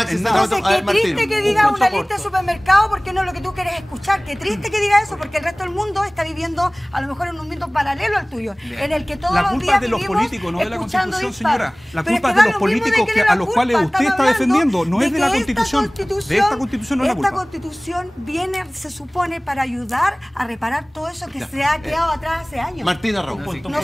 Entonces, qué triste que diga una lista de supermercado porque no es lo que tú quieres escuchar. Qué triste que diga eso porque el resto del mundo está viviendo a lo mejor en un mundo paralelo al tuyo, en el que todos la culpa los días es de los políticos, no de la constitución, señora. La culpa es de los políticos a los cuales usted está defendiendo, no es de la constitución. De esta constitución no es la culpa. Esta constitución viene, se supone, para ayudar a reparar todo eso que se ha quedado atrás hace años. Martina Raúl. No,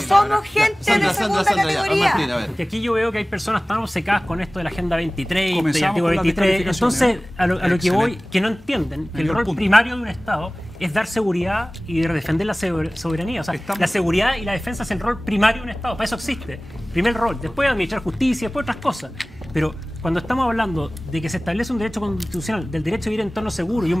somos gente Sandra, de segunda Sandra, Sandra, categoría. Martina, a ver. Porque aquí yo veo que hay personas tan obcecadas con esto de la Agenda 23 y la 23. Entonces, a lo, que voy, que no entienden que el rol primario de un Estado es dar seguridad y defender la soberanía. O sea, la seguridad y la defensa es el rol primario de un Estado. Para eso existe. Primer rol. Después administrar justicia, después otras cosas. Pero cuando estamos hablando de que se establece un derecho constitucional, del derecho a vivir en entorno seguro y un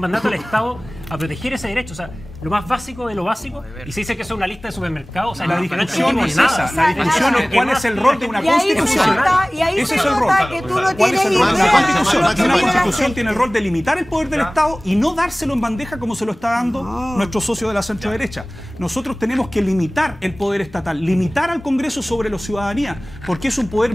mandato del Estado a proteger ese derecho, o sea, lo más básico de lo básico, y se dice que es una lista de supermercados, o sea, la discusión es esa, la discusión es cuál es el rol de una constitución. Y ahí Ese se es el. Que tú no ¿Cuál es el? Una constitución tiene el rol de limitar el poder del Estado y no dárselo en bandeja como se lo está dando no. nuestro socio de la centro derecha. Nosotros tenemos que limitar el poder estatal, limitar al Congreso sobre la ciudadanía, porque es un poder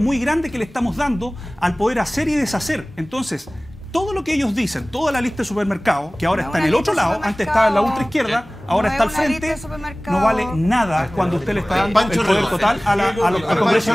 muy grande que le estamos dando al poder hacer y deshacer. Entonces, todo lo que ellos dicen, toda la lista de supermercados, que ahora no está en el otro lado, antes estaba en la ultra izquierda, ahora no está al frente, no vale nada cuando usted le está dando el poder total a la, a los, al Congreso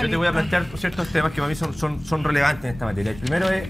yo te voy a plantear ciertos temas que para mí son, son, son relevantes en esta materia. El primero es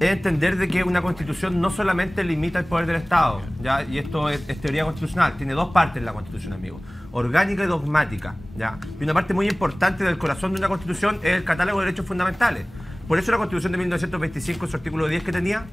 es entender de que una constitución no solamente limita el poder del Estado, ¿ya? y esto es, es, teoría constitucional, tiene dos partes la constitución, amigo orgánica y dogmática. ¿ya? Y una parte muy importante del corazón de una constitución es el catálogo de derechos fundamentales. Por eso la constitución de 1925, su artículo 10 que tenía,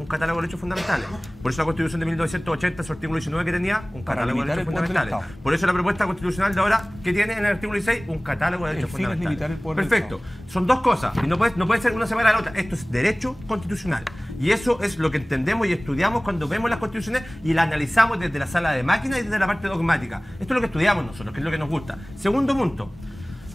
un catálogo de derechos fundamentales. Por eso la Constitución de 1980, su artículo 19 que tenía, un catálogo de derechos fundamentales. Por eso la propuesta constitucional de ahora, que tiene en el artículo 16? Un catálogo de derechos fundamentales. Perfecto. Son dos cosas. Y no puede, no puede ser una semana a la otra. Esto es derecho constitucional. Y eso es lo que entendemos y estudiamos cuando vemos las constituciones y las analizamos desde la sala de máquinas y desde la parte dogmática. Esto es lo que estudiamos nosotros, que es lo que nos gusta. Segundo punto.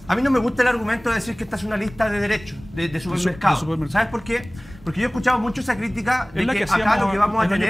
A mí no me gusta el argumento de decir que esta es una lista de derechos, de, de supermercados. De supermercado. ¿Sabes por qué? Porque yo he escuchado mucho esa crítica de Es la que, que acá lo que vamos a tener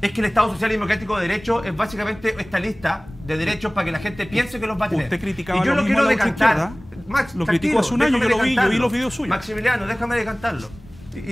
es que el Estado Social y Democrático de Derecho es básicamente esta lista de derechos para que la gente piense que los va a tener. Usted criticaba y yo lo quiero decantar. Max, Lo criticó hace un año, yo lo vi, yo vi los videos suyos. Maximiliano, déjame decantarlo. Y, y-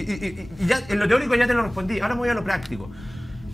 y- y ya, en lo teórico ya te lo respondí, ahora me voy a lo práctico.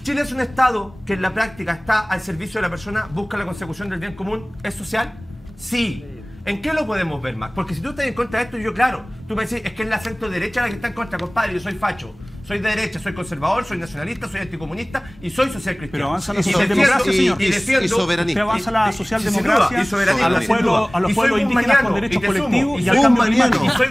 Chile es un Estado que en la práctica está al servicio de la persona, busca la consecución del bien común, ¿es social? Sí. ¿En qué lo podemos ver más? Porque si tú estás en contra de esto, yo claro, tú me decís, es que es la centro derecha la que está en contra, compadre, yo soy facho, soy de derecha, soy conservador, soy nacionalista, soy anticomunista y soy social cristiano. Pero avanza la socialdemocracia, señor. Y, defiendo, Y soberanía. Usted avanza la socialdemocracia y soberanía, a los pueblos- a los pueblos indígenas con derechos colectivos y al cambio climático. y soy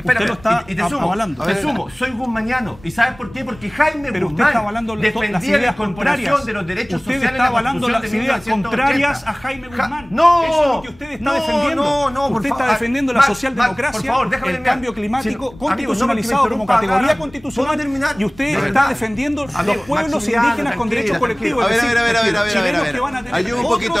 Usted está y, te sumo, te sumo, soy guzmaniano. ¿Y sabes por qué? Porque Jaime Pero usted está avalando las defendía ideas la incorporación contrarias. de los derechos Usted sociales está en la avalando las ideas 1980. contrarias a Jaime Ja- Guzmán. No, Eso es lo que usted está no, defendiendo. No, no, usted está defendiendo la socialdemocracia, por favor, déjame el cambio climático constitucionalizado como categoría constitucional. Y usted está defendiendo Amigo, los pueblos Maximiliano, indígenas con derechos colectivos. A ver, a ver, a ver, a ver, a ver, a ver, chilenos a ver. que van a tener Ayuda un poquito,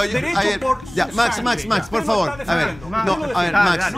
derechos a ver, por ya, Max. Max, Max, por favor. A ver, no, a ver. Max,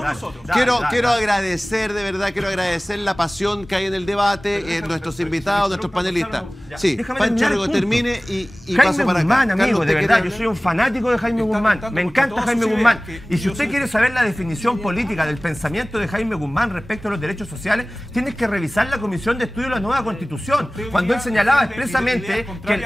quiero, Dale, quiero dale. agradecer, de verdad, quiero agradecer la pasión que hay en el debate, eh, nuestros invitados, nuestros panelistas. Sí, Déjame Pancho termine y, y Jaime paso para acá. Guzmán, amigo, Carlos, de ¿te verdad, yo soy un fanático de Jaime Guzmán. Me encanta Jaime Guzmán. Y si usted quiere saber la definición política del pensamiento de Jaime Guzmán respecto a los derechos sociales, tienes que revisar la Comisión de Estudio de la Nueva Constitución, cuando él señalaba expresamente que... el-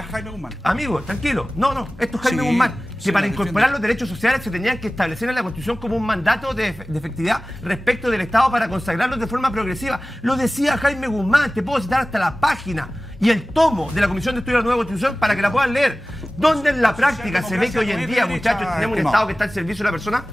Amigo, tranquilo. No, no, esto es Jaime Sí, Guzmán. sí, Que para incorporar los derechos sociales se tenían que establecer en la Constitución como un mandato de, de efectividad respecto del Estado para consagrarlos de forma progresiva. Lo decía Jaime Guzmán, te puedo citar hasta la página y el tomo de la Comisión de Estudio de la Nueva Constitución para que la puedan leer. ¿Dónde en la práctica se ve que hoy en día, muchachos, tenemos un. Estado que está al servicio de la persona?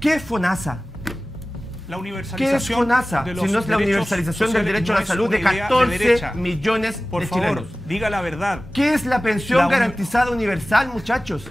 ¿Qué es FONASA? La ¿Qué es FONASA? de Si no es la universalización del derecho a la salud de una idea 14 derecha. millones Por de favor, chilenos. diga la verdad. ¿Qué es la pensión La garantizada universal, muchachos?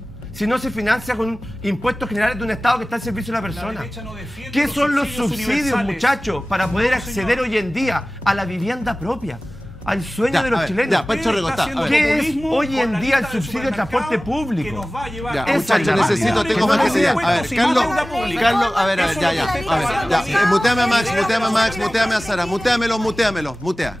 Si no se financia con impuestos generales de un Estado que está al servicio de la persona. no ¿Qué los son los subsidios muchachos, para poder No, acceder hoy en día a la vivienda propia? Al sueño Ya, de los ver, chilenos. ya, a ver. ¿Qué es hoy en día el subsidio de transporte público? Ya, muchachos, necesito, tengo más que no A ver, Carlos, a ver, a ver, Eso ya, ya. A ver, ya. Muteame a Max, muteame a Max, muteame a Sara, muteamelo, muteamelo, mutea.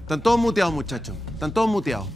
Están todos muteados, muchachos. Están todos muteados.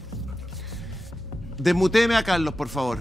Desmuteeme a Carlos, por favor.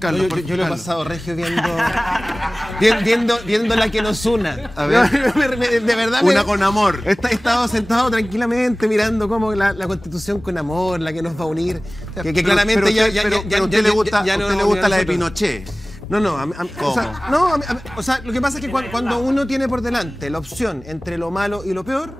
Carlos, yo, yo- yo lo he pasado regio viendo, vi- viendo, viendo la que nos una. A ver. de verdad. Una me- con amor. He, estado sentado tranquilamente mirando cómo la, la constitución con amor, la que nos va a unir. Que, que Pero- claramente pero ya, ya, pero- ya- pero ya- usted le gusta- no usted le gusta la de. Pinochet. No, no, a a o sea, no, a o lo que pasa es que cuando, cuando uno tiene por delante la opción entre lo malo y lo peor,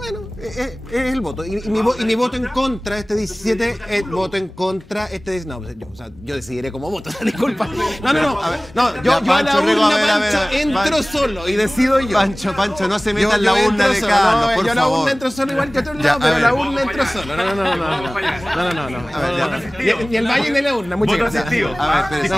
bueno, es, es el voto. Y, mi, vo y mi, voto en contra, este 17, eh, voto en contra, este 17. No, yo, o sea, yo decidiré cómo voto, disculpa. No, no, no. No yo, yo a la urna, entro solo y decido yo. Pancho, Pancho, no se meta en la urna de Carlos, no, por Yo favor. la urna entro solo igual que otro lado, pero la urna entro solo. No, no, no, no. No, no, no. A ver, Ni el valle de la urna, muchas gracias. A ver,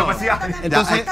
Entonces,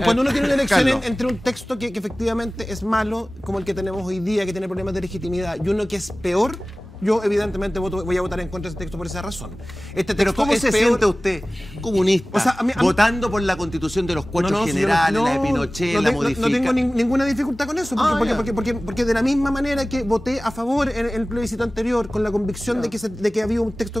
cuando uno tiene una elección entre un texto que efectivamente es malo, como el que tenemos hoy día, que tiene problemas de legitimidad, uno que es peor, yo evidentemente voto- voy a votar en contra de ese texto por esa razón. Este Pero ¿cómo es se peor- siente usted, comunista, O sea, a mí- a mí- votando por la constitución de los cuatro No, no, generales, la de no, Pinochet, no la modifica? No tengo nin- ninguna dificultad con eso, porque, Ah, porque, ya. porque, porque- porque de la misma manera que voté a favor en, en el plebiscito anterior, con la convicción de que, se- de que había un texto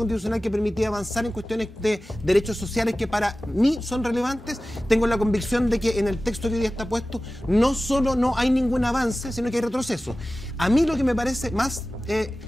constitucional que permitía avanzar en cuestiones de derechos sociales que para mí son relevantes, tengo la convicción de que en el texto que hoy día está puesto no solo no hay ningún avance, sino que hay retroceso. A mí lo que me parece más... eh,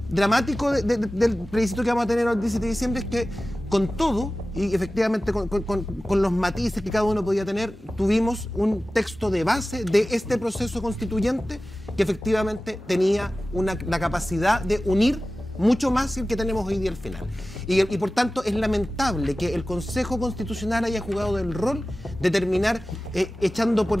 dramático de- de- del plebiscito que vamos a tener el 17 de diciembre es que con todo, y efectivamente con- con los matices que cada uno podía tener, tuvimos un texto de base de este proceso constituyente que efectivamente tenía una, la capacidad de unir mucho más que el que tenemos hoy día al final. Y, por tanto es lamentable que el Consejo Constitucional haya jugado del rol de terminar eh, echando por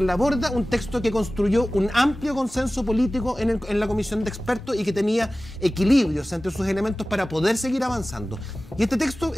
la borda un texto que construyó un amplio consenso político en, el- en la comisión de expertos y que tenía equilibrios entre sus elementos para poder seguir avanzando. Y este texto,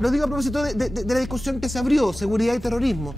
lo digo a propósito de, de, la discusión que se abrió, seguridad y terrorismo.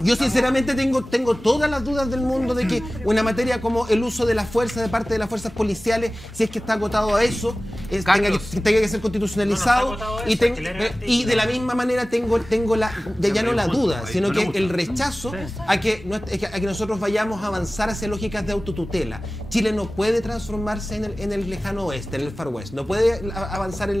Yo sinceramente tengo, tengo todas las dudas del mundo de que una materia como el uso de la fuerza de parte de las fuerzas policiales, si es que está agotado a eso, tenga, que, tenga, que, ser constitucionalizado. Eh, y, de la misma manera tengo, tengo la, ya, ya no la duda, sino que el rechazo a que, a que nosotros vayamos a avanzar hacia lógicas de autotutela. Chile no puede transformarse en el, en el lejano oeste, en el far west. No puede avanzar en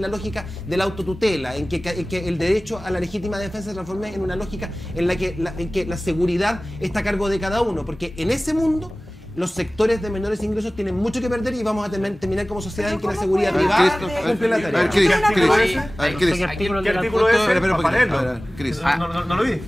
la lógica de la autotutela, en que, en que el derecho a la legítima defensa se transforme en una lógica en la que la, seguridad está a cargo de cada uno, porque en ese mundo los sectores de menores ingresos tienen mucho que perder y vamos a terminar como sociedad en que la seguridad privada cumple la tarea. A ver, Cris, Cris. A ver, Cris. ¿Qué artículo es? Espera, espera, No lo vi.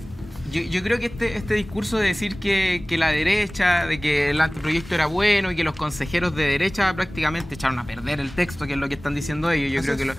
Yo, yo, creo que este, este discurso de decir que, que, la derecha, de que el anteproyecto era bueno y que los consejeros de derecha prácticamente echaron a perder el texto, que es lo que están diciendo ellos, yo Así creo es. que lo,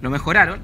lo mejoraron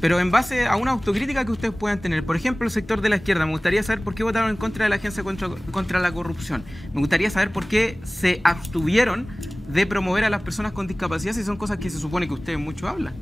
pero en base a una autocrítica que ustedes puedan tener. Por ejemplo, el sector de la izquierda. Me gustaría saber por qué votaron en contra de la Agencia contra, la Corrupción. Me gustaría saber por qué se abstuvieron de promover a las personas con discapacidad si son cosas que se supone que ustedes mucho hablan.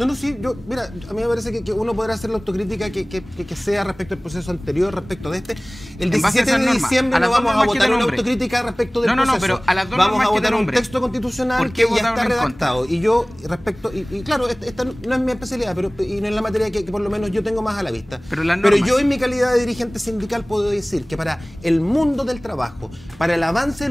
No, no, sí, yo, mira, a mí me parece que, que uno podrá hacer la autocrítica que, que, que, sea respecto al proceso anterior, respecto de este. El 17 de diciembre no vamos a votar una autocrítica respecto del no, no. No, pero a las dos Vamos a votar un texto constitucional que ya está redactado. Y yo, respecto, y, claro, esta, no es mi especialidad, pero y no es la materia que, por lo menos yo tengo más a la vista. Pero, la pero yo en mi calidad de dirigente sindical puedo decir que para el mundo del trabajo, para el avance de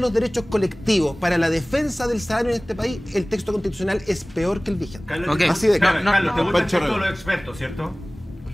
los derechos colectivos, para la defensa del salario en este país, el texto constitucional es peor que el vigente. Okay. Así de claro no, Carlos, te gustan todos los expertos, ¿cierto?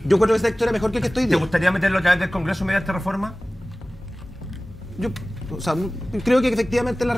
Yo creo que esta historia es mejor que el que estoy ¿Te gustaría meterlo a través del Congreso mediante reforma? Yo o sea, creo que efectivamente la.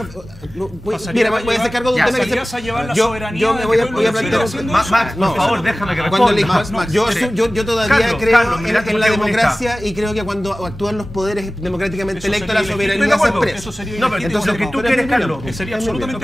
Mira, voy a hacer cargo de un tema que yo, me voy a. Max, por favor, déjame que yo, todavía creo en, la democracia y creo que cuando actúan los poderes democráticamente electos, la soberanía se expresa. No, entonces lo que tú quieres, Sería absolutamente.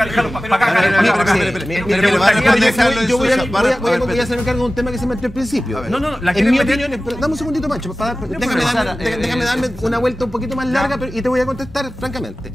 Voy a de un tema que se me entró al principio. No, no, la mi opinión, dame un segundito, Macho. Déjame darme una vuelta un poquito más larga y te voy a contestar francamente.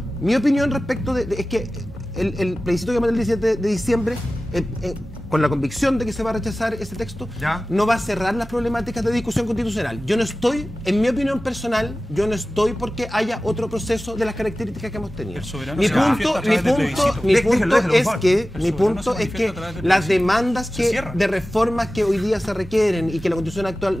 Mi opinión respecto de, es que el, plebiscito que va a el 17 de, diciembre, eh, eh, con la convicción de que se va a rechazar ese texto, no va a cerrar las problemáticas de discusión constitucional. Yo no estoy, en mi opinión personal, yo no estoy porque haya otro proceso de las características que hemos tenido. Mi punto, mi punto, mi punto es que, mi punto es que las demandas que, de reformas que hoy día se requieren y que la constitución actual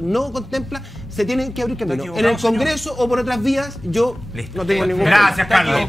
no contempla, se tienen que abrir camino. En el Congreso o por otras vías, yo no tengo ningún problema. Gracias, Carlos.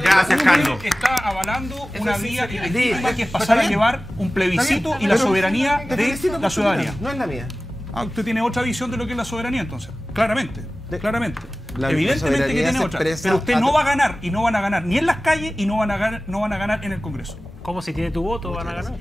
Gracias, Carlos. Está avalando una vía que es pasar a llevar un plebiscito y la soberanía de la ciudadanía. No es la mía. Ah, usted tiene otra visión de lo que es la soberanía, entonces. Claramente. Claramente. Evidentemente que tiene otra. Pero usted no va a ganar y no van a ganar ni en las calles y no van a ganar, no van a ganar en el Congreso. ¿Cómo si tiene tu voto van a ganar?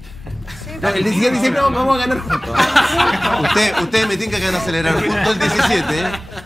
El 17 de diciembre vamos a ganar juntos. ¿eh? ustedes usted me tienen que acelerar juntos el 17. ¿eh?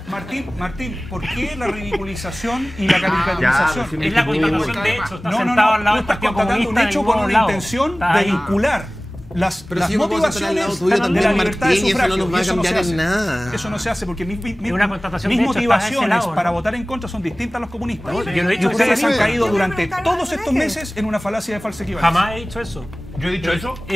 Martín, Martín, ¿por qué la ridiculización y la ah, caricaturización? Es la constatación de hecho, no no, no, al lado del Partido Comunista. un hecho con una intención de vincular las, motivaciones de la libertad Martín, de sufragio. Eso no nos va nada. Eso no se hace porque mis, mis, mis motivaciones para votar en contra son distintas a los comunistas. Oye, ustedes han caído durante todos estos meses en una falacia de falsa equivalencia. Jamás he dicho eso. Yo he dicho eso. He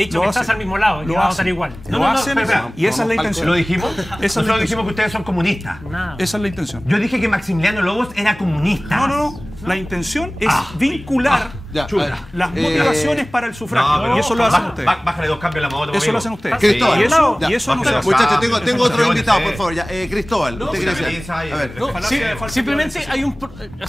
dicho que hacen. estás al mismo lado lo y vas a votar igual. No, lo hacen, y esa es la intención. ¿Lo dijimos? Nosotros dijimos que ustedes son comunistas. Esa es la intención. Yo dije que Maximiliano Lobos era comunista. No, no, no. La ah. intención es ah, vincular ah, ya, las eh, motivaciones eh, para el sufragio. No, y eso lo hacen ustedes. Bájale dos cambios la moto, Eso amigo. lo hacen ustedes. Cristóbal. Y eso, ya, y eso no se hace. Muchachos, tengo, tengo otro eh. invitado, por favor. Ya. Eh, Cristóbal, no, usted ahí, A ver. Eh, no, sí, simplemente hay un... O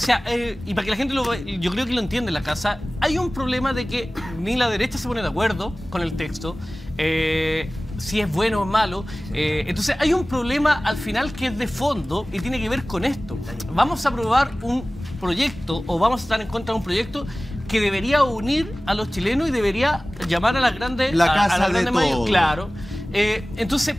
sea, eh, y para que la gente lo... Yo creo que lo entiende en la casa. Hay un problema de que ni la derecha se pone de acuerdo con el texto. Eh si es bueno o malo. Eh, entonces hay un problema al final que es de fondo y tiene que ver con esto. Vamos a aprobar un proyecto o vamos a estar en contra de un proyecto que debería unir a los chilenos y debería llamar a las grandes... La casa a, a grandes todo. claro. Eh, entonces,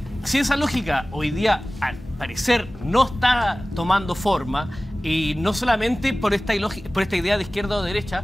si esa lógica hoy día, al parecer, no está tomando forma, y no solamente por esta, idea de izquierda o derecha,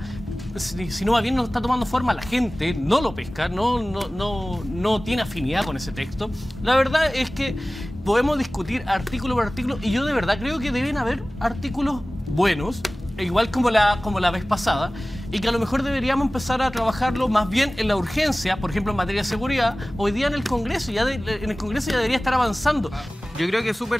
sino más bien no está tomando forma la gente, no lo pesca, no tiene afinidad con ese texto. La verdad es que podemos discutir artículo por artículo y yo de verdad creo que deben haber artículos buenos, igual como la, como la vez pasada. y que a lo mejor deberíamos empezar a trabajarlo más bien en la urgencia, por ejemplo en materia de seguridad, hoy día en el Congreso, ya de- en el Congreso ya debería estar avanzando. Yo creo que es súper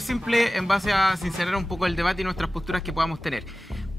simple en base a sincerar un poco el debate y nuestras posturas que podamos tener.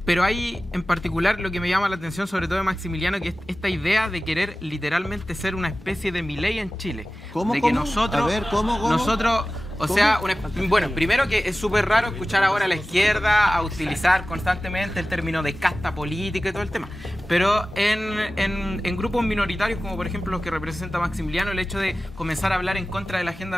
Pero hay en particular lo que me llama la atención, sobre todo de Maximiliano, que es esta idea de querer literalmente ser una especie de Milei en Chile. ¿Cómo, De que cómo? nosotros, A ver, ¿cómo, cómo? nosotros, o sea, una- bueno, primero que es súper raro escuchar ahora a la izquierda a utilizar constantemente el término de casta política y todo el tema. Pero en, en- en grupos minoritarios, como por ejemplo los que representa Maximiliano, el hecho de comenzar a hablar en contra de la Agenda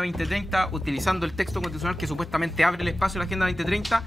2030 utilizando el texto constitucional que supuestamente abre el espacio a la Agenda 2030,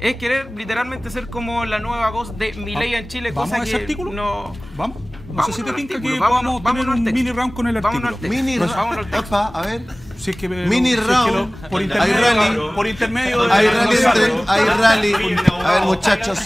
es querer literalmente ser como la nueva voz de Milei en Chile, ¿Vamos cosa a ese que artículo? no... Vamos. No Vamos sé si te artículo, que vámonos- podamos vámonos tener un mini round con el Vámonos artículo. al texto. Mini Vámonos round. Opa, a ver. Si es que me- Mini si es que round. por Hay intermedio, rally. por intermedio de Hay rally, entre- hay rally. A ver, muchachos.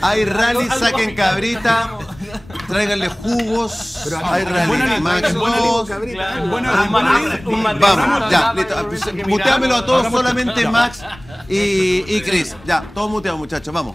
Hay rally, saquen cabrita. Tráiganle jugos. Hay rally. Max dos. Vamos, ya, listo. Muteámelo a todos, solamente Max y, y Chris. Ya, todos muteados, muchachos, vamos.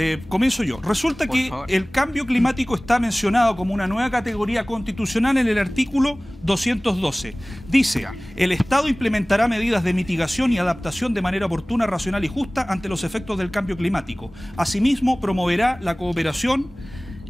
Eh, comienzo yo. Resulta que el cambio climático está mencionado como una nueva categoría constitucional en el artículo 212. Dice, el Estado implementará medidas de mitigación y adaptación de manera oportuna, racional y justa ante los efectos del cambio climático. Asimismo, promoverá la cooperación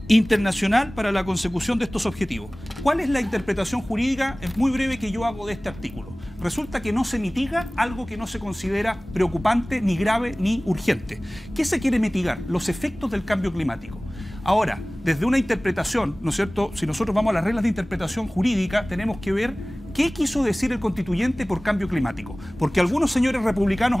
internacional para la consecución de estos objetivos. ¿Cuál es la interpretación jurídica? Es muy breve que yo hago de este artículo. Resulta que no se mitiga algo que no se considera preocupante, ni grave, ni urgente. ¿Qué se quiere mitigar? Los efectos del cambio climático. Ahora, desde una interpretación, ¿no es cierto? Si nosotros vamos a las reglas de interpretación jurídica, tenemos que ver qué quiso decir el constituyente por cambio climático. Porque algunos señores republicanos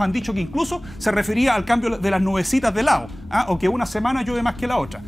han dicho que incluso se refería al cambio de las nubecitas de lado, ¿ah? o que una semana llueve más que la otra.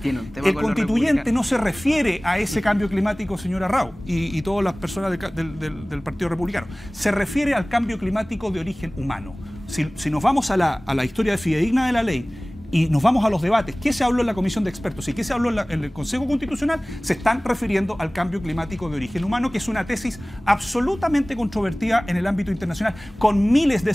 El constituyente no se refiere a ese cambio climático, señora Rao, y, y todas las personas del, del- del Partido Republicano. Se refiere al cambio climático de origen humano. Si, si nos vamos a la, a la historia de fidedigna de la ley y nos vamos a los debates, ¿qué se habló en la Comisión de Expertos y qué se habló en, la- en el Consejo Constitucional? Se están refiriendo al cambio climático de origen humano, que es una tesis absolutamente controvertida en el ámbito internacional, con miles de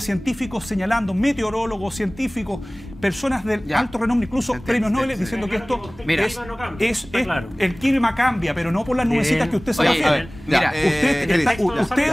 científicos señalando, meteorólogos, científicos, personas de alto renombre, incluso premios Nobel, diciendo que esto Mira. es, es- es- el clima cambia, pero no por las nubecitas que usted se Oye, ver, mira, usted, eh, está,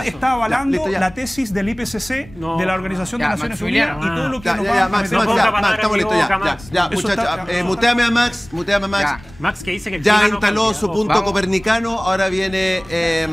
usted avalando Ya, listo, ya. la tesis del IPCC, de la Organización Ya, de Naciones Unidas, y todo lo que Ya, nos ya, va ya, a estamos listos, ya, ya, ya, está- eh, muteame a Max, muteame a Max. Max que dice que el Ya no instaló su punto Vamos. copernicano, ahora viene eh,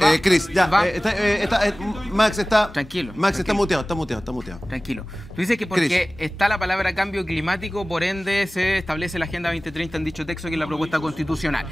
eh, Chris. Ya, eh, está, eh, está, eh, Max está. Tranquilo. Max está muteado, está muteado, está muteado. Tranquilo. Tú dices que porque está la palabra cambio climático, por ende se establece la Agenda 2030 en dicho texto, que es la propuesta constitucional.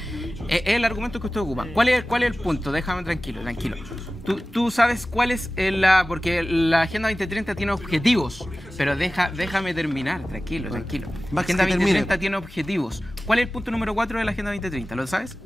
Eh, Es el argumento que usted ocupa. ¿Cuál es, cuál es el punto? Déjame tranquilo, tranquilo. Tú, tú sabes cuál es la... Porque la Agenda 2030 tiene objetivos, pero deja, déjame terminar, tranquilo, tranquilo. La Max, Agenda que termine. 2030 tiene objetivos. ¿Cuál es el punto número 4 de la Agenda 2030? ¿Lo sabes?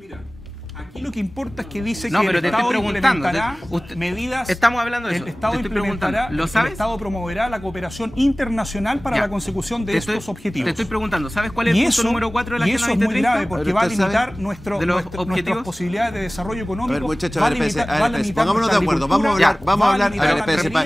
Aquí lo que importa es que dice No, que pero el te estoy Estado preguntando. implementará Te- usted- medidas. Estamos hablando de eso. El Estado Te estoy implementará. preguntando. ¿Lo El sabes? Estado promoverá la cooperación internacional para Ya. la consecución de estos estoy- objetivos. te estoy preguntando, ¿sabes cuál es el punto eso- número 4 de la Y Agenda eso es muy 2030? grave porque A va a limitar nuestro, de los nuestro- nuestras posibilidades de desarrollo económico. A ver, muchachos, a va ver, espérese, limitar- a ver, pongámonos de acuerdo, vamos a hablar, vamos a hablar, a ver, espérese, a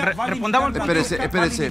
el Espérese,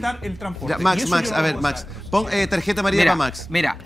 a el. Ya, Max, Max, a ver, Max. Pon eh, tarjeta amarilla para Max. Mira,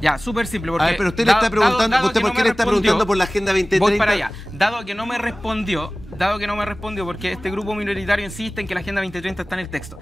ya, súper simple. Porque A ver, pero usted le dado- está preguntando, dado- dado ¿usted que por no qué me le está preguntando por la Agenda 2030? Voy para allá. Dado que no me respondió, dado que no me respondió, porque este grupo minoritario insiste en que la Agenda 2030 está en el texto.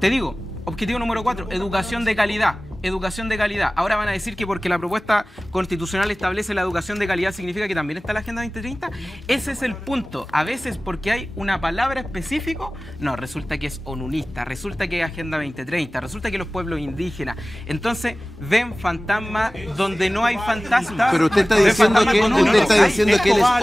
Te digo, objetivo número 4, educación de calidad. Educación de calidad. Ahora van a decir que porque la propuesta constitucional establece la educación de calidad significa que también está la Agenda 2030. Ese es el punto. A veces porque hay una palabra específico, no, resulta que es onunista, resulta que es Agenda 2030, resulta que los pueblos indígenas. Entonces, ven fantasmas donde no hay fantasmas. Pero usted está diciendo que usted está diciendo que él es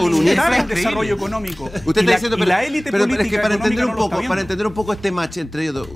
onunista. el desarrollo económico. Usted está la- diciendo, pero, la élite pero- pero es que política para entender un poco, para entender un poco este match entre ellos dos,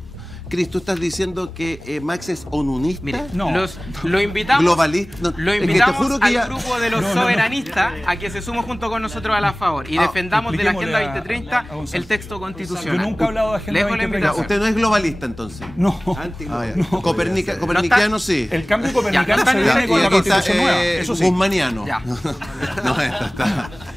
Cris, tú estás diciendo que eh, Max es onunista. Mire, los- lo invitamos, Globalista. No, lo es que te invitamos juro que al ya- grupo de los No, no, no. soberanistas a que se sume junto con nosotros a la favor y Ah, defendamos de la Agenda expliquémosle a- 2030 a Gonzalo. el texto constitucional. Yo nunca he hablado de Agenda Dejo la 2030. invitación. Usted no es globalista entonces. No. Ah, ya. Copernica- copernicano sí. El cambio Ya, copernicano no está se en viene el con la constitución nueva. eh, Eso sí. Guzmaniano. Ya. no, esto está.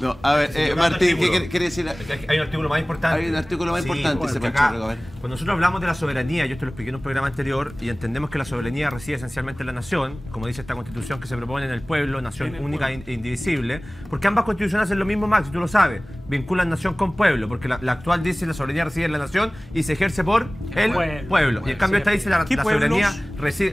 No, a ver, eh, Martín. ¿qué quiere- decir? Hay un artículo más importante. Hay un artículo más Sí, importante, acá, ver. Cuando nosotros hablamos de la soberanía, yo te lo expliqué en un programa anterior, y entendemos que la soberanía reside esencialmente en la nación, como dice esta constitución que se propone en el pueblo, nación única e indivisible, porque ambas constituciones hacen lo mismo, Max, y tú lo sabes, vinculan nación con pueblo, porque la, la actual dice la soberanía reside en la nación y se ejerce por el Pueblo. pueblo. Y en cambio Sí. esta dice la, ¿Qué la soberanía reside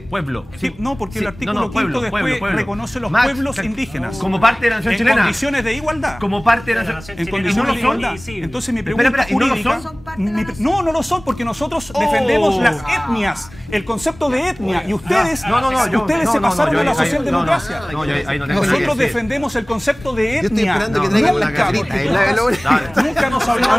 pueblo. Sí, no, porque sí, el artículo no, no, pueblo, quinto después pueblo, pueblo. reconoce los Max, pueblos indígenas. Como parte de la nación en chilena. condiciones de igualdad. Como parte de la nación En condiciones ¿Y no de lo son? igualdad. Entonces mi Espera, pregunta espera, ¿y no lo jurídica, son? mi pre- no, no lo son porque nosotros Oh. defendemos las etnias, el concepto de etnia y ustedes, No, no, no, yo- ustedes no, se no, pasaron no, de la socialdemocracia. no, no, no, no nosotros defendemos el concepto de etnia. Yo estoy esperando que traigan Nunca nos hablamos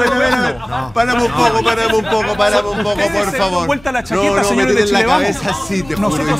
de. Paramos un poco, paramos un poco, paramos un poco, por favor. vuelta la no, chaqueta, no, señores de Chile. Nosotros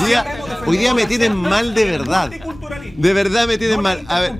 hoy día me tienen mal de verdad. De verdad me tienen No mal. A ver,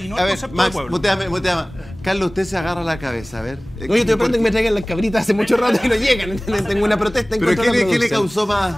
y no a ver, Max, pueblo. muteame, muteame. Carlos, usted se agarra la cabeza, a ver. No, yo estoy esperando que me traigan las cabritas hace mucho rato que no llegan. Tengo una protesta en Pero contra ¿qué de la le, qué le producción. causó más?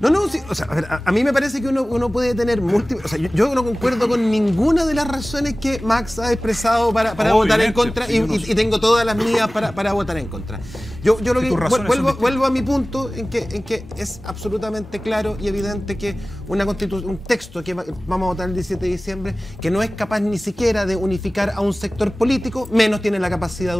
No, no, sí, o sea, a, ver, a- a mí me parece que uno, uno puede tener múltiples. O sea, yo, yo no concuerdo con ninguna de las razones que Max ha expresado para, para votar en contra y, sí, no y- y tengo todas las mías para, para votar en contra. Yo, yo lo Que vuelvo, vuelvo a mi punto en que, en que es absolutamente claro y evidente que una constitu- un texto que va- vamos a votar el 17 de diciembre que no es capaz ni siquiera de unificar a un sector político, menos tiene la capacidad de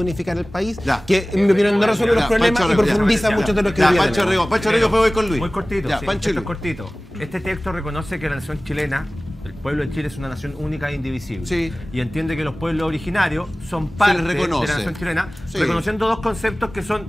unificar el país, que en mi opinión no resuelve los Ya, problemas Pancho y profundiza ya, muchos de los que ya, Pancho. Rigo, Pancho Rigo, después voy con Luis. Muy cortito, Ya, sí, Pancho esto es Luis. cortito. Este texto reconoce que la nación chilena, el pueblo de Chile es una nación única e indivisible. Y entiende que los pueblos originarios son parte de la nación chilena, Sí. reconociendo dos conceptos que son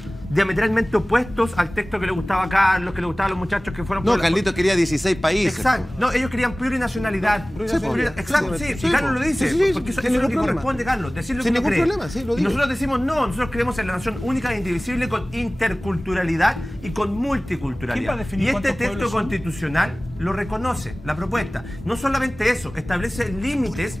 diametralmente opuestos al texto que le gustaba a Carlos, que le gustaba a los muchachos que fueron No, por la- Carlitos quería 16 países. Exacto. No, ellos querían plurinacionalidad. Plurinacionalidad. Pluri- Exacto, sí. Carlos lo dice. Sí, sí, porque eso, eso es lo que problema. corresponde, Carlos. Decir lo Sin que ningún cree. problema, sí, lo y digo. nosotros decimos no, nosotros creemos en la nación única e indivisible con interculturalidad y con ¿Quién va multiculturalidad. a definir Y este texto constitucional lo reconoce, la propuesta. No solamente eso, establece límites,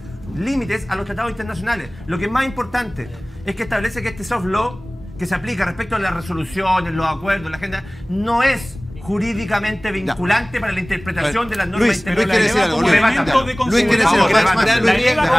límites a los tratados internacionales. Lo que es más importante es que establece que este soft law que se aplica respecto a las resoluciones, los acuerdos, la agenda, no es jurídicamente vinculante para la interpretación de las normas Luis, Luis quiere decir algo. como Luis,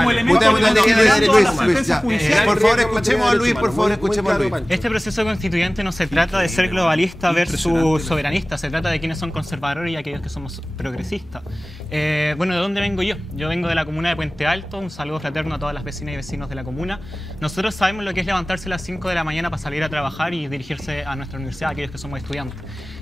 elemento de Luis quiere decir algo. Luis. Por favor, escuchemos a Luis, por favor, escuchemos a Luis. Este proceso constituyente no se trata de ser globalista versus soberanista, se trata de quienes son conservadores y aquellos que somos progresistas. Eh, bueno, ¿de dónde vengo yo? Yo vengo de la comuna de Puente Alto, un saludo fraterno a todas las vecinas y vecinos de la comuna. Nosotros sabemos lo que es levantarse a las 5 de la mañana para salir a trabajar y dirigirse a nuestra universidad, aquellos que somos estudiantes.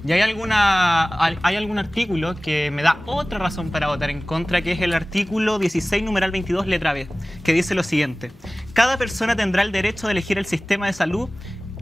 Y hay, alguna, hay algún artículo que me da otra razón para votar en contra, que es el artículo 16, numeral 22, letra B, que dice lo siguiente. Cada persona tendrá el derecho de elegir el sistema de salud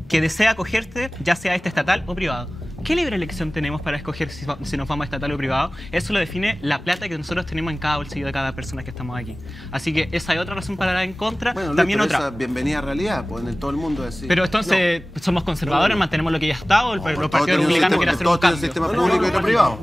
que desea acogerse, ya sea este estatal o privado. ¿Qué libre elección tenemos para escoger si, va- si nos vamos a estatal o privado? Eso lo define la plata que nosotros tenemos en cada bolsillo de cada persona que estamos aquí. Así que esa es otra razón para dar en contra. Bueno, Luis, También otra. esa bienvenida a realidad, pues en todo el mundo es así. Pero entonces somos conservadores, mantenemos lo que ya está, o el, los partidos republicanos quieren hacer un cambio. sistema público y privado.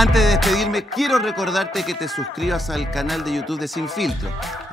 Antes de despedirme, quiero recordarte que te suscribas al canal de YouTube de Sin Filtro.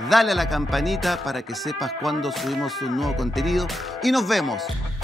Dale a la campanita para que sepas cuando subimos un nuevo contenido. Y nos vemos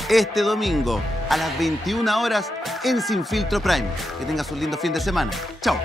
este domingo a las 21 horas en Sin Filtro Prime. Que tengas un lindo fin de semana. Chao.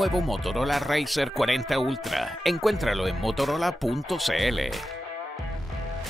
Nuevo Motorola Racer 40 Ultra. Encuéntralo en motorola.cl.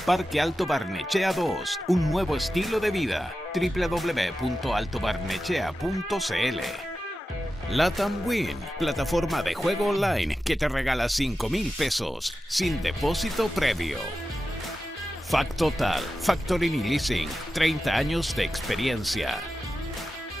Parque Alto Barnechea 2. Un nuevo estilo de vida. www.altobarnechea.cl. Latam Win, plataforma de juego online que te regala 5 mil pesos sin depósito previo. Factotal, Factoring y Leasing, 30 años de experiencia.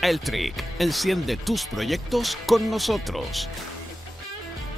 Eltrick, enciende tus proyectos con nosotros.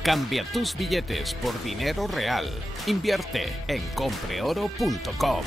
Cambia tus billetes por dinero real. Invierte en compreoro.com.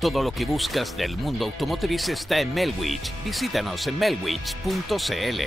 Todo lo que buscas del mundo automotriz está en Melwich. Visítanos en melwich.cl.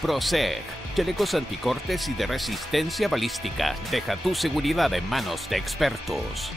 Proseg, chalecos anticortes y de resistencia balística. Deja tu seguridad en manos de expertos.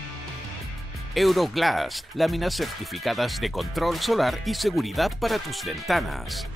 Euroglass, láminas certificadas de control solar y seguridad para tus ventanas.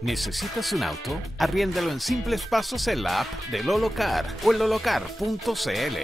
¿Necesitas un auto? Arriéndalo en simples pasos en la app de Lolocar o en lolocar.cl.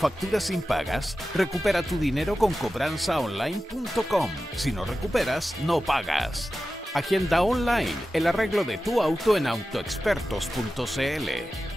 facturas impagas? Recupera tu dinero con cobranzaonline.com. Si no recuperas, no pagas. Agenda online el arreglo de tu auto en autoexpertos.cl.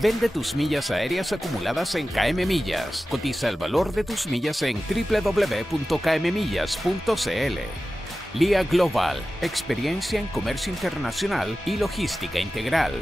Vende tus millas aéreas acumuladas en KM Millas. Cotiza el valor de tus millas en www.kmmillas.cl. LIA Global, experiencia en comercio internacional y logística integral.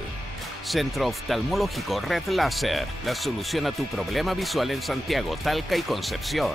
Centro Oftalmológico Red Láser, la solución a tu problema visual en Santiago, Talca y Concepción.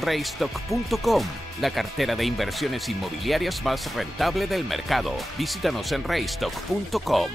Raystock.com, la cartera de inversiones inmobiliarias más rentable del mercado. Visítanos en raystock.com.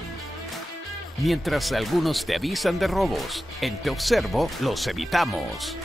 Mientras algunos te avisan de robos, en Te Observo los evitamos.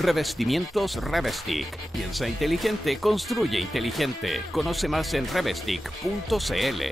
Revestimientos Revestic. Piensa inteligente, construye inteligente. Conoce más en revestic.cl.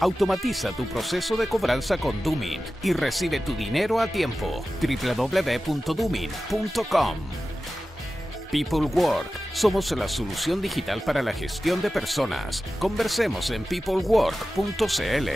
Automatiza tu proceso de cobranza con Dooming y recibe tu dinero a tiempo. www.dooming.com. People Work. Somos la solución digital para la gestión de personas. Conversemos en peoplework.cl.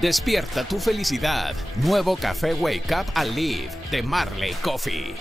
Despierta tu felicidad. Nuevo café Wake Up and Live de Marley Coffee.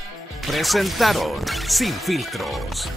Presentaron Sin Filtros.